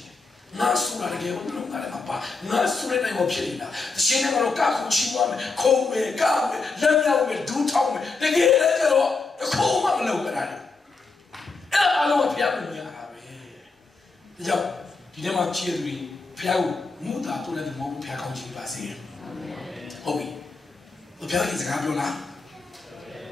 ငါဆိုရတဲ့ကေဘုလုံးကလည်းမပါငါဆိုရတဲ့ဘောဖြစ်နေတာတရှင်းနေကတော့ကာခုချီမွားမယ်ခုံမယ်ကာမယ်လက်မြောက်မယ်ဒူးထောင်းမယ်တကယ်လည်းကျတော့တစ်ခုမှမလုပ်ကြတာလေအဲ့ဒါအလုံးကဘုရားကိုမြင်ရတာပဲဒါကြောင့်ဒီထဲမှာချီးသူဘုရားကိုမူတာတူတဲ့မဟုတ်ဘူးဘုရားကောင်းချီးပါစေဟုတ်ပြီဘုရားကြီးစကားပြောလား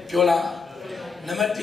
ပြောလားနံပါတ်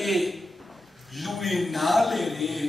1လူတွေနားလေတယ်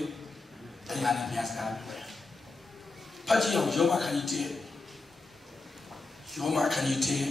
တရားနဲ့ဘုရားစကားပြော တယ်ဖတ်ကြည့်အောင်ယောမခန်းကြီး1ယောမခန်းကြီး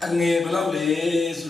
1အငယ်ဘယ်လောက်လဲဆို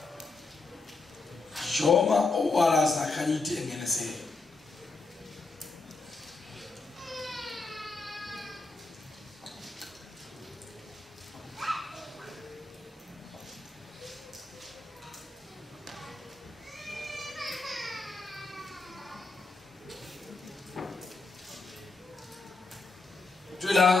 တော့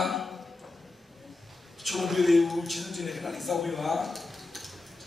20တွေးပါမယ်ယောမဩဝါဒစာခန်းကြီး1ငယ်20တွေ့လားချုံတွေ့သေးဘူးချင်းချင်းနဲ့ခဏလေးစောက်ပေးပါ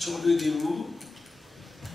ချုံတွေ့သေးဘူး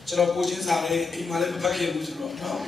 ကျွန်တော်ကိုချင်းစားတယ်အိမ်မှာလည်းမဖတ်ခဲ့ဘူးဆိုတော့နော်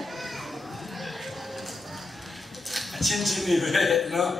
အချင်းချင်းနေပဲနော်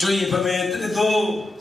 တွေ့ရင်ဗမဲတဲ့တော့ဟုတ်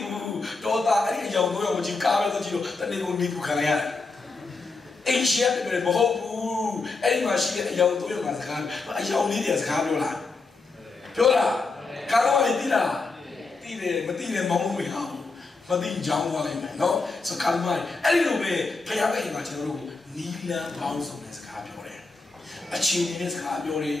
အချင်းနဲ့စကားပြောတယ်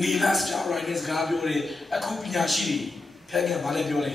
နီလန်စတာရိုင်းနဲ့စကားပြောတယ်အခုပညာရှိတွေဖခင်ကဘာလဲပြောလဲ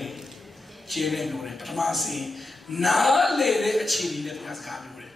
ခြေနဲ့ပြောတယ်ပထမဆင်းနားလေတဲ့အချင်းနဲ့ဘုရားစကားပြောတယ်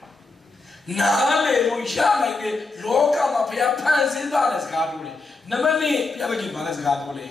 နားလေလို့ရနိုင်တဲ့လောကမှာဘုရားဖန်ဆင်းသားတဲ့စကားပြောတယ်နံပါတ်1ဘုရားကဘာလဲစကားပြောလဲ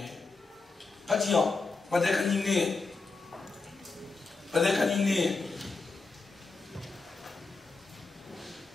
ဖတ်ကြည့်အောင်မတဲ့ခင်းနေမတဲ့ခင်းနေ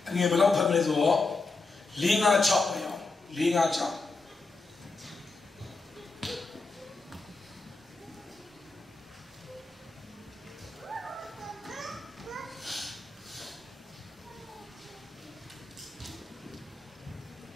အငယ်ဘယ်လောက်ဖတ်မလဲဆိုတော့ ၄၅6ပဲအောင်၄၅6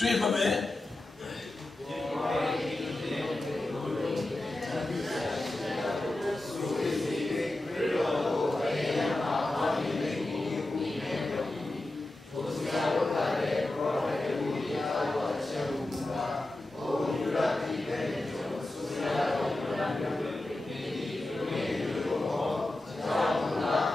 တွေ့ပါမယ်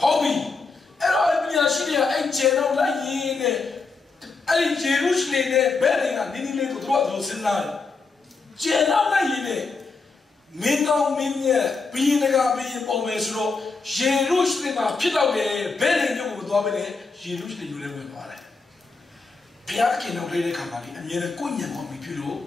ဟုတ်ပြီအဲ့တော့အပညာရှိတွေကအဲ့ကျဲတော့လိုက်ရင်းနဲ့အဲ့ဒီဂျေရုရှလင်နဲ့ဘယ်နေကနင်းနင်းလေးကိုသူတို့ကသူစဉ်းစားတယ်ကျဲတော့လိုက်ရင်းနဲ့မင်းကောင်းမင်းမြတ်ဘီရင်တကာဘီရင်ပုံမယ်ဆိုတော့ယေရုရှလင်မှာဖြစ်တော့တယ်ဘယ်နေမျိုးကိုသွားပဲလေယေရုရှလင်ယူလဲဝင်သွားတယ်ဘု ရားခင်တော်လေးတဲ့ခါမှာလေအမြဲတမ်းကိုညံကိုအမိပြုလို့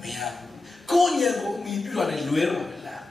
မရဘူးကိုညံကိုအမိပြုရတယ်လွဲတော့မလား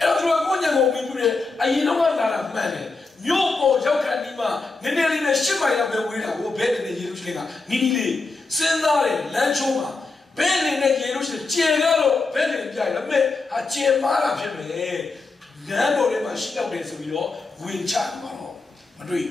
အဲ့တော့သူကကိုညံကိုမင်းပြတယ်အရင်တော့လာတာမှန်တယ်မြို့ပေါ်ရောက်ခါဒီမှာနည်းနည်းလေးနဲ့ရှစ်မိုင်လောက်ပဲဝေးတာကိုဘဲနေတဲ့ယေရုရှလင်ကနီးနီးလေးစဉ်းစားတယ်လမ်းချိုးမှာဘဲနေတဲ့ယေရုရှလင်ကျေကတော့ဘဲနေပြရတယ်ဒါပေမဲ့အကျေမားတာဖြစ်မယ်လမ်းပေါ်ထဲမှာရှိတော့တယ်ဆိုပြီးတော့ဝင်ချမှာတော့မတွေ့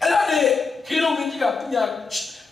အဲ့ဒါနဲ့ခေရုမင်းကြီးကပညာ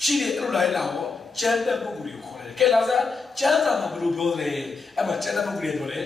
ရှိတယ်အဲ့လိုလိုက်လာတော့ကျမ်းတဲ့ပုဂ္ဂိုလ်ကိုခေါ်တယ်ကဲလာစားကျမ်းစာမှာဘယ်လိုပြောလဲအဲ့မှာကျမ်းတဲ့ပုဂ္ဂိုလ်တွေပြောတယ်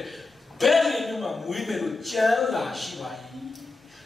ဘယ်နေမျိုးမှာမွေးမယ်လို့ကြမ်းလာရှိပါ၏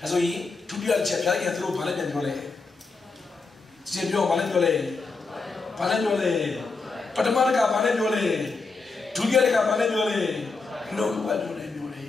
အဲဆိုရင်ဒုတိယချက်ဖျားရင်သူတို့ဘာလဲပြန်ပြောလဲကျေပြောဘာလဲပြောလဲဘာလဲပြောလဲပထမတကဘာလဲပြောလဲဒုတိယတကဘာလဲပြောလဲနှုတ်ကပတ်တော်လဲပြောလဲ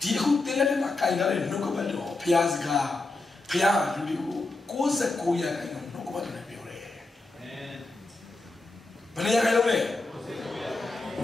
ဒီအခုတင်းလက်မှာကြိုင်ထားတဲ့နှုတ်ကပတ်တော်ဖျားစကားဖျားလူတွေကို69ရာခိုင်နှုန်းနှုတ်ကပတ်တော်လဲပြောတယ် ဘယ်နေရာခိုင်လုံးလဲ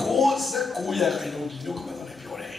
69ရာခိုင်နှုန်းဒီနှုတ်ကပတ်တော်လဲပြောတယ်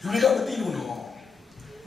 လူတွေကမသိလို့တော့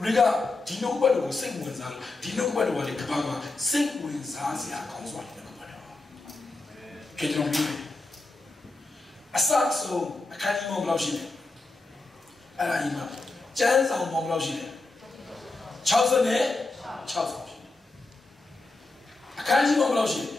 လူတွေကဒီနှုတ်ကပတ်တော်ကိုစိတ်ဝင်စားလို့ဒီနှုတ်ကပတ်တော်ကလေကဘာမှာစိတ်ဝင်စားစရာကောင်းစွာနှုတ်ကပတ်တော်ကဲကျွန်တော်ပြောမယ်အစအဆုံးအခန်းကြီးမောင်ဘယ်လောက်ရှိလဲအဲ့ဒါကြီးမှာကျမ်းဆောင်မောင်ဘယ်လောက်ရှိလဲ60နဲ့60ဆောင်ရှိတယ်အခန်းကြီးမောင်ဘယ်လောက်ရှိလဲ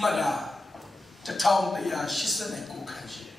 မှတ်တာ1189ခန်းရှိတယ်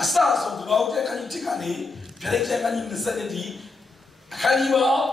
အစအဆုံးဒီဘောက်တဲ့ခန်းကြီးတစ်ခါနေပြိုင်တဲ့ခန်းကြီး20ဒီအခန်းကြီးပေါင်း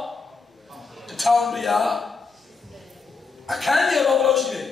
1100အခန်းကြီးပေါင်းဘယ်လောက်ရှိလဲ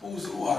ပူဇော်ပါ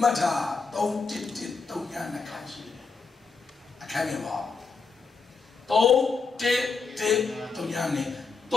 မှတ်တာ311 300နဲ့ခန်းရှိတယ်အခန်းကြီးပေါင်း 311 300နဲ့3000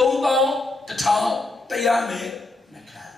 1000နဲ့နှခမ်း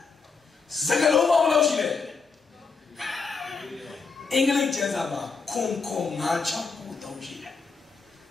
စကလုံးပေါင်းဘယ်လောက်ရှိလဲအင်္ဂလိပ်ကျမ်းစာမှာခွန်ခွန်969သုံးရှိတယ်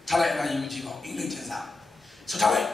ထားလိုက်အဲ့ဒါယူကြည့်ပါဦးအင်္ဂလိပ်ကျမ်းစာဆိုထားလိုက်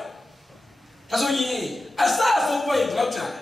ဒါဆိုရင်အစအဆုံးပဲဘယ်လောက်ကြာလဲ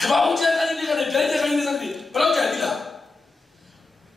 ကဘာဦးကျမ်းကနေဒီကနေပြန်ကြခိုင်းနေစမ်းပြီဘယ်လောက်ကြာပြီလား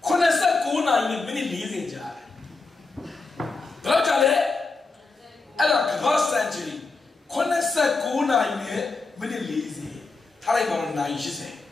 89နာရီနဲ့မိနစ်40ကြာတယ်ဘယ်လောက်ကြာလဲအဲ့ဒါကဘာစန်ချူရီ89နာရီနဲ့မိနစ်40ထားလိုက်ပါတော့နာရီ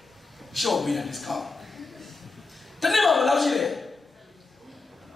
80ရှော့ပေးတာ discount တနေ့မှာဘယ်လောက်ရှိလဲ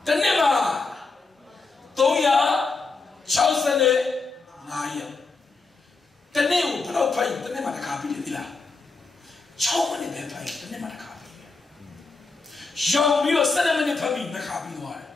တနေ့မှာ360နဲ့9ရက်တနေ့ကိုဘယ်လောက်ဖိုင်တနေ့မှာတစ်ခါပြီးတယ်ဒီလား6မိနစ်ပဲဖိုင်တနေ့မှာတစ်ခါပြီးတယ် ရောင်ပြီးတော့7မိနစ်ဖတ်ပြီးတစ်ခါပြီးသွားတယ်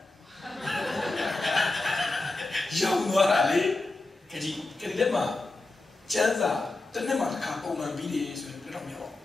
ရောင်သွားတာလေကြည့်ကြည့်တဲ့မှာကျန်းစာတနေ့မှာတစ်ခါပုံမှန်ပြီးတယ်ဆိုရင်ပြတော့မရပါဘူး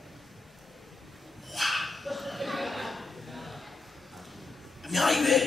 အများကြီးပဲ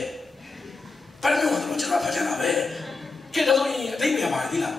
ဘာလို့လဲတော့ကျွန်တော်ဖတ်ကြတာပဲကဲတော့ရင်အတိတ်ပြန်ပါသေးလား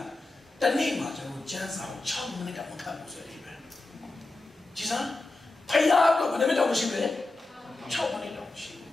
တနေ့မှာကျွန်တော်ကျန်းစာကို6မိနစ်ကမဖတ်ဘူးဆိုတဲ့ပဲကြည်စမ်းဖယားတော့ဘယ်နဲ့တော့မရှိဘူးလေ 6မိနစ်တော့ရှိဘူး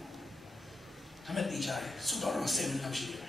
ဒါမဲ့တေးချာတယ်စုတော်တော့7မိနစ်လောက်ရှိတယ်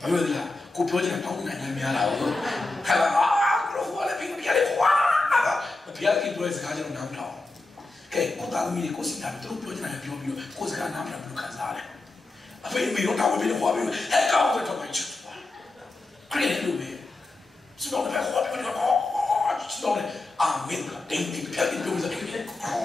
ဘာလို့လဲကိုပြောချင်တာတောင်းနေတာများလာဘူးခါလာအာကိုဟိုလည်းပြီးပြရတယ်ဟွာဘုရားကြီးပြောတဲ့စကားကျွန်တော်နားမထောင်ကဲကိုသားသမီးတွေကိုစီတာသူတို့ပြောချင်တာပြောပြီးတော့ကိုစကားနားမထောင်ဘူးခံစားရတယ်အဖေမေတော့တောင်းပြီးတော့ဟွာပြီးဟဲ့ကောင်းတော့မှချစ်သွားခရီးလို့ပဲစတော့ပဲဟွာပြီးတော့စတော့အာမင်းကတင်းတင်းပြတ်ပြီးပြောစကားကို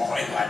ဟိုရိုက်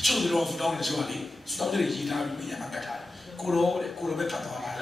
ပါချိုးတော့စတော့နေဆိုတော့လေစတော့တွေရေးထားပြီးပြန်မှာကတ်ထားကိုရောတဲ့ကိုရောပဲဖတ်သွားတာ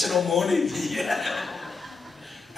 ကျွန်တော်မောနေပြီ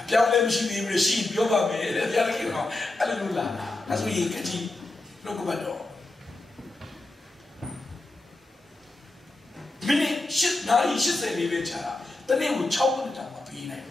အပြောင်းလဲမရှိသေးဘူးရှိပြောပါမယ်တဲ့ဘုရားခင်တော့အဲ့လိုလို့လာအဲ့ဆိုရင်ကတိလောကဘတ်တော့မိနစ်ရှစ်နာရီ80လေးပဲချာတာတနေ့ကို6မိနစ်တောင်မပြီးနိုင်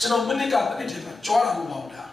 ကျွန်တော်မိနစ်ကတနေ့တည်းမှာကြွားလာလို့မဟုတ်တာ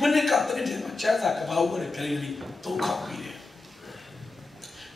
မိနစ်ကတနေ့တည်းမှာကျန်းစာကဘာဦးနဲ့ပြလေးလေးသုံးခေါက်ပြီးတယ်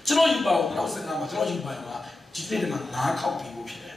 ကျွန်တော်ယူပါအောင်တော့စင်နာမှာကျွန်တော်ယူပါမှာဒီနေ့တည်းမှာ9ခေါက်ပြီးဖို့ဖြစ်တယ်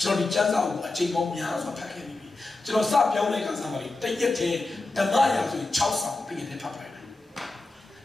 ကျွန်တော်ဒီကျန်းစာကိုအချိန်ပေါင်းများစွာဖတ်ခဲ့ပြီကျွန်တော်စပြောင်းတဲ့ကစားပါလိတရက်တည်းဓမ္မရာဆိုရင်6ဆောင်တရက်တည်းဖတ်ပါတယ်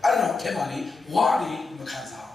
အဲ့တော့ထဲမှာလေဝါရီမခံစား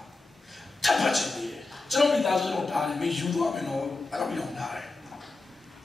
ထပ်ဖတ်ချင်တယ်ကျွန်တော်မိသားစုတော့ဒါလည်းမယူသွားမယ်နော်အဲ့လိုပြောနေတာတယ်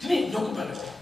ဒီနေ့ညောက်ကပတ်တော့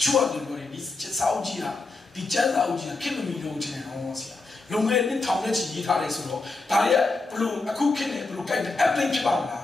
ချွတ်တယ်ပြောရင်ဒီချက်စာအုပ်ကြီးဟာဒီကျန်းစာအုပ်ကြီးဟာခင်မမီလို့ချင်တယ်ဟောဆရာ လုံငယ်နှစ်ထောင်နဲ့ချီရေးထားတယ်ဆိုတော့ဒါရဘလို့အခုခင်နေဘလို့ကြိုက်တယ် update ဖြစ်ပါမလား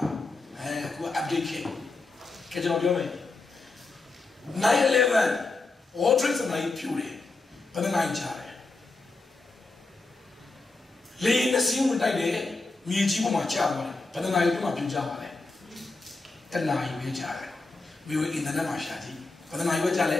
အဲအခု update ခင်ကဲကျွန်တော်ပြောမယ်911 World Trade Center ပြူတယ်ဘယ်နှနိုင်ကြတယ်လေနစီဝင်တိုက်တယ်မြေကြီးပေါ်မှာကျသွားတယ်ဘယ်နှနိုင်ပြမှာပြူကြပါလဲတနာရီပဲကြတယ်ဝီဝီအင်တာနက်မှာရှာကြည့်ဘယ်နှနိုင်ပဲကြလဲ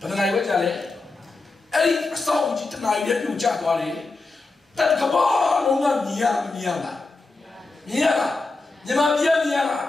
ဘယ်နှနိုင်ပဲကြလဲ အဲ့ဒီအစောင့်ကြီးတနာရီပဲပြူကျသွားတယ်တက်ကဘာလုံးကမြင်ရမမြင်ရလားမြင်ရလားမြန်မာပြည်မြင်ရလား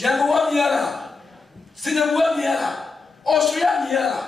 ရန်ကုန်ကမြင်ရလားစင်ကာပူကမြင်ရလားဩစတြေးလျမြင်ရလား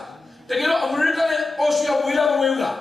တကယ်တော့အမေရိကန်နဲ့ဩစတြေးလျဝေးလားမဝေးဘူးလား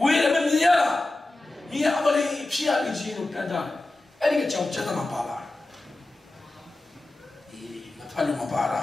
ဝေးတယ်မမြင်ရလားမြင်ရအမလေးဖြစ်ရနေခြင်းလို့တန်တာအဲ့ဒီအကြောင်းချက်မှာပါလာအေးမဖတ်လို့မပါတာ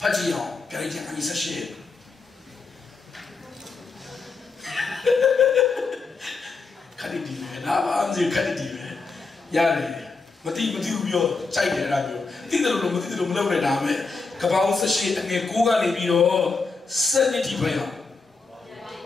ဖတ်ကြည့်အောင်ကြိုက်ချင်အမိဆက်ရှိ ခရီးဒီလေနာဘာအန်စီခရီးဒီလေရတယ်မတိမတိဘူးပြောကြိုက်တယ်အဲ့ဒါပြောတိတယ်လို့မတိတယ်လို့မလုပ်နဲ့ဒါပဲကပောင်းဆက်ရှိအငယ်ကိုးကနေပြီးတော့စနစ်ဒီပဲအောင်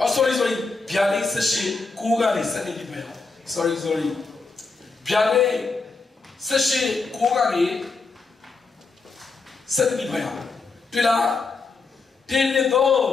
Oh sorry sorry ဗျာလေးဆက်ရှိကိုးကနေစနစ်ဒီပဲအောင် sorry sorry ဗျာလေးဆက်ရှိကိုးကနေစနစ်ဒီပဲအောင်တွေ့လားတင်းနေတော့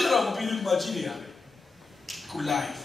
ဖြစ်တာမပြီးလို့ဒီမှာကြည့်နေရတယ်ခု live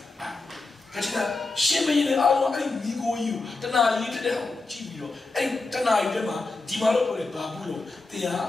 ကချင်ရှင်းမရင်လည်းအားလုံးအဲ့ဒီမိကိုကြီးကိုတနာရီဖြစ်တဲ့အောင်ကြည့်ပြီးတော့အဲ့တနာရီထဲမှာဒီမှာတော့ပြောတယ်ဘာဘူးလို့တရား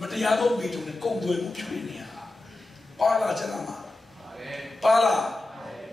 မတရားသောမိတုံနဲ့ကုံသွေမှုဖြစ်နေရပါလာချင်တာမှာပါလာ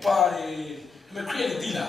ပါတယ်မခရီးတီလာ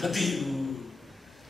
မတီဘူး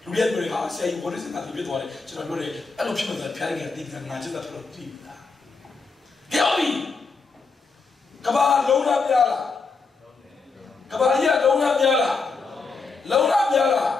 လူရဲ့ပြောဟာဆရာကြီးဘောရစ်စနာတိပြသွားတယ်ကျွန်တော်ပြောတယ်အဲ့လိုဖြစ်မှသာဖျားရည်ကတိကငါချစ်တာတော့ကြည့်လားပြောပြီ ကဘာလုံးလာပြလားကဘာကြီးကလုံးဝများလားကလုံလားပြားလား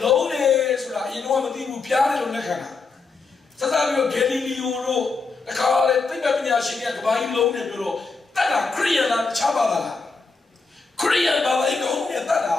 လုံးနေဆိုတာအရင်တော့မသိဘူးပြားတယ်လို့လက်ခံတာစစပြီးတော့ဂယ်လီလီယိုတို့တခါလေသိပ္ပံပညာရှင်တွေကကဘာကြီးလုံးနေပြီးတော့တတ်တာခရိယန်လားချပါလားခရိယန်ဘာသာရေးလုံးနေတတ်တာ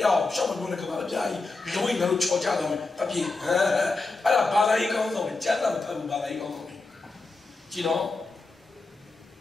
ယောရှောင်းမလို့ကဘာအပြားကြီးလုံးရင်လည်းချော်ကြတော့အပြေအဲ့ဒါဘာသာရေးကောင်းဆောင်ကျန်တာမဖတ်ဘူးဘာသာရေးကောင်းဆောင်ကြည့်တော့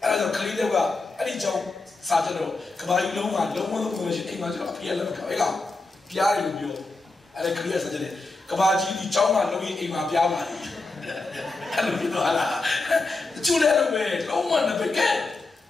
အဲ့ဒါကလေးတွေကအဲ့ဒီကြောင့်စာကြတော့ကဘာကြီးလုံးကလုံးဝလုံးမရှိအိမ်မှာကျတော့အဖေလည်းမခေါ်အဲ့ကောင်ပြားတယ်လို့ပြောအဲ့ဒါကလေးကစာကြတယ်ကဘာကြီးဒီကျောင်းမှာလုံးရင်အိမ်မှာပြားပါလေအဲ့လိုပြောလာကျူတယ်လို့ပဲလုံးဝနဘကဲ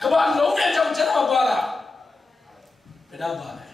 ကဘာလုံးနဲ့ကြောင့်ကျန်တော့ပါလားဘယ်တော့ပါလဲ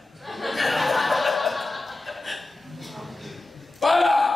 ပါလား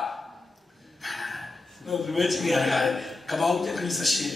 နော်ဒီဝဲချင်ရတယ်ကဘာဦးတဲ့ခရစ်စရှိ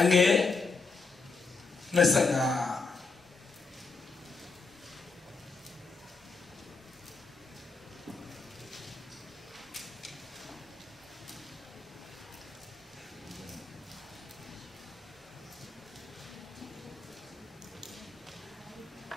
အငယ်25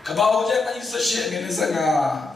ကဘာဦးတဲ့ခရစ်စရှိအငယ်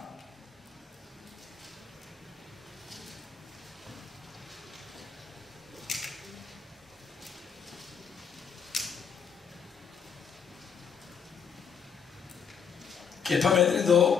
给他们领导。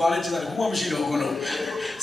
ကနေပြားလေးမပါလဲကျမ်းစာဘူးမှမရှိတော့ဘူးလို့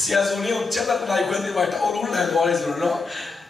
ဆရာစုံလေးကိုကျမ်းစာတစ်လိုက်ခွဲသေးပါတအုပ်လုံးလန်သွားလဲဆိုတော့နော်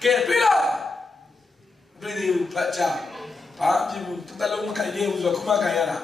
ကဲတွေ့လားတွေ့သေးဘူးဖတ်ကြဘာဖြစ်ဘူးတတလုံးမခိုင်သေးဘူးဆိုတော့ခုမှခိုင်ရတာ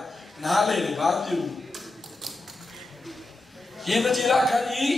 နားလေတယ်ဘာဖြစ်ဘူးယေမကြီးလာခန်းကြီး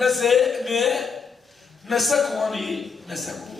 20အငယ်20ခွန်ကြီး29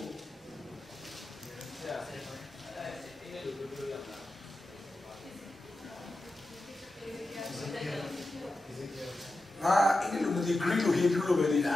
ငါအင်္ဂလိပ်လိုမသိဂရိလိုဟေဘရူလိုပဲသိတာ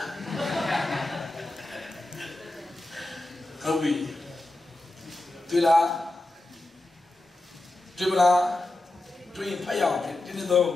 ဟုတ်ပြီတွေ့လားတွေ့မလားတွေ့ရင်ဖတ်ရအောင်တင်းတင်းသုံး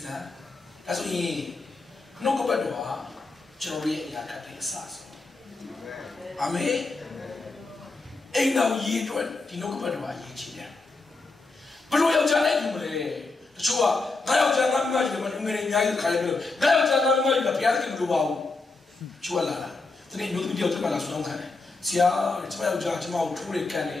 ရာကျမယောက်ျားကျမကိုထိုးရကန်နေ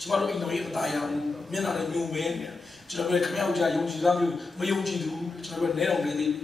ကျမတို့အိမ်တော်ရေးမသားရဘူးမျက်နှာနဲ့ညိုမဲနေကျွန်တော်တို့ခမယောက်ျားယုံကြည်သားမျိုးမယုံကြည်ဘူးကျွန်တော်တို့နဲတော်နေသေးတယ်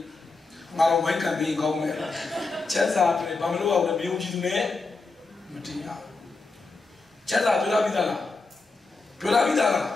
ငါတို့ဝိုင်းကံပေးကောင်းမယ်ချက်စာပြေဘာမလို့အောင်လဲမယုံကြည်သူနဲ့မတရားချက်စာပြောလာပြီသားလားပြောလာပြီသားလား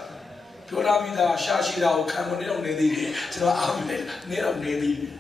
ပြောလာပြီသားရှာရှိတာကိုခံမနေတော့နေသေးတယ်ကျွန်တော်အားမလဲနေတော့နေသေးတယ်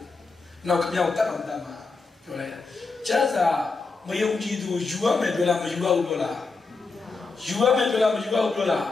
နောက်ခမြောက်တတ်အောင်တတ်မှာပြောလိုက်ချက်စာ မယုံကြည်သူယူရမယ်ပြောလားမယူရဘူးပြောလားယူရမယ်ပြောလားမယူရဘူးပြောလား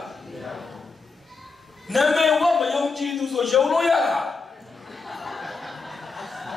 နာမည်ဝမယုံကြည်သူဆိုယုံလို့ရတာ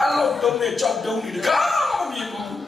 အဲ့လိုတုံးနဲ့ကြောက်တုံးနေတကားမမြင်ဘူး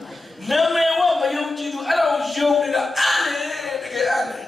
နာမည်ဝမယုံကြည်သူအဲ့လိုယုံနေတာအဲ့လေတကယ်အဲ့လေ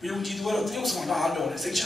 မယုံကြည်သူကတော့သူ့ဆောင်တာတော့လေစိတ်ချ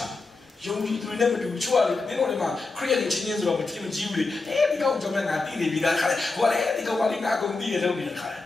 ယုံကြည်သူနဲ့မတူချို့ကလေဒီတော့ဒီမှာခရီးရချင်းချင်းဆိုတော့မထင်မကြီးဘူးလေအဲဒီကောင်ကျွန်မငါတည်နေပြီလားခါလေဟိုလေဒီကောင်ကလည်းငါကုန်တည်ရလို့နေတာခါလေ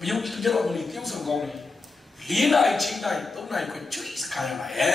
မယုံကြည်သူကျတော့မလို့သူ့ဆောင်ကောင်းတယ်လေးနိုင်ချင်းတိုင်းသုံးနိုင်ခွင့်ကျွေးစခါရမှာအဲ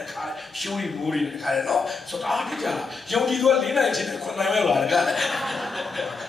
တခါရှိုးရီဘူရီတခါရနော်ဆိုတော့ဒီကြလားယုံကြည်သူကလေးနိုင်ချင်းနဲ့ခွန်နိုင်မဲ့ပါတကယ်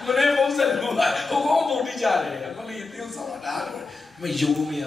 မနေ့မုန်းဆက်လို့ဟိုကောင်ပုံတိကြတယ်မလေး tiêu ဆောင်တာတော့မယုံလို့မရ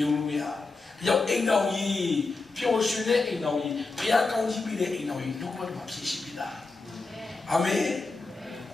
ယုံလို့မရရောက်အိမ်တော်ကြီး ပျော်ရွှင်တဲ့အိမ်တော်ကြီးဘုရားကောင်းကြီးပြီးတဲ့အိမ်တော်ကြီးနှုတ်ဘက်မှာဖြစ်ရှိပြီးသားအာမင်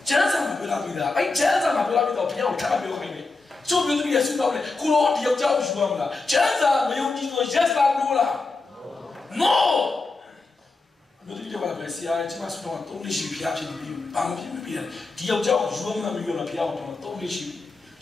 ကျမ်းစာမှာပြောလာပြီးသားအဲ့ကျမ်းစာမှာပြောလာပြီးတော့ဘုရားကိုထပ်ပြောခိုင်းတယ်ကျိုးမျိုးသမီးရဲ့ဆုတောင်းတယ်ကိုရောဒီယောက်ျားကိုယူရမလားကျမ်းစာမယုံကြည်ဆို yes လား no လား no မျိုးသမီးတွေကလည်းဆရာရဲ့ကျမဆုတောင်းတော့သုံးလေးရှိဖျားဖြစ်နေပြီဘာမှဖြစ်မပြီးတယ်ဒီယောက်ျားကိုယူရမလားမယူရမလားဖျားကိုတော့သုံးလေးရှိ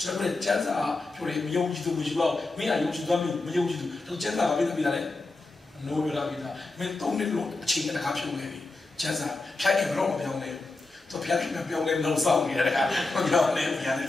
ကျွန်တော်ကကျမ်းစာပြောတယ်မယုံကြည်သူမယူတော့မင်းကယုံကြည်သွားမျိုးမယုံကြည်သူတော့ကျမ်းစာကပြည့်တယ်ပြတယ် no ရလာပြီလားမင်းသုံးလေးလို့အချိန်ကတခါဖြုံနေပြီကျမ်းစာဖျားခင်ဘယ်တော့မပြောင်းလဲတော့ဖျားခင်မပြောင်းလဲလို့စောင့်နေရတယ်ကမပြောင်းလဲမရတယ်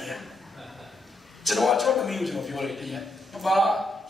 ကျွန်တော်ကကျွန်တော်သမီးကိုကျွန်တော်ပြောတယ်တရက်ပပ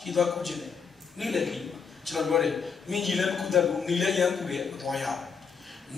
ရည်သွားကုချင်တယ်နေ့လည်းခီးကျွန်တော်ပြောတယ်မင်းကြီးလည်းမကုတတ်ဘူးနေလည်းရမ်းကူတယ်မသွားရအောင်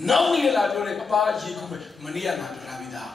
နောက်နေ့လာပြောတယ်ပပရေကူမယ်မနေ့ကငါပြောထားပြီးသား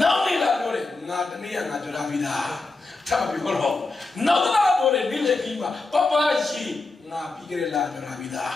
နောက်နေ့လာပြောတယ်ငါတနေ့ကငါပြောထားပြီးသားထပ်ပြောတော့နောက်လာပြောတယ်နေ့လည်းခီးမှာပပရေ ငါပြီးကြတဲ့လာပြောထားပြီးသား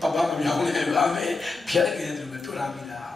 ပပမပြောင်းလဲပါမယ်ဖျက်ခဲ့တယ်လို့ပြောထားပြီးသား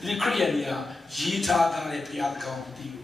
ဒီခရိယန်ကြီးကရေးထားတဲ့ဘုရားကောင်းတည်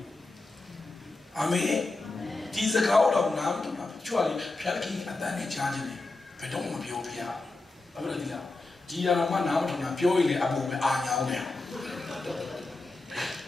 အာမင်ဒီစကားတော့နားမတော်ပါဘူးကျွတ်လေဖျားခင်အတန်နဲ့ကြားခြင်းတယ်ဘယ်တော့မှမပြောဖျားဘာလို့လဲဒီလားဒီရမှာနားမတော်တာပြောရင်လည်းအပေါ်ပဲအာညာအောင်တယ်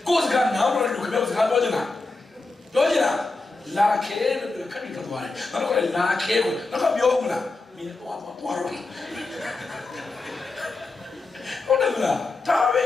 ကိုယ်စကားနားမတော်လို့ခင်ဗျားစကားပြောချင်လားပြောချင်လား လာခဲလို့ခက်ပြီးတော့တယ်ဘာလို့လဲလာခဲကိုတော့ပြောဦးလားမင်းတော့တော့တော့ဟုတ်တယ်လားဒါပဲ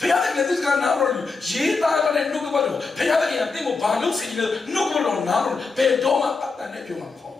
ဘုရားသခင်ကကနာမလို့ရေးသားကြတဲ့နှုတ်ကပတ်တော်ဘုရားသခင်ကတင့်ကိုဘာလို့စီလဲနှုတ်ကပတ်တော်နာမလို့ဘယ်တော့မှအတန်နဲ့ပြောမှာမဟုတ်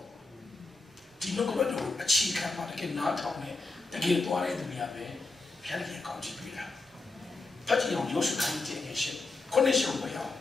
ဒီနှုတ်ကပတ်တော်အခြေခံမှာတကယ်နားထောင်နေတကယ်သွားတဲ့သူများပဲဘုရားသခင်ကောင်းချီးပေးတာဖတ်ကြည့်အောင်ယောရှုခိုင်းခြင်းရဲ့ရှင်ခုနှစ်ရှုံပဲအောင်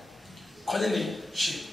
ခုနှစ်နဲ့ရှင်ယောရှုမဇာအခန်းကြီး1ငယ်ခုနှစ်နဲ့ရှင်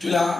တွေ့လား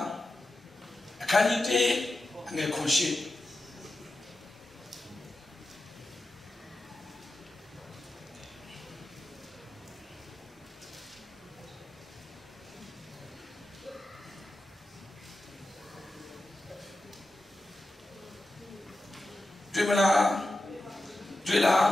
အခန်းကြီး1အ ငယ်ခွန်ရှိတွေ့မလားတွေ့လား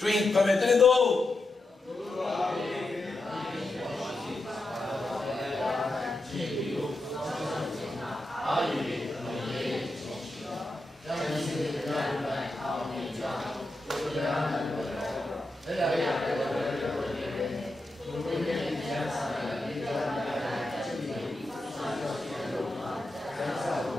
တွေ့ပါမယ်တဲ့တော့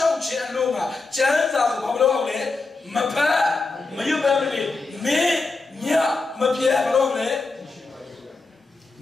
အ မဖက်မရွတ်ပဲမနေမင်းညမပြဲဘလို့လဲ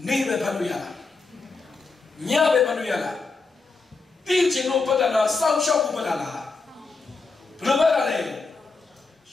နေပဲဖတ်လို့ရလားညပဲဖတ်လို့ရလားပြီးချင်လို့ဖတ်တာလားစောက်ရှောက်ဖို့ဖတ်တာလားဘယ်လိုဖတ်တာလဲ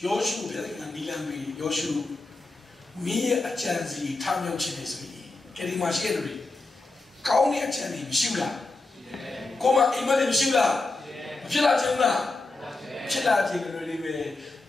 ယောရှုပြတဲ့ကနီလန်ဘီယောရှုမင်းရဲ့အကြံစီထားမြောက်ခြင်းလေဆိုရင်ကလေးမရှိတဲ့လူတွေကောင်းတဲ့အကြံတွေမရှိဘူးလားကိုမအိမ်မက်တွေမရှိဘူးလားမ ဖြစ်လာခြင်းလားဖြစ်လာခြင်းတွေလေးပဲ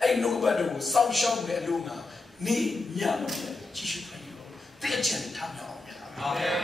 အဲ့နှုတ်ဘတ်တို့ကိုစောင့်ရှောက်တဲ့အလို့ငါနေညမပြတ်ကြည့်ရှုခိုင်းလို့တဲ့အကြံတွေထားမြောက်အောင်ရတာအာမင်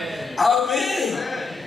အာမင်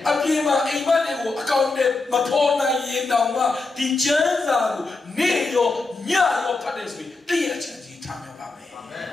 အပြင်မှာအိမ်မက်တွေကိုအကောင့်နဲ့မဖော်နိုင်ရင်တောင်မှဒီကျမ်းစာကိုနေရောညရောဖတ်တယ်ဆိုရင်တည့်ရဲ့အကြံစီထားမြောက်ပါမယ်အာမင်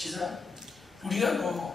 ကျစားလူတွေကတော့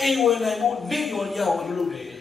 အိမ်ဝင်နိုင်ဖို့နေရောညရောမလုပ်တယ်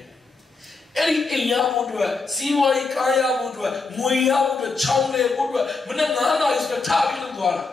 အဲ့ဒီအိမ်ရဖို့အတွက်စီးပွားရေးကားရဖို့အတွက်ငွေရဖို့အတွက်ချောင်းလေဖို့အတွက်မနေ့9နာရီဆိုထားပြီးလုပ်သွားတာ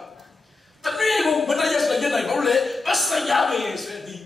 တနည်းကိုမနေ့ရက်ဆိုရက်နိုင်ဘာလို့လဲပတ်စံရမယ်ဆိုတဲ့ဒီ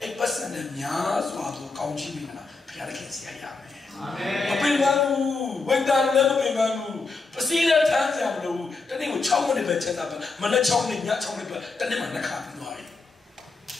အဲ့ပတ်စံနဲ့များစွာသောကောင်းချီးမင်္ဂလာဘုရားသခင်စီရရမယ်အာမင်မပင်ပန်းဘူးဝိတ္တာလည်းမပင်ပန်းဘူးပစီလည်းထမ်းကြမလို့တနေ့ကို6မိနစ်ပဲချက်တာပဲမနေ့6မိနစ်ည6မိနစ်ပဲတနေ့မှနှစ်ခါပြီးသွားပြီ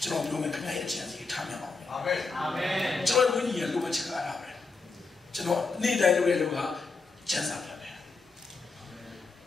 ကျွန်တော်ပြောမယ်ခင်ဗျားရဲ့အချမ်းစီထားမြတ်အောင် အာမင်အာမင်ကျွန်တော်ဝိညာဉ်ရဲ့လိုပဲချက်ရတာပဲကျွန်တော်နေ့တိုင်းလုပ်ရလို့ကချမ်းသာတယ်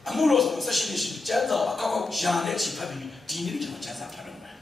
အမှုလို့ဆိုတော့ဆက်ရှိနေရှိကျမ်းစာအကောက်ကောက်ယာနဲ့ချီဖတ်ပြီးဒီနေ့ကျွန်တော်ကျမ်းစာဖတ်တော့မယ်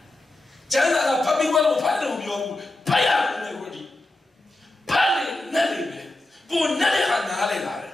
ကျမ်းစာကဖတ်ပြီးမှလို့ဖတ်လို့ပြောဘူးဖတ်ရတယ်လေကိုဒီဖတ်နေနဲ့လေပဲပုံနဲ့ဟာနားလေလာတယ်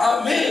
အာမင်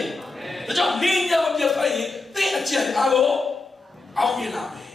ဒါကြောင့်နင်းညမပြတ်ဖတ်ရင်သင်အကျင့်အားလို့အောင်မြင်လာမယ်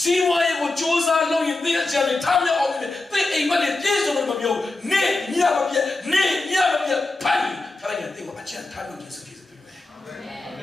စီးပွားရေးကိုစ조사လုပ်ရင်တင်းအချက်တွေထားမြောက်အောင်နေတင်းအိမ်မက်တွေပြည့်စုံလို့မပြောနေညမပြတ်နေညမပြတ်ဖန်ဖန်ရတဲ့ကိုအချက်ထားလို့ယေရှုခရစ်တော်ပဲအာမင်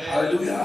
ဟာလေလုယာ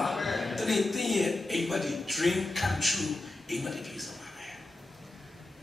တင်းတင်းရဲ့အိမ်မက်တွေ dream come true အိမ်မက်တွေပြည့်စုံပါမယ်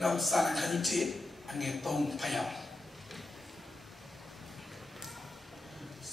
နောက်စာခန်းကြီးအငယ်၃ဖတ်ရအောင်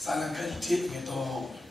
စာခန်းကြီးငယ်၃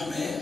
အာမင်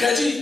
ကကြည်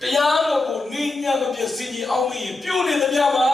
တရားတော်ကိုနေညမပြည့်စင်ကြီးအောင်မရင်ပြုတ်နေသမျှမှာ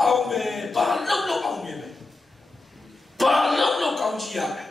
အောင်မယ်ဘာလို့လို့အောင်မယ်ဘာလို့လို့ကောင်းကြီးရမယ်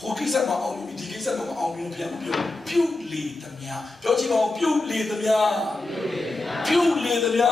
ဟိုကိစ္စမှာအောင်မြင်ဒီကိစ္စမှာမအောင်မြင်ဘုရားမပြောပြုတ်လေသမျှပြောချင်ပါဦးပြုတ်လေသမျှပြုတ်လေသမျှ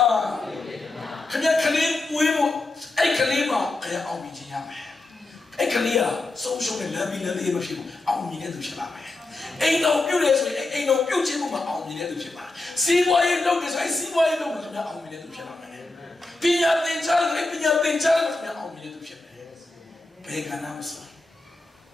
ခင်ဗျာကလေးမွေးဖို့အဲ့ကလေးမှာခရအောင်မြင်ခြင်းရမယ်အဲ့ကလေးကဆုံးရှုံးတဲ့လမ်းပြီးလမ်းလေးမဖြစ်ဘူးအောင်မြင်တဲ့သူဖြစ်လာမယ်အိမ်တော်ပြုတ်တယ်ဆိုရင်အိမ်တော်ပြုတ်ခြင်းမှာအောင်မြင်တဲ့သူဖြစ်ပါစီးပွားရေးလုပ်တယ်ဆိုရင်စီးပွားရေးလုပ်မှာခင်ဗျာအောင်မြင်တဲ့သူဖြစ်လာမယ်ပညာသင်ကြားတယ်ပညာသင်ကြားတယ်ခင်ဗျာအောင်မြင်တဲ့သူဖြစ်မယ်ဘယ်ကနာမဆို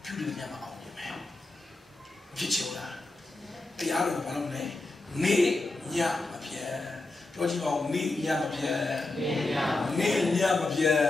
ပြုတ်တယ်ညမှာအောင်မြင်မယ်ဖြစ်ချင်လားတရားတော်ဘာလို့လဲနေညမပြတ်ပြောကြည့်ပါဦးနေညမပြတ်နေညနေညမပြတ်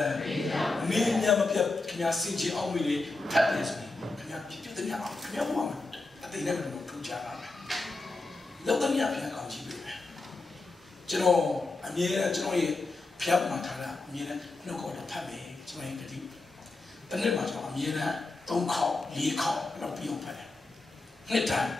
နေညမပြတ်ခင်ဗျာစင်ချင်အောင်မြင်လေဖတ်တယ်ဆိုရင်ခင်ဗျာပြည့်ပြည့်တဲ့ညအောင်ခင်ဗျာဘုရားအတိတ်နဲ့ဘယ်လိုထူကြပါလဲလောက်တဲ့မြတ်ပြန်ကောင်းကြည့်ပြီကျွန်တော်အမြဲတမ်းကျွန်တော်ရဲ့ဖျက်မှာထားတာအမြဲတမ်းနှုတ်ခေါ်တာဖတ်မယ်ကျွန်တော်ရဲ့ဂတိတနေ့မှာကျွန်တော်အမြဲတမ်း ၃ခေါက်၄ခေါက်လောက်ပြီးအောင်ဖတ်တယ်နှစ်တိုင်း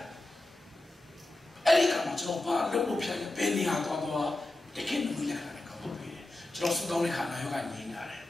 အဲ့ဒီကမှကျွန်တော်ဘာလုပ်လို့ဖျက်ရဘယ်နေရာသွားသွားတကယ်မလို့လက်ခံတယ်ကောင်းပါပြီကျွန်တော်စူတောင်းတဲ့ခါနာယောဂငြိမ်းလာတယ်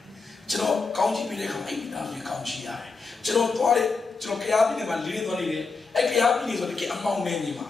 ကျွန်တော်ကောင်းကြည့်ပြီးတဲ့ခါအဲ့ဒီသားတွေကောင်းကြည့်ရတယ်ကျွန်တော်သွားတဲ့ကျွန်တော်ကြားပြီးနေမှာလေးလေးသွားနေတယ်အဲ့ကြားပြီးနေဆိုတကယ်အမောင်းနေနေမှာ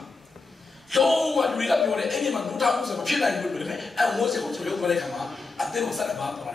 လုံးဝလူတွေကပြောတယ်အဲ့ဒီမှာငုထားမှုဆိုမဖြစ်နိုင်ဘူးလို့ဒါပေမဲ့အဲ့ဝတ်စကိုကျွန်တော်ပြောတဲ့ခါမှာအသင်းကိုဆက်ဘာသွားတယ်ငုထားမှုဖြစ်တယ်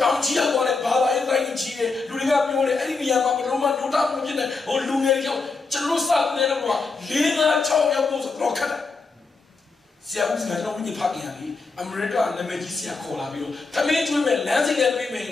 တောင်ကြီးရောက်သွားတယ်ဘာသာရေးတိုင်းကြီးတယ်လူတွေကပြောတယ်အဲ့ဒီနေရာမှာဘလုံးမငုထားမှုဖြစ်တယ်ဟိုလူငယ်တွေကျွန်တော်စနေတော့က၄၅6ရောက်ဖို့ဆိုတော့ခက်တယ်ဆရာဦးစင်ကျွန်တော်ဝိညာဉ်ဖတ်ပြန်ပြီအမေရိကနာမည်ကြီးဆရာခေါ်လာပြီးတော့သမင်းကျွေးမယ်လမ်းစီလည်းပြေးမယ်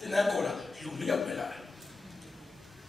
တင်တဲ့ခေါ်လာလူလေးယောက်ပဲလာတယ်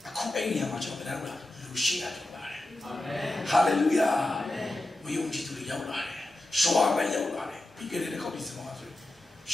အခုအဲ့ဒီနေရာမှာကျွန်တော်ပြန်လာလူရှိရတယ်ပါတယ်အာမင်ဟာလေလုယာအာမင်မယုံကြည်သူတွေရောက်လာတယ်ရှောဝါပဲရောက်လာတယ်ပြီးခဲ့တဲ့ခေါက်ပြီးစမှာ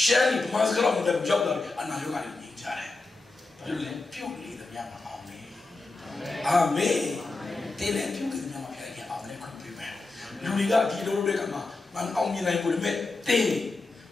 ဆိုရှယ်လီဘာစကရာမတဲ့ရောက်လာတယ်အနာယောဂါတွေမြင်ကြတယ်ဘာလို့လဲပြုတ်လေတဲ့များမှာအောင်မေအာမင်တင်းလည်းပြုတ်လေတဲ့များမှာဖျက်ရင်အောင်လဲခွင့်ပြုမယ်လူတွေကဒီလိုလိုတွေကမှမအောင်မြင်နိုင်ဘူးမဲ့တင်း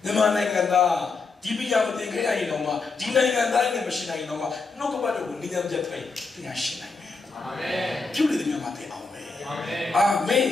မြန်မာနိုင်ငံသားဒီပညာမသင်ခဲ့ရရင်တော့မှဒီနိုင်ငံသားနဲ့မရှိနိုင်တော့မှနှုတ်ကပတ်တော်ကိုနည်းနည်းပြတ်ထိုင်တရားရှိနိုင်မယ်အာမင်ပြုလို့တဲ့မြန်မာသိအောင်ပဲအာမင်အာမင်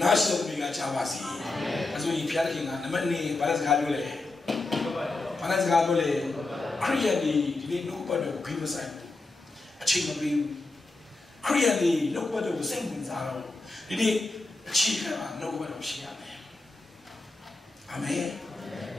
နာရှိတော်မူကချပါစီအာမင်အဲဆိုရင်ဖျားခင်ကနံပါတ်1ဘာလဲစကားပြောလဲ ဘာလဲစကားပြောလဲခရိယန်ဒီဒီနေ့နှုတ်ကပတ်တော်ကိုဂိမ်းမဆိုင်အချိန်မပေးဘူးခရိယန်ဒီနှုတ်ကပတ်တော်ကိုစိတ်ဝင်စားတော့ဒီနေ့အခြေခံကနှုတ်ကပတ်တော်ရှိရမယ်အာမင်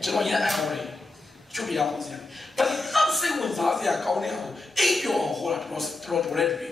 ကျွန်တော်ရအောင်လေချုပ်ရအောင်စရာဘာလို့စိတ်ဝင်စားစရာကောင်းနေအောင်အိပ်ပျော်အောင်ဟောတာတော်တော်တော်တဲ့တူ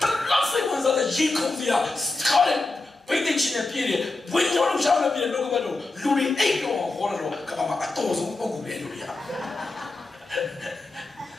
ဘာလို့စိတ်ဝင်စားတဲ့ရေခုံစရာခေါ်တယ် ပိတ်တဲ့ချင်းနဲ့ပြည့်တယ်ဝင်းကျော်လို့ရှောင်းလို့ပြည့်တယ်တော့ကတော့လူတွေအိပ်ပျော်အောင်ဟောတာတော့ကမ္ဘာမှာအတော်ဆုံးပုံကူပဲလို့ရ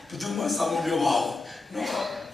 ဘယ်သူမှစောင်းမပြောပါဘူးနော်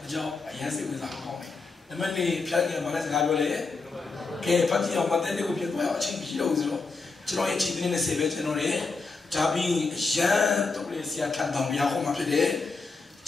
အကြောင်းအရင်စိတ်ဝင်စားကောင်းတယ်နမနေဖျားကြမှာလည်းစကားပြောလေကဲဖတ်ကြည့်အောင်မတဲ့တဲ့ကိုပြသွားအောင်အချိန်ကြီးတော့ဆိုတော့ကျွန်တော်ရဲ့အချိန်တင်းနဲ့ဆေပဲကျွန်တော်ရဲ့ဒါပြီးရန်တော့လေဆရာထန်တောင်ရဟောမှာဖြစ်တယ်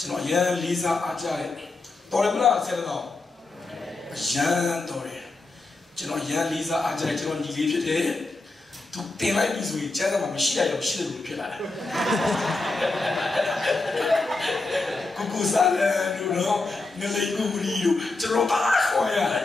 ကျွန်တော်ရန်လေးစားအားကြတယ်တော်ရမလားဆရာတော်ရန်တော်တယ် ကျွန်တော်ရန်လေးစားအားကြတယ်ကျွန်တော်ညီလေးဖြစ်တယ်သူတင်လိုက်ပြီဆိုရင်ကျန်းစာမှာမရှိရတော့ရှိတယ်လို့ဖြစ်လာတယ်ကိုကိုစားတယ်လို့နော်ငလေးကူမီတို့ကျွန်တော်ပါခေါ်ရတယ်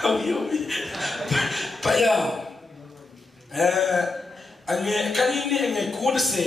ဟုတ်ပြီဟုတ်ပြီပါရအဲအငယ်ကလေးနဲ့အငယ်ကိုဒစေ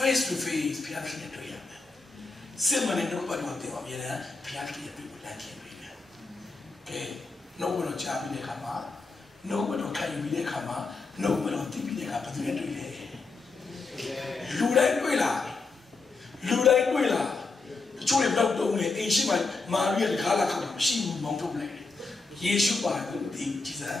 ယ်ယေရှုပါတယ်ဒီကြီးစား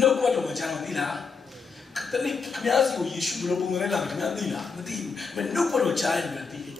နှုတ်ပတ်တော်မှာကြားတော့သိလားတနေ့ခင်ဗျားစီကိုယေရှုဘယ်လိုပုံစံနဲ့လာခင်ဗျားသိလားမသိဘူးမနှုတ်ဘလို့ကြားရတယ်သိတယ်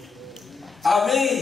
အာမင်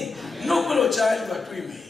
နှုတ်ဘလို့ကြားရတယ်တွေ့မယ်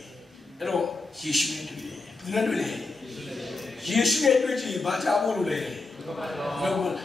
အဲ့တော့ယေရှုနဲ့တွေ့တယ်ဘယ်နဲ့တွေ့လဲယေရှုနဲ့တွေ့ချင်ဘာကြားဖို့လို့လဲနှုတ်ဘ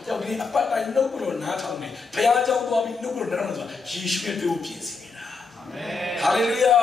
ကြောက်ဒီအပတ်တိုင်းနှုတ်ဘလို့နားထောင်နေဘုရားကြောင့်သွားပြီးနှုတ်ဘလို့နားထောင်ဆိုတာယေရှုနဲ့တွေ့ဖို့ပြင်ဆင်နေတာအာမင်ဟာလေလုယာ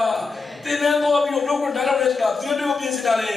တင်းနေတော့ပြီးတော့နှုတ်ဘလို့နားထောင်နေဆိုတာသူတို့ပြင်ဆင်တာလေ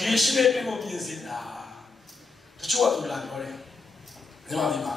ယေရှုနဲ့တွေ့ဖို့ပြင်ဆင်တာတချို့ကသူလာပြောတယ်ညီမလေးပါ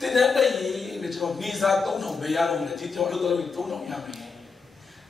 တင်းတဲ့တိုင်ရင်ကျွန်တော်မိစား3000ပဲရတော့မယ်ဒီကျွန်တော်လုပ်တော့3000ရမယ်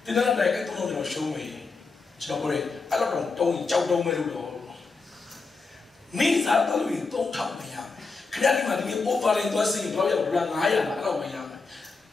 တင်းတဲ့တိုင်က3000ကျွန်တော်ရှုံးမယ်ကျွန်တော်ပြောတယ်အဲ့တော့တုံးကြောက်တုံးမဲ့လို့တော့မိစားတော့ရင်3000ပဲရမယ်ခင်ဗျားဒီမှာဒီနေ့ overline သွားစင်တော့ရောက်လာ900ပါအဲ့တော့ပဲရမယ်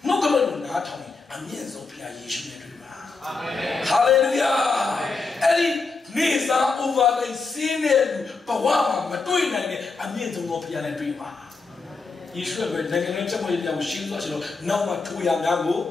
နှုတ်ကလေးကိုနားထောင်ရင်အမြင့်ဆုံးဘုရားယေရှုနဲ့တွေ့ပါအာမင် ဟာလေလုယာအဲ့ဒီနေစာ overline စင်းတဲ့ဘဝမှာမတွေ့နိုင်တဲ့အမြင့်ဆုံးသောဘုရားနဲ့တွေ့ပါယေရှုရဲ့နိုင်ငံရဲ့ချက်မွေးပြောင်းရှင်းသွားချင်တော့နောက်မှထိုရများကို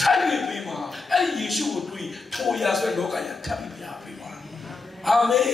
ထိုင်ပြီးပြီးမှာအဲ့ဒီယေရှုကိုတွေ့ထိုရဆိုတဲ့လောကရထပ်ပြီးပြပြီးမှာအာမင်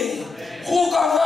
ဟိုကောင်က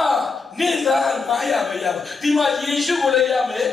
နေစာ900ပဲရပါဒီမှာယေရှုကိုလည်းရမယ်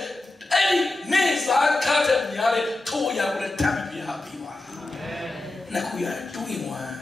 အဲ့ဒီနေစာခါတဲ့များတဲ့ထိုရကိုလည်းထပ်ပြီးပြပြီးမှာ နှစ်ခုရတူရင်ဝမ်း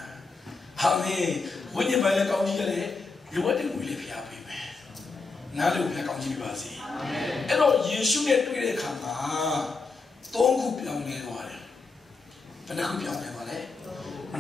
အာမင်ဝိညာဉ်ပိုင်းလည်းကောင်းကြီးရတယ်လိုအပ်တဲ့ငွေလေးဖျားပေးမယ်နားလို့ဖျားကောင်းကြီးပါစေအာမင်အဲ့တော့ယေရှုနဲ့တွေ့တဲ့အခါမှာသုံးခုပြောင်းလဲသွားတယ်ဘယ်နှခုပြောင်းလဲသွားလဲ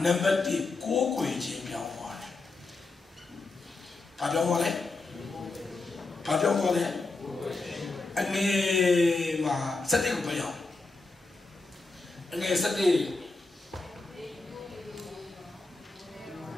နံပါတ်1ကိုးကွယ်ခြင်းပြောင်းသွားတယ်ဘာပြောင်းသွားလဲဘာပြောင်းသွားလဲအနေမှာစက်တိကိုပြောင်းအနေစက်တိ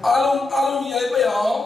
အားလုံးအားလုံးညီလိုက်ပြအောင်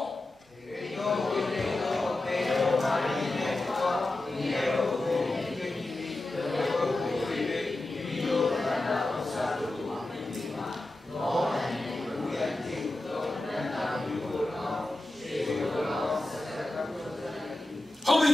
ဟုတ်ပြီ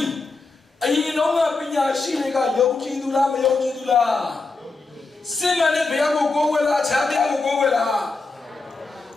အရင်တော့ကပညာရှိတွေကယုံကြည်သူလားမယုံကြည်သူလားစင်မနဲ့ဘုရားကိုကိုးကွယ်လားခြားဘုရားကိုကိုးကွယ်လား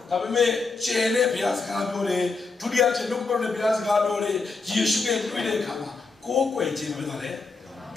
ဒါပေမဲ့ကျန်တဲ့ဘုရားစကားပြောတယ်ဒုတိယချက်လုကောနဲ့ဘုရားစကားပြောတယ်ယေရှုရဲ့တွေ့တဲ့အခါမှာကိုးကွယ်ခြင်းပဲလားလေ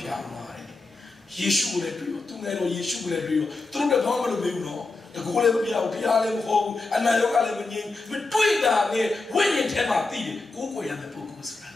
ပြောင်းသွားတယ်ယေရှုကိုလည်းတွေ့ရောသူငယ်တော်ယေရှုကိုလည်းတွေ့ရောသူတို့တော့ဘာမှမလုပ်ဘူးနော်တကူလည်းမပြောင်းတရားလည်းမဟုတ်ဘူးအနာရောဂါလည်းမငြိမ်းမတွေ့တာနဲ့ဝိညာဉ်ထဲမှာသိတယ်ကိုးကွယ်ရတဲ့ပုဂ္ဂိုလ်ဆိုတာ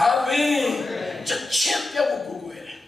အာမင်ချက်ချင်းပြောက်ကိုကိုယ်တယ်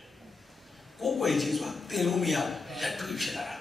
ကိုယ်ွယ်ခြင်းဆိုတာတင်လို့မရဘူးလက်တွေ့ဖြစ်လာတာ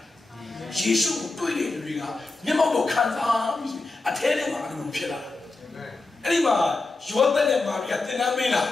ယေရှုကိုတွေ့တဲ့လူတွေက မျက်မှောက်တော့ခံစားပြီးအထဲထဲမှာအဲ့လိုဖြစ်လာတာအဲ့ဒီမှာယောသနဲ့မာရိယာတင်မ်းမေးလား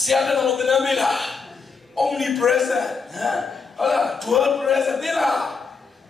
ဆရာတော်ကတင်မ်းမေးလား omnipresent ဟမ်ဟုတ်လား dual present တင်လား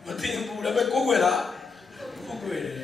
မတင်ဘူးလည်းပဲကိုယ်ွယ်လားကိုယ်ွယ်တယ်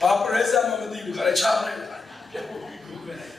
ဘာ present မှမသိဘူးခါချားလိုက်တာပြတ်ဖို့ကိုယ်ွယ်လိုက်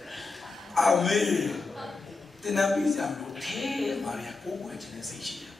အာမင်တင်နာပြီးစံလို့ထဲမာရိယာကိုယ်ွယ်ခြင်းနဲ့စိတ်ရှိတယ်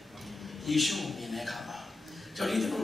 ယေရှုကိုမြင်တဲ့အခါမှာကျွန်တော်ဒီလို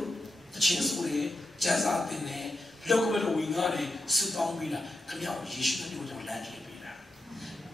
တခြင်းဆိုရင်ကျမ်းစာသင်တယ်လောကဘယ်လိုဝင်ကားတယ်စတောင်းပြီးတာခမယောယေရှုနဲ့တွေ့တော့လမ်းကြီးပေးတာ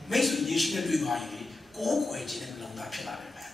မိတ်ဆွေယေရှုနဲ့တွေ့သွားရင်ကိုယ်ွယ်ခြင်းနဲ့လုံတာဖြစ်လာတယ်မယ်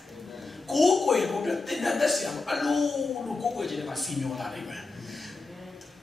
ကိုယ်ွယ်ဖို့အတွက်တင်တဲ့ဆရာမအလိုလိုကိုယ်ွယ်ခြင်းနဲ့မှစီမျောလာတယ်မယ်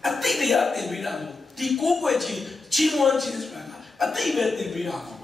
အတိတ်တရားသင်ပေးတာမို့ဒီကိုယ်ွယ်ခြင်းချီးမွမ်းခြင်းဆိုတာကအတိတ်ပဲသင်ပေးတာမို့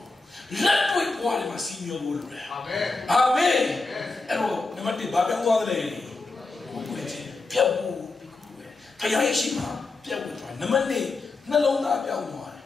လက်တွေ့ဘဝတွေမှာစီမျောဖို့လိုတယ်အာမင်အာမင်အဲ့တော့နံပါတ်1ဘာပြောင်းသွားသလဲကိုယ်ွယ်ခြင်း ပြောက်ဖို့ဖခင်ရဲ့ရှိမှာပြောက်ဖို့သွားနံပါတ်2နှလုံးသားပြောင်းသွားတယ်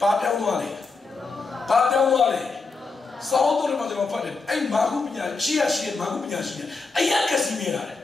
ဘာပြောင်းသွားလဲဘာပြောင်းသွားလဲစောင်းတော်မှာကျွန်တော်ဖတ်တယ်အဲ့မာကုပညာရှိရရှိမာကုပညာရှိရအရက်ကစီနေတာလေ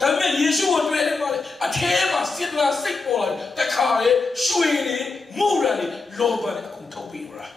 ဒါပေမဲ့ယေရှုကိုတွေ့တယ်ပါလေအထဲမှာစစ်လာစိတ်ပေါ်လာတခါလေရွှေနေမှုရနေလောဘနဲ့အကုန်ထုတ်ပြီးတော့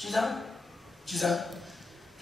ကြည်စားကြည်စား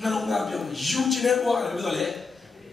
နှလုံးသားပြောင်းယူချင်တဲ့ဘဝကလည်းပြောလေ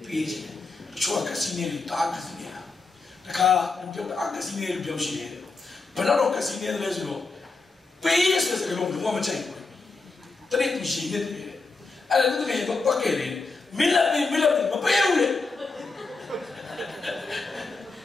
ပြေးချင်တယ်တ ချို့ကကစီနေတွေတားကစီနေတာတခါလူပြောတာကစီနေတွေပြောရှိတယ်ဘယ်တော့ကစီနေတယ်လဲဆိုတော့ပေးရစစကလုံးလုံးဝမချိုက်ဘူးတနေ့သူရှိနေတယ်အဲ့ဒါသူကနေတော့ပတ်ခဲ့တယ်မင်းလည်းမင်းလည်းမပေးဘူးလေ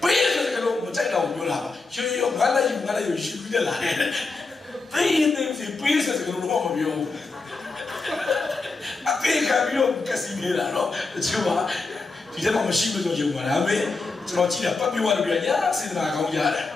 ပေးရစစကလုံးမချိုက်တော့ပြောလာပါရှင်ရောငါလည်းယူငါလည်းယူရှိပြီးတယ်လားပေးရင်တည်းစီပေးစစကလုံးတော့မပြောဘူးအပေးကပြီးတော့ကစီနေတာတော့တချို့က ဒီထဲမှာမရှိမလို့ယုံပါလားမေကျွန်တော်ကြည့်တာပတ်ပြောရတယ်ပြညာစေတနာကောင်းရတယ်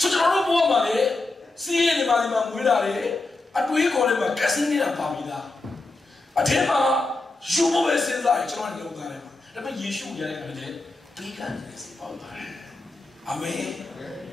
ဆိုကျွန်တော်တို့ဘဝမှာလေစီးရဲနေပါဒီမှာမွေးလာတယ်အတွေးခေါ်ထဲမှာကက်စင်းနေတာပါပြီးသားအထက်မှာယူဖို့ပဲစဉ်းစားရင်ကျွန်တော်လုံသားတယ်မှာဒါပေမဲ့ယေရှုရတဲ့ခါကျတော့တွေးကန်နေစီပေါ့ပါတယ်အာမင်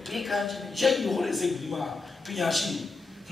တွေးကန်ခြင်းရိုက်ရိုးတဲ့စိတ်ဒီမှာပညာရှိ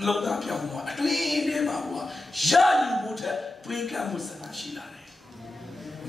လုံသားပြောင်းသွားအတွေးထဲမှာဟိုကရယူဖို့တဲ့တွေးကန်မှုစကားရှိလာတယ်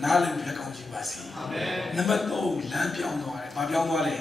နားလည်ပြကောင်းခြင်းပါစေအာမင်နံပါတ်3လမ်းပြောင်းသွားတယ်ဘာပြောင်းသွားလဲ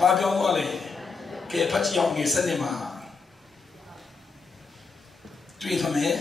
ဘာပြောင်းသွားလဲကဲဖတ်ကြည့်အောင်ငယ်စနစ်မှာတွေ့ဖမယ်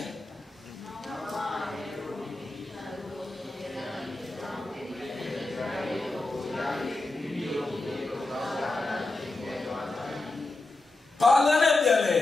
ဘာလမ်းနဲ့ပြန်လဲ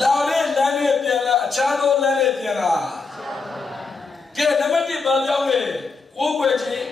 လာတဲ့လမ်းနဲ့ပြန်လာအခြားသောလမ်းနဲ့ပြန်လာ ကဲနံပါတ်1ဘာပြောင်းလဲကိုယ်ွယ်ခြင်း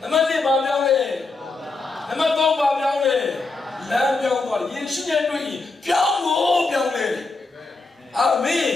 နံပါတ်2ဘာပြောင်းလဲနံပါတ်3ဘာပြောင်းလဲလမ်းပြောင်းသွားတယ်ယေရှုနဲ့တွေ့ရင်ပြောင်းဖို့ပြောင်းလဲတယ်အာမင်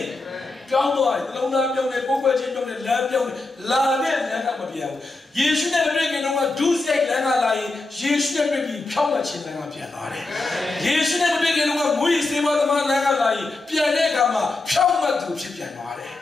ပြောင်းသွားတယ်နှလုံးသားပြောင်းတယ်ကိုယ်ွယ်ခြင်းပြောင်းတယ်လမ်းပြောင်းတယ်လာတဲ့လမ်းကမပြောင်းဘူးယေရှုနဲ့တွေ့ခင်တော့ဒုစရိုက်လမ်းကလာရင်ယေရှုနဲ့တွေ့ပြီးဖြောင်းလာခြင်းလမ်းကပြန်သွားတယ်ယေရှုနဲ့တွေ့ခင်တော့မွေးစေမသမားလမ်းကလာရင်ပြန်တဲ့အခါမှာဖြောင်းမှသူဖြစ်ပြန်သွားတယ်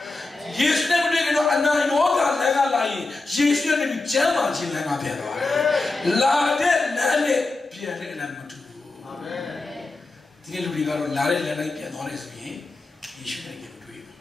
ယေရှုနဲ့တွေ့ခင်တော့အနာရောဂါလမ်းကလာရင်ယေရှုနဲ့ပြီးကျမ်းမာခြင်းလမ်းကပြန်သွားတယ်လာတဲ့လမ်းနဲ့ပြန်တဲ့လမ်းမတူဘူးအာမင်ဒီလိုတွေကတော့လာတဲ့လမ်းတိုင်းပြန်သွားတယ်ဆိုရင်ယေရှုနဲ့ပြန်မတွေ့ဘူး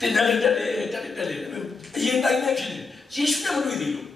တင်တယ်တက်တယ်တက်တယ်တက်တယ်အရင်တိုင်းနဲ့ဖြစ်တယ်ယေရှုနဲ့မတွေ့သေးလို့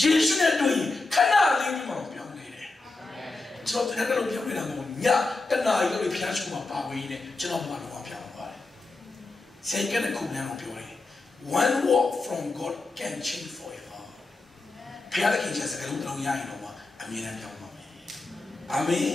ယေရှုနဲ့တွေ့ရင်ခဏလေးပြီးမှပြောင်းနေတယ်ကျွန်တော်တကယ်လို့ပြောင်းနေတာမဟုတ်ညတနာရီလို့ဖျားချုံမှာပါဝေးနေကျွန်တော်ဘာလို့ပြောင်းသွားလဲ စိတ်ကလည်းခုနကတော့ပြောတယ် one walk from God can change forever ဖျားတဲ့ခင်ချက်စကားလုံးတောင်းရရင်တော့အမြဲတမ်းပြောင်းပါမယ်အာမင်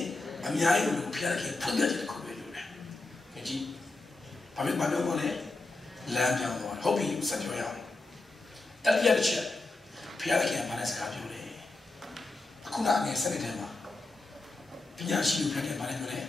အများကြီးလို့ဖျားတဲ့ခင်ဖွင့်ပြတဲ့ခုပဲလို့တယ်ကြည့်ဘာဖြစ်ဘာပြောတော့လဲလမ်းပြောင်းသွားဟုတ်ပြီစကြောရအောင်တတိယတစ်ချက်ဖျားတဲ့ခင်ကမနဲ့စကားပြောတယ်အခုနအနေစနစ်ထဲမှာပညာရှိလူဖျားတဲ့ဘာလဲပြောလဲ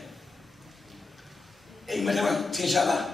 အိမ်မထဲမှာထင်ရှားလား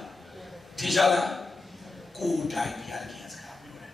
ထင်ရှားလားကိုယ်တိုင်ဖျားတဲ့ခင်စကားပြောတယ်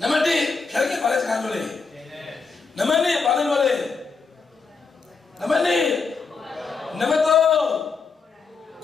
နံပါတ်1ဖျားတဲ့ခင်ဘာလဲစကားပြောလဲနံပါတ်2ဘာလဲပြောလဲနံပါတ်2နံပါတ်3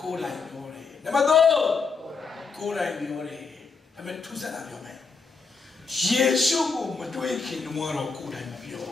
ကိုယ်တိုင်ပြောတယ်နံပါတ်3ကိုယ်တိုင်ပြောတယ်ဒါပေမဲ့ထူးဆန်းတာပြောမယ်ယေရှုကိုမတွေ့ခင်တော့ကိုယ်တိုင်မပြော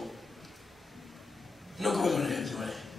နှုတ်ကပတ်တော်နဲ့ပြောတယ်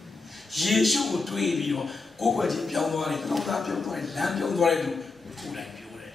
ယေရှုကိုတွေ့ပြီးတော့ကိုယ်ကွယ်ချင်းပြောင်းသွားတယ်နှုတ်သားပြောင်းသွားတယ်လမ်းပြောင်းသွားတယ်လို့ကိုယ်တိုင်ပြောတယ်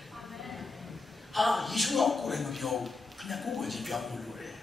ဟာယေရှုကကိုယ်တိုင်မပြောဘူးခင်ဗျာကိုယ်ကွယ်ချင်းပြောင်းဖို့လိုတယ်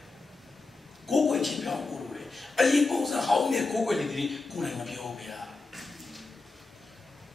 ကိုယ်ကွယ်ချင်းပြောင်းဖို့လိုတယ်အရင်ပုံစံဟောင်းနဲ့ကိုယ်ကွယ်နေတဲ့ကိုယ်တိုင်မပြောဘူးဗျာ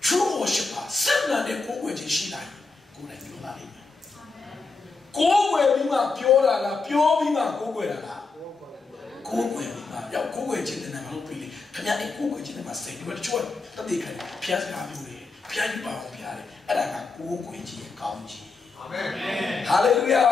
true worship ကစက်နာတဲ့ကိုယ်ွယ်ခြင်းရှိတိုင်းကိုယ်တိုင်ပြောလာလိမ့်မယ်ကိုယ်ွယ်ပြီးမှပြောတာလားပြောပြီးမှကိုယ်ွယ်တာလားကိုယ်ွယ်ပြီးမှရောက်ကိုယ်ွယ်ခြင်းတဲ့နာမလို့ပြီးလေ ခင်ဗျာအဲ့ကိုယ်ွယ်ခြင်းတဲ့မှာစိတ်ပြီးတော့တချို့တတိခံဖျားစကားပြောတယ်ဖျားယူပါအောင်ဖျားတယ်အဲ့ဒါကကိုယ်ွယ်ခြင်းကောင်းခြင်းအာမင်ဟာလေလုယာ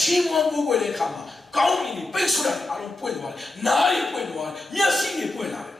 ရှင်းမကိုယ်ွယ်တဲ့အခါမှာကောင်းပြီပိတ်ဆိုတာအလုံးပွင့်သွားတယ်နားတွေပွင့်သွားတယ်မျက်စိတွေပွင့်လာတယ်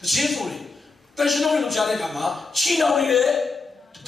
တခြင်းဆိုတယ်တန်ရှင်တော်ကိုကြားတဲ့အခါမှာချီနှောင်နေတယ်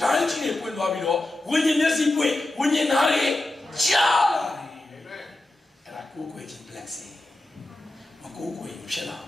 ဒိုင်းကြီးတွေပွင့်သွားပြီးတော့ဝိညာဉ်မျက်စိပွင့်ဝိညာဉ်သားတွေကြားလာတယ်အဲ့ဒါကိုယ်ကိုယ်ချင်း blessing မကိုယ်ကိုယ်ဖြစ်လာ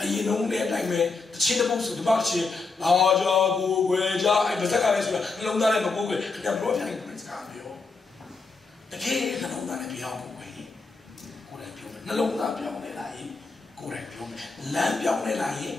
အရင်တုန်းကအတိုင်းပဲတချင်းတစ်ပုတ်ဆိုဒီပါချင်းလာကြကိုယ်ကိုယ်ကြအဲ့ဗဇက်ကလည်းဆိုတာနှလုံးသားနဲ့မကိုယ်ကိုယ်ခင်ဗျာဘလို့ပြန်ပြန်စကားပြောတကယ်နှလုံးသားနဲ့ပြောင်းကိုယ်ကိုယ်ကိုယ်တိုင်ပြောမယ်နှလုံးသားပြောင်းနေလာရင်ကိုယ်တိုင်ပြောမယ်လမ်းပြောင်းနေလာရင်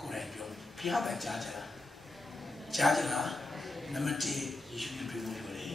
ကိုယ်တိုင်ပြောမယ်ဖျားပန်ကြားကြလားကြားကြလားနံပါတ်1ယေရှုနဲ့တွေ့ဖို့ပြောတယ်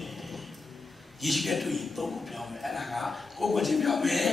ယေရှုနဲ့တွေ့ရင်သုံးခုပြောင်းမယ်အဲ့ဒါကကိုယ်ကိုယ်ချင်းပြောင်းမယ်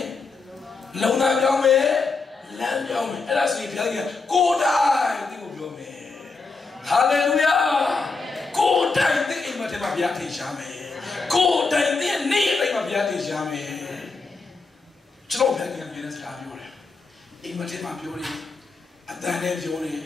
လုံသားပြောင်းမယ် လမ်းပြောင်းမယ်အဲ့ဒါဆိုရင်ဘုရားကြီးကကိုယ်တိုင်ဒီကိုပြောမယ်ဟာလေလုယာကိုယ်တိုင်ဒီအိမ်မှာတည်းမှာဘုရားထင်ရှားမယ်ကိုယ်တိုင်ဒီနေ့အိမ်မှာဘုရားထင်ရှားမယ်ကျွန်တော်ဘုရားကြီးကမြေစကားပြောတယ်အိမ်မှာတည်းမှာပြောတယ်အတန်နဲ့ပြောတယ်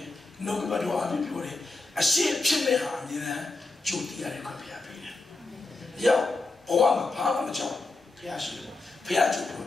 နှုတ်ကပတ်တော်အပြည့်ပြောတယ်အရှိဖြစ်တဲ့ဟာအမြဲတမ်းကြိုတည်ရတဲ့ခွင့်ပြပေးတယ်။ရောက်ဘဝမှာဘာမှမကြောက်ဖះရှိတယ်။ဖះကြိုပြော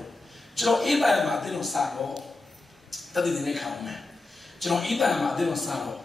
ကျွန်တော်အေးတိုင်မှာအတင်းလို့စတော့ တတိနေခံအောင်မယ်။ကျွန်တော်အေးတိုင်မှာအတင်းလို့စတော့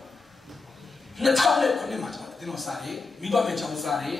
2000နဲ့ခုနှစ်မှာကျွန်တော်အတင်းလို့စတယ်မိဘမဲ့ချောင်းစတယ်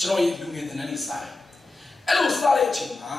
ကျွန်တော်ရဲ့လူငယ်တဲ့နေ့စတယ်။အဲ့လိုစတဲ့အချိန်မှာ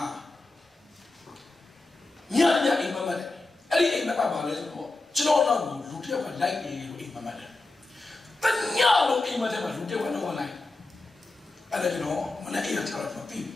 ညညအိမ်မမက်အဲ့ဒီအိမ်မက်ပါလဲဆိုတော့ကျွန်တော်တော့လူတစ်ယောက်ကလိုက်နေလို့အိမ်မက်မတယ်တညလုံးအိမ်မက်ထဲမှာလူတစ်ယောက်ကတော့လိုက်အဲ့ဒါကျွန်တော်မနေ့အိမ်ထားတော့ပြီး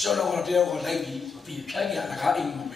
ကျွန်တော်ကတော့တယောက်ကလိုက်ပြီးပြီးဖြတ်ကြရကားအိမ်မှာပဲ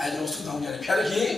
အဲ့တော့ဆူတောင်းကြတယ်ဖြတ်ရရင်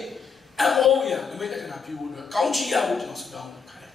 အမောရနမိတ်တက္ကနာပြဖို့အတွက်ကောင်းချီရဖို့ကျွန်တော်ဆူတောင်းလုပ်ခါတယ်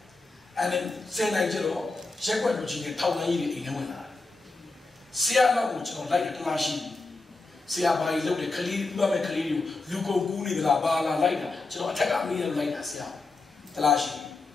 အဲ့ဒါစင်နိုင်ကျတော့ရက်ွက်လူကြီးနဲ့ထောက်လိုင်းကြီးတွေအိမ်ထဲဝင်လာတယ်ဆရာလောက်ကိုကျွန်တော်လိုက်တလားရှိဆရာဘာကြီးလုပ်တယ်ခလီးပြမဲ့ခလီးတွေကိုလူကုန်ကူးနေသလားဘာလာလိုက်တာကျွန်တော်အထက်ကမေးရလိုက်တာဆရာတလားရှိ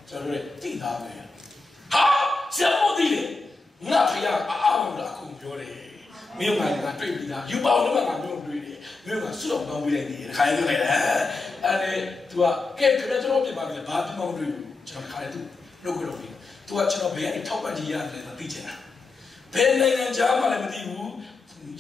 ကျွန်တော်တို့တိသားပဲဟာဆရာမို့တိလေငါဖယားအားအောင်လာအခုပြောတယ်မင်းကလည်းတွေ့ပြီးသားယူပေါင်းတော့ကမျိုးတွေ့တယ် မြို့ကဆုတော်ကောင်းပေးလိုက်နေတယ်ခါရဲတွေ့လိုက်တယ်အဲ့ဒါသူကကဲကျွန်တော်ကျွန်တော်ပြန်ပါပြီဘာပြန်မလို့တွေ့ဘူးကျွန်တော်ခါရဲသူနှုတ်ခွတော့ပြီသူကကျွန်တော်ဘယ်ကနေထောက်ပံ့ကြည့်ရတယ်တော့သိချင်တာဘယ်နိုင်ငံကြားမှလည်းမသိဘူး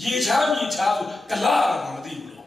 ရေချားမြေချားဆိုကလာမှမသိဘူးလို့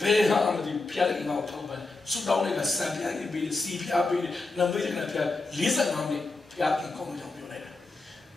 ဘယ်ဟာမှမသိဘူးဖျားလိုက်ငါ့ကိုထောက်ပံ့ဆုတောင်းလိုက်ကစံပြားကြီးပေးစီပြားပေးနံပါတ်ကဖျား45မိနစ်ဖျားခင်ကောင်းကြောင်ပြောလိုက်တာ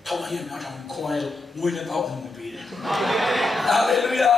ထောက်ပံ့ရများထောင်ခေါ်ရငွေနဲ့ပေါက်မှုပေးတယ်ဟာလေလုယာ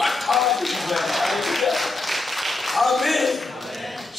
မထာဘူးပဲဟာလေလုယာအာမင်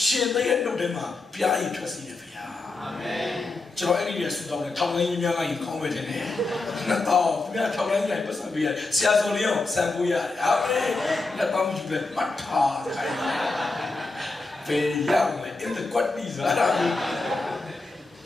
ရှင်တဲ့နှုတ်ထဲမှာပြားရင်ထွက်စီတယ်ဗျာအာမင်ကျွန်တော်အဲ့ဒီရဆူတောင်းတယ်ထောင်လိုင်းကြီးများကရင်ကောင်းပဲတယ်နဲ့နှစ်တောင်းသူကထောင်လိုင်းကြီးပတ်စံပေးရတယ်ဆရာစုံလေးအောင်ဆံပိုးရတယ်အာမင်လက်တောင်းယူလဲမထာခိုင်းဘယ်ရောက်လဲ in the god ဒီစားရ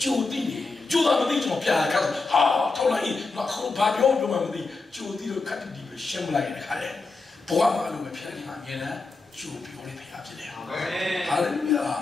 ကျူတီနေကျူတာမသိကျွန်တော်ပြာခတ်ဟာထောက်လိုက်ငါခုဘာပြောပြောမှမသိကျူတီလို့ခတ်တီပဲရှင်းမလိုက်ရတဲ့ခါလေ ဘဝမှာအဲ့လိုပဲဖျက်နေမှာအမြဲတမ်းကျူပြောလေးဖျားဖြစ်တယ်အာမင်ဟာလေလုယာ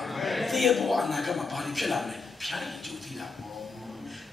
ဒီဘဝအနာဂတ်မှာဘာတွေဖြစ်လာမလဲဖျားနေကျူတီတာပေါ့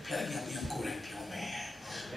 ဖျားနေပြန်ကိုယ်တိုင်ပြောမယ်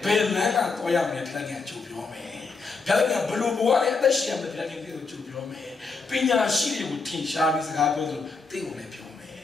ဘယ်လမ်းကတော့ရမလဲဖျားနေကျူပြောမယ်ဖျားနေဘလို့ဘဝနဲ့အသက်ရှင်ရမယ်ဖျားနေကိုကျူပြောမယ်ပညာရှိတွေကိုထင်ရှားပြီးစကားပြောသလိုသိကိုလည်းပြောမယ်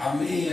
အာမင်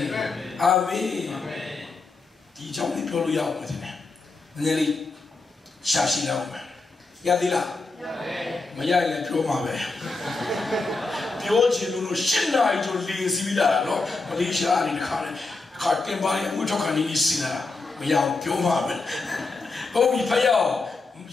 အာမင်အာမင်ဒီကြောင့်လည်းပြောလို့ရအောင်မယ်နည်းနည်းလေးရှာရှိလောက်မယ်ရသေးလား မရရင်ပြောမှာပဲပြောချင်လို့ရှင်းနိုင်ကြလေစီးလာတော့မလေးရှားအနေနဲ့ခါတယ်ခါတင်ပါရင်အမှုထောက်ခံနေစီလာမရအောင်ပြောမှာပဲဟုတ်ပြီဖယော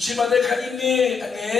ရှင်မတဲ့ခင်းနေအနေ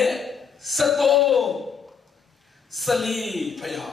စတော့စလီဖယော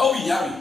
ဟုတ်ပြီရပြီ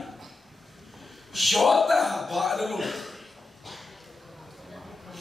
ယောတာဘာလို့လို့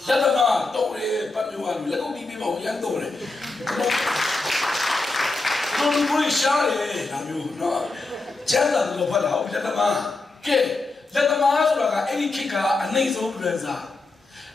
ရတနာတော့ရပတ်မျိုးကလက်ကုန်ပြီးပြီးပေါ့ရန်တော့တယ်တို့လူတွေရှားတယ်ဒါမျိုးနော်ကျန်တာလို့ဖတ်တာဟုတ်လက်သမားကဲလက်သမားဆိုတာကအဲ့ဒီခေတ်ကအနိုင်ဆုံးလူရန်စား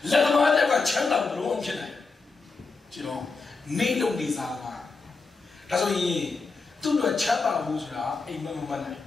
လက်သမားတွေကချမ်းသာဘလို့ဖြစ်နိုင်ကျွန်တော်နေလုံးနေစားပါဒါဆိုရင်သူ့တို့ချမ်းသာမှုဆိုတာအိမ်မမမနိုင်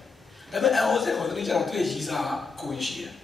ဒါပေမဲ့အဟောစခေါ်တဲ့ကြောင့်သူ့ရဲ့ရည်စားကိုရင်ရှိတယ်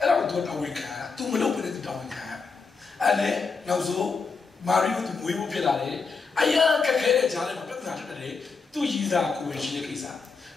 အဲ့တော့သူတော်ဝင်ခံသူမလုပ်ဘဲနဲ့သူတော်ဝင်ခံအဲ့နဲ့နောက်ဆုံးမာရီကိုသူမွေးဖို့ဖြစ်လာတယ်အရာခက်ခဲတဲ့ကြားထဲမှာပြဿနာတက်တယ်သူရည်စားကိုရင်ရှိတဲ့ကိစ္စ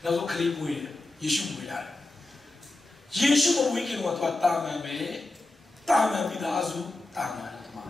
နောက်ဆုံးကလေးမွေးတယ်ယေရှုမွေးလာတယ်ယေရှုမမွေးခင်တော့သူကတာမန်ပဲတာမန်ပြီးသားစုတာမန်တော့မှာ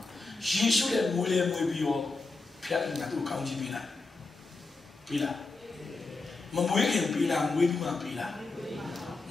ယေရှုရဲ့မွေးလေမွေးပြီးတော့ဖျက်နေတာသူကောင်းချီးပေးလိုက်ပေးလား မမွေးခင်ပေးလားမွေးပြီးမှပေးလား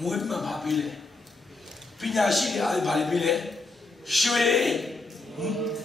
မွေးပြီးမှဘာပေးလဲပညာရှိတွေအားဘာတွေပေးလဲရွှေ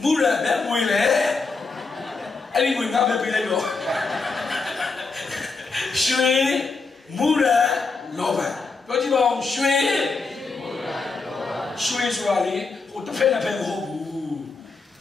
မူရပဲမွေးလဲအဲ့ဒီမွေးငါပဲပေးလိုက်တော့ရွှေမူရလောဘပြောကြည့်ပါဦးရွှေရွှေဆိုတာလေဟိုတစ်ဖက်တစ်ဖက်မဟုတ်ဘူး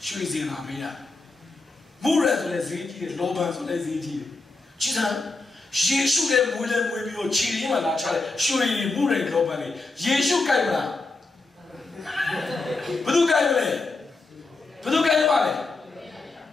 ရွှေစင်လာမေးတာမူရဆိုတဲ့ဈေးကြီးတယ်လောဘဆိုတဲ့ဈေးကြီးတယ်ကြည်စမ်း ယေရှုရဲ့မွေးလဲမွေးပြီးတော့ခြေရင်းမှာလာချတယ်ရွှေမှုတွေလောဘလေယေရှုကြိုက်မလားဘယ်သူကြိုက်မလဲဘယ်သူကြိုက်ပါလဲ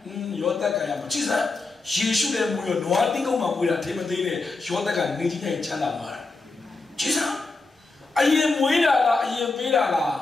อืมယောသက်ကရမှာကြည်စမ်းယေရှုရဲ့မွေးရောနွားတင်းကုန်းမှာမွေးတာထေမသေးနဲ့ယောသက်ကနေကြီးနဲ့ချမ်းသာမှာကြည်စမ်းအရင်မွေးတာလားအရင်ပေးတာလား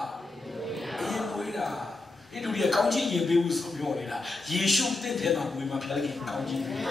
အရင်မွေးတာဒီလူတွေကကောင်းကြီးရင်ပေးဘူးဆိုပြောနေတာယေရှုတင့်တယ်မှာဝင်မှာဖျားခင်ကောင်းကြီးပေး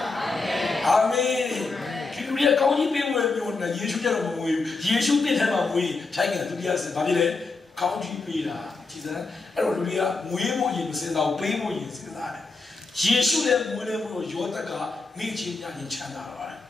အာမင် ဒီလူတွေကကောင်းကြီးပေးဝင်ပြောနေတာယေရှုကျတော့မဝင်ဘူးယေရှုတင့်တယ်မှာဝင်ထိုင်ကဒုတိယဆင်ဘာဖြစ်လဲကောင်းကြီးပေးတာကြည်စမ်းအဲ့တော့လူတွေကငွေဖို့ရင်မစင်တော့ပေးဖို့ရင်စင်စားတယ်ယေရှုရဲ့မွေးနေ့မှုရောတက်ကမိချင်းညာရင်ချမ်းသာတော့တယ်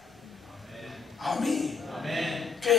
အာမင်အာမင်ကဲ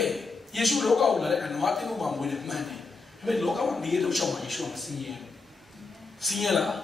ယေရှုလောကကိုလာတဲ့အခါနွားတင်းမှုမှာမွေးတယ်မှန်တယ်ဒါပေမဲ့လောကမှာနေရတော့ရှောက်မှာယေရှုကမစင်းရဲစင်းရဲလား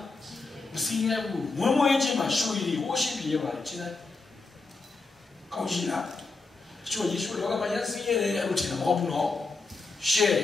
မစင်းရဲဘူးဝင်းဝင်းချင်းမှာရွှေတွေဟိုရှိပြေရပါလေချင်းတယ် ကောင်းရှိလားချို့ယေရှုလောကမှာရစင်းရဲတယ်အဲ့လိုထင်တာမဟုတ်ဘူးနော်ရှယ်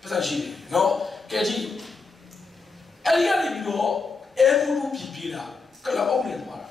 ပတ်သက်ရှိတယ်နော်ကဲကြည့်အဲ့ဒီကနေပြီးတော့အဲဘူးလူပြည်ပြေးတာကလောအောင်နေသွားတာ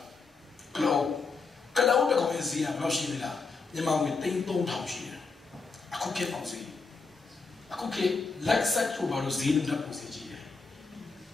ကလောကလောတကောင်ရဲ့ဈေးကဘယ်လောက်ရှိလဲလားမြန်မာငွေ3000ရှိတယ်အခုခေတ်ပေါင်းစီအခုခေတ်လက်ဆက်တို့ဘာလို့ဈေးနှုန်းတက်ပုံစီကြည့်တယ်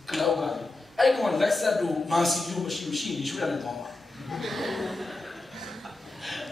ကလောကလည်းအဲ့ကောင်လက်ဆက်တို့မာစီတို့မရှိဘူးရှိရင်ရွှေရတယ်သွားမှာ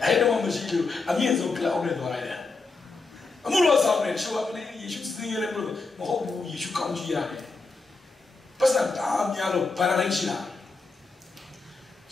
အဲ့တော့မရှိဘူးအမြင့်ဆုံးကလောနဲ့သွားရတယ်အမှုတော်ဆောင်တယ်ရှောကပလေးယေရှုစင်ရဲလို့မဟုတ်ဘူးယေရှုကောင်းကြီးရတယ်ပတ်စံတားများလို့ဘာလိုက်ရှိလား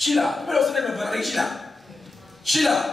ရှိလားဘယ်လိုစနေမှာဘာလိုက်ရှိလားရှိလား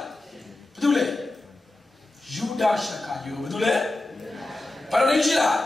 ဘာလို့လဲယူဒာရှကာယောဘာလို့လဲဘာလိုက်ရှိလား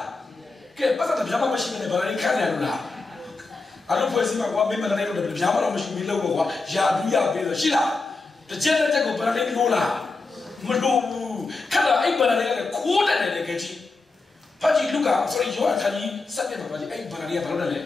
ကဲပတ်စံတပြားမှမရှိနေဘာလိုက်ခံရလို့လားအဲ့လိုဖွဲ့စည်းမှာကွာမင်းမလည်းလို့တပြားမှတော့မရှိဘူးလို့ကွာယာဒူးရပေးဆိုရှိလား တစ်ချက်တစ်ချက်ကိုဘာလိုက်လို့လားမလို့ဘူးခက်လာအဲ့ဘာလိုက်လည်းခိုးတယ်လေကဲကြီးဖာကြီးလူက sorry ယောအခါကြီးစက်ပြမှာဖာကြီးအဲ့ဘာလိုက်ဘာလို့လဲ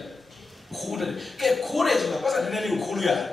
ခိုးတယ်ကဲခိုးတယ်ဆိုတာပတ်စံနည်းနည်းလေးကိုခိုးလို့ရတယ်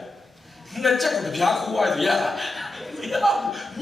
နှစ်ချက်ကိုတပြားခိုးရတယ်ရတာ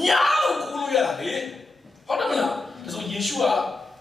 ညာလို့ခိုးလို့ရတာလေဟုတ်တယ်မလားဒါဆိုယေရှုက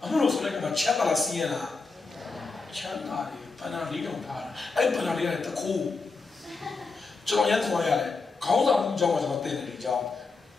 အမှုလို့ဆိုတဲ့ကမှာချက်ပါလားစီးရလားချမ်းသာတယ်ပနာလေးတော့ထားတာအဲ့ပနာလေးကတခိုးကျွန်တော်ရန်သွားရတယ် ခေါင်းဆောင်မှုကြောင့်ကျွန်တော်တင်တယ်ဒီကြောင့်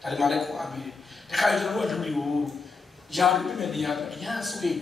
ဒါဒီမှာလည်းခွာပြီးတခါကျွန်တော်တို့ကလူတွေကိုယာလူပြည့်နေရတော့အရင်ဆွေးတယ်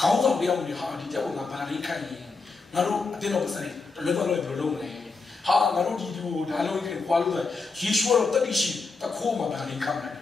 ခေါင်းဆောင်တရားဝင်ဟာဒီကြောင့်ငါဘာလေးခိုင်းရင်ငါတို့အတင်းတော့ပတ်စံတယ်လွယ်တော့လွယ်ဘယ်လိုလုပ်မလဲဟာငါတို့ဒီလူဒါလုံးခင်ခွာလို့ဆိုယေရှုတော့တတိရှိတခိုးမှာဘာလေးခိုင်းတယ်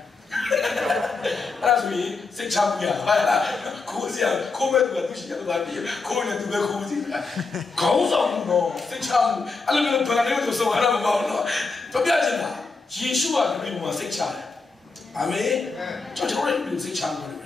အဲ့ဒါဆိုရင်စိတ်ချမှုရကိုစရာကိုမဲ့သူကသူရှိရတာဒီကိုနဲ့သူပဲကိုစီခေါင်းဆောင်မှုတော့စိတ်ချမှုအဲ့လိုမျိုးဗလာနေလို့ဆိုရတာမပေါ့နော်ပြပြချင်တာယေရှုကဒီလိုမှာစိတ်ချတယ်အာမင်ကျွန်တော်တို့လည်းစိတ်ချမှုလို့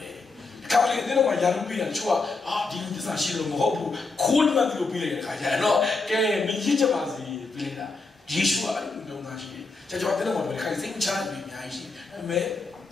ကောင်းလေတဲ့တော့ရာလူပေးတယ်ချို့ကအာဒီလူသစ္စာရှိလို့မဟုတ်ဘူးခိုးမှန်သူလို့ပေးလိုက်တဲ့ခါကျရင်တော့ကဲမင်းရစ်ကြပါစေပေးလိုက်တာယေရှုကအဲ့လိုလုံးသားရှိတယ်ကျွန်တော်တဲ့တော့ဘယ်ခိုင်စိတ်ချတယ်အများကြီးရှိအမေ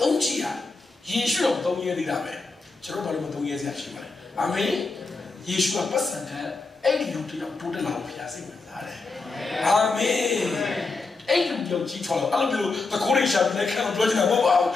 သုံးချီရယေရှုတော့သုံးရသေးတာပဲကျွန်တော်ဘာလို့မသုံးရစရာရှိမလဲအာမင်ယေရှုကပတ်စံတဲ့အဲ့ဒီလူတယောက်တိုးတက်လာဖို့ဖျားစိတ်ဝင်စားတယ်အာမင်အဲ့လူပြောကြီးထွားလို့အဲ့လိုမျိုးတကိုးရိရှာနဲ့ခံတော့ပြောချင်တာမဟုတ်ပါဘူး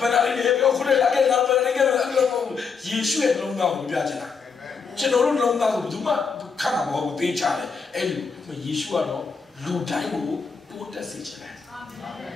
ပနာလေးတွေပြောခုနကလည်းကတော့ပနာလေးကလည်းအဲ့လိုမဟုတ်ယေရှုရဲ့လုံးသားကိုပြချင်တာကျွန်တော်တို့လုံးသားကိုဘယ်သူမှခံမှာမဟုတ်ဘူးသိချတယ်အဲ့လိုယေရှုကတော့လူတိုင်းကိုတိုးတက်စေချင်တယ်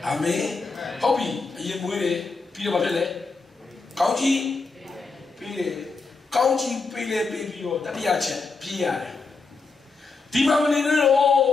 အာမင်ဟုတ်ပြီအရင်မွေးတယ်ပြီးတော့ဘာဖြစ်လဲကောင်းကြီးပြီးတယ်ကောင်းကြီးပေးလေပေးပြီးတော့တတိယချက်ပြေးရတယ်ဒီမှာမနေတော့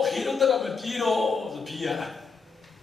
ဟေရုတကမပြေးတော့ဆိုပြေးရတာ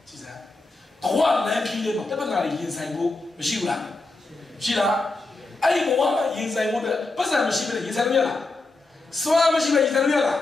ကြည်စားဘဝလမ်းကြီးလေးမှာတပ္ပနာတွေရင်ဆိုင်ဖို့မရှိဘူးလားရှိလားအဲ့ဒီဘဝမှာရင်ဆိုင်ဖို့တဲ့ပတ်စံမရှိဘဲရင်ဆိုင်လို့ရလားစွာမရှိဘဲရင်ဆိုင်လို့ရလား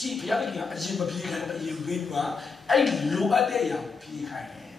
ကြည်ဘုရားကအရင်မပြေးခိုင်းအရင်ပေးမှာ အဲ့လိုအပ်တဲ့အရာပြေးခိုင်းတယ်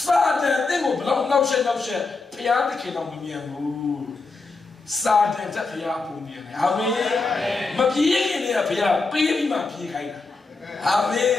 စာတန်တဲ့ကိုဘလောက်နောက်ဆက်နောက်ဆက်ဘုရားသခင်တော်မမြင်ဘူးစာတန်တဲ့ဘုရားပုံမြင်တယ်အာမင်မပြေးခင်တည်းကဘုရားပေးပြီးမှပြေးခိုင်းတာအာမင်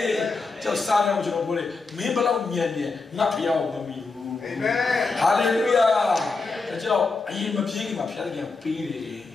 ကျောင်းစားတယ်ကျွန်တော်ပြောတယ်မင်းဘလောက်မြင်မြင်ငါဘုရားကိုမမြင်ဘူးအာမင်ဟာလေလုယာဒါကြောင့်အရင်မပြေးခင်မှာဘုရားသခင်ပေးတယ်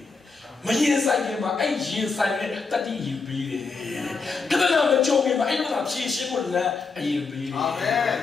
မရင်ဆိုင်ခင်မှာအဲ့ရင်ဆိုင်တဲ့တတိရင်ပေးတယ်ကတနာမကြုံခင်မှာအဲ့ဒါဖြည့်ရှင်းဖို့လည်းအရင်ပေးတယ်အာမင်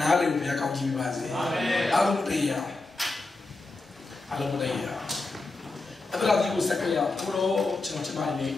နားလေဘုရားကောင်းချီးပါစေအာမင်အားလုံးတရားအားလုံးတရားအဲ့ဒါဒီကိုစက္ကရာကိုတော့ကျွန်တော်ချင်ပါနေ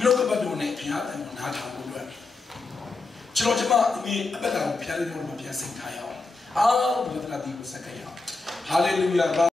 နှုတ်ကပတ်တော်နဲ့ဘုရားတန်ကိုနားထောင်ဖို့အတွက်ကျွန်တော်ကျမအမေအပက်ကောင်ဘုရားလေးတော်မှာပြန်စိတ်ထားရအောင်အားလုံးဘုရားတရားဒီကိုစက္ကရာဟာလေလုယာ